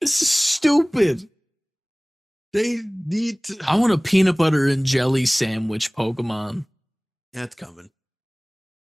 This is stupid. They need to. I want a peanut butter and jelly sandwich Pokemon. That's coming.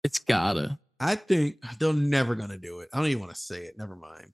It's gotta. I think they're never gonna do it. I don't even want to say it. Never mind.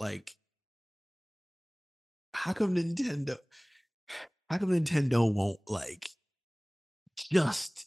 Like, how come Nintendo? How come Nintendo won't like just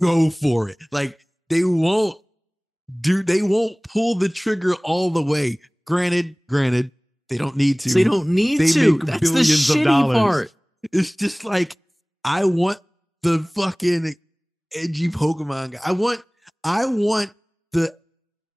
go for it? Like they won't do. They won't pull the trigger all the way. granted, granted, they don't need to. They don't need They to. make That's the billions of shitty dollars. part. It's just like I want the fucking edgy Pokemon guy. I want I want the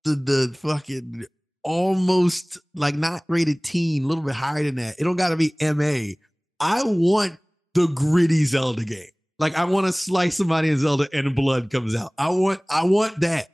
the the fucking almost like not rated teen, a little bit higher than that. It don't gotta be MA. I want the gritty Zelda game. Like I want to slice somebody in Zelda and blood comes out. I want I want that.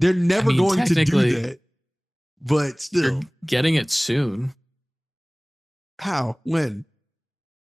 They're never mean, going to do that. But still, getting it soon. how? When?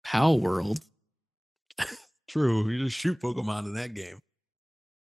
Palworld. True. You just shoot Pokemon in that game.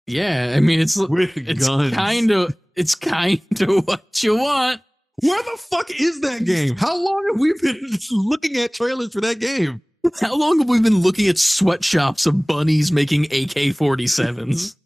Yeah, I mean it's With it's guns. kind of it's kind of what you want. Where the fuck is that game? How long have we been looking at trailers for that game? How long have we been looking at sweatshops of bunnies making AK 47s?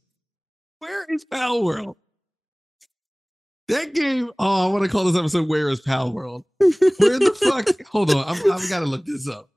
Where is Palworld? That game. Oh, I want to call this episode "Where is Palworld?" Where the fuck? Hold on, I'm, I've got to look this up.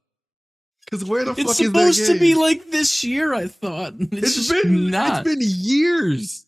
Because where the fuck It's is that supposed to be like this year, I thought. It's, it's been not. it's been years.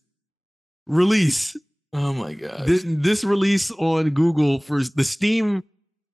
Release oh my god. this, this release on Google for the Steam.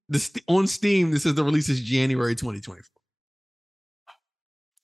The st- on Steam, this is the release is January 2024.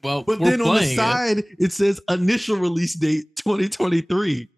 well, But then on the playing it. side, it says initial release date 2023.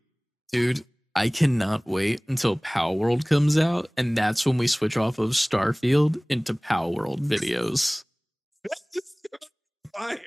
dude, I cannot wait until Palworld comes out, and that's when we switch off of Starfield into Palworld videos. Fire.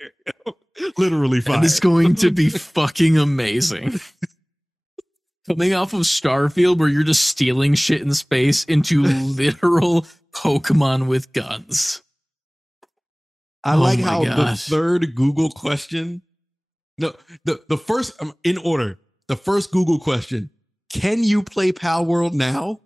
Literally fire. And it's going to be fucking amazing. Coming off of Starfield, where you're just stealing shit in space, into literal Pokemon with guns. I Oh like my how the third Google question. No, the, the first um, in order. The first Google question: Can you play Palworld now?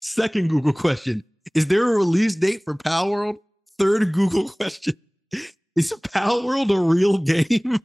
Second Google question: Is there a release date for Palworld? Third Google question: Is Palworld a real game?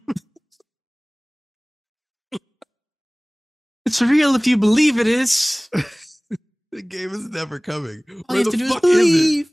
It's real if you believe it is. the game is never coming. All Where you have the to do is fuck is it? believe.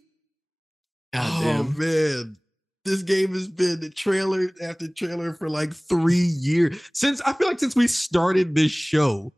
Oh, God oh damn. man. This game has been the trailer after trailer for like three years. Since I feel like since we started this show,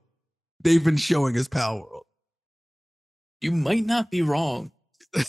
they've been showing us Palworld. You might not be wrong.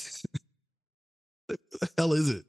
The hell is it?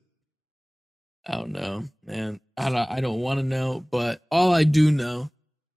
I don't know, man. I don't, I don't want to know, but all I do know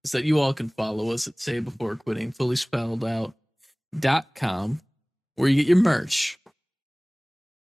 is that you all can follow us at Save Before Quitting, fully spelled out, dot com, where you get your merch.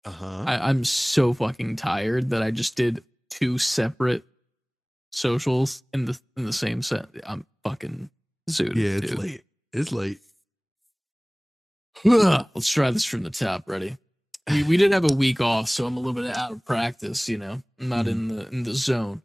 Uh-huh. I, I'm so fucking tired that I just did two separate socials in the in the same set. I'm fucking zooted. yeah, it's dude. late. It's late. Let's try this from the top. Ready? We, we did have a week off, so I'm a little bit out of practice. You know, I'm not in the in the zone.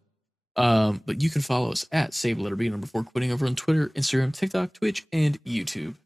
Um, but you can follow us at Save Letter B number four quitting over on Twitter, Instagram, TikTok, Twitch, and YouTube.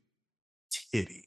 Titty.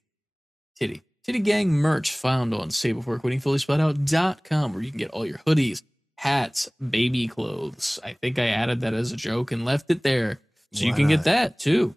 Titty. Titty Gang merch found on Save Before Quitting Fully Out.com where you can get all your hoodies, hats, baby clothes. I think I added that as a joke and left it there. So you can not? get that too.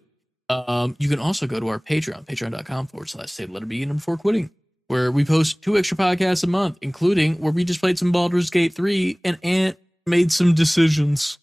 Um, you can also go to our Patreon, patreon.com forward slash save letter B number four quitting, where we post two extra podcasts a month, including where we just played some Baldur's Gate 3 and Ant made some decisions.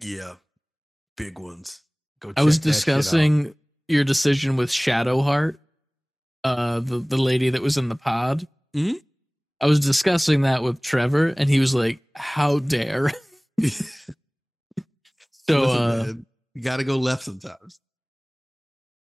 Yeah. Big ones. Go I was check that shit out. discussing your decision with Shadowheart, uh, the, the lady that was in the pod. Mhm. I was discussing that with Trevor, and he was like, How dare? so uh, you gotta go left sometimes.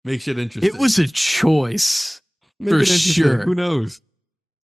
Makes shit interesting. it was a choice. Make for sure. Who knows?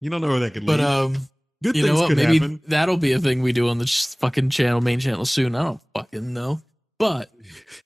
You don't know where that could lead. But um, Good you things know what? could Maybe happen. that'll be a thing we do on the fucking channel, main channel soon. I don't fucking know. But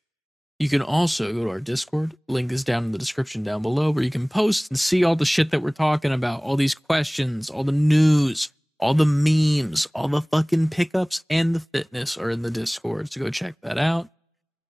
you can also go to our Discord. Link is down in the description down below where you can post and see all the shit that we're talking about, all these questions, all the news, all the memes, all the fucking pickups and the fitness are in the Discord. So go check that out.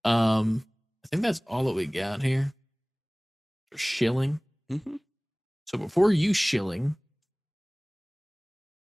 Um, I think that's all that we got here. For shilling. Mhm. So before you shilling,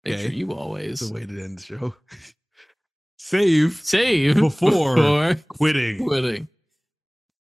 make Okay. sure you always the way to end the show. Save save Before. before quitting. quitting.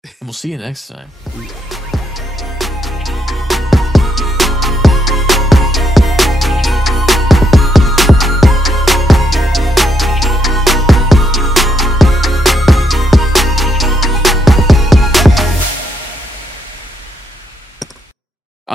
And we'll see you next time.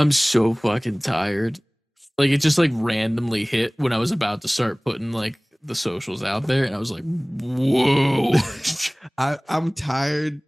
I'm so fucking tired. Like it just like randomly hit when I was about to start putting like the socials out there, and I was like, whoa. I, I'm tired.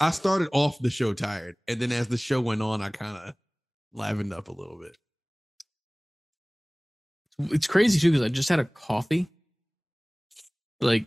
I started off the show tired, and then as the show went on, I kind of livened up a little bit. it's crazy too because I just had a coffee. Like,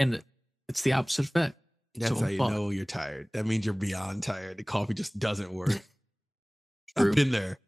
and it's the opposite effect. That's So how you fuck. know you're tired. That means you're beyond tired. The coffee just doesn't work. True. I've been there.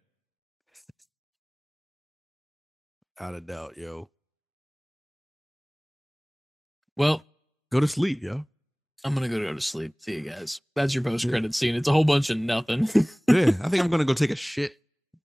Out of doubt, yo. Well, Go to sleep, yo. I'm gonna go to go to sleep. See you guys. That's your post credit scene. It's a whole bunch of nothing. Yeah, I think I'm gonna go take a shit.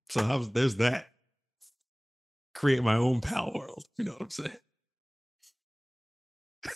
So how's there's that. Create my own pal world. You know what I'm saying?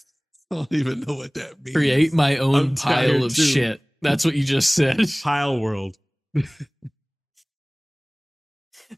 I don't even know what that means. Create my own I'm pile of too. shit. That's what you just said. pile world.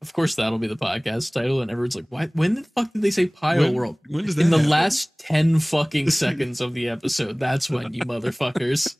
Of course, that'll be the podcast title, and everyone's like, "Why? When the fuck did they say pile When- world?" When does that In the happen? last ten fucking seconds of the episode, that's when you motherfuckers.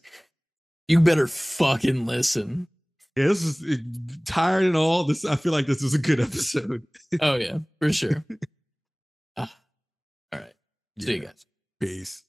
You better fucking listen. Yeah, this is it, tired and all. This I feel like this is a good episode. Oh yeah, for sure. Ah. all right. See you guys. Peace.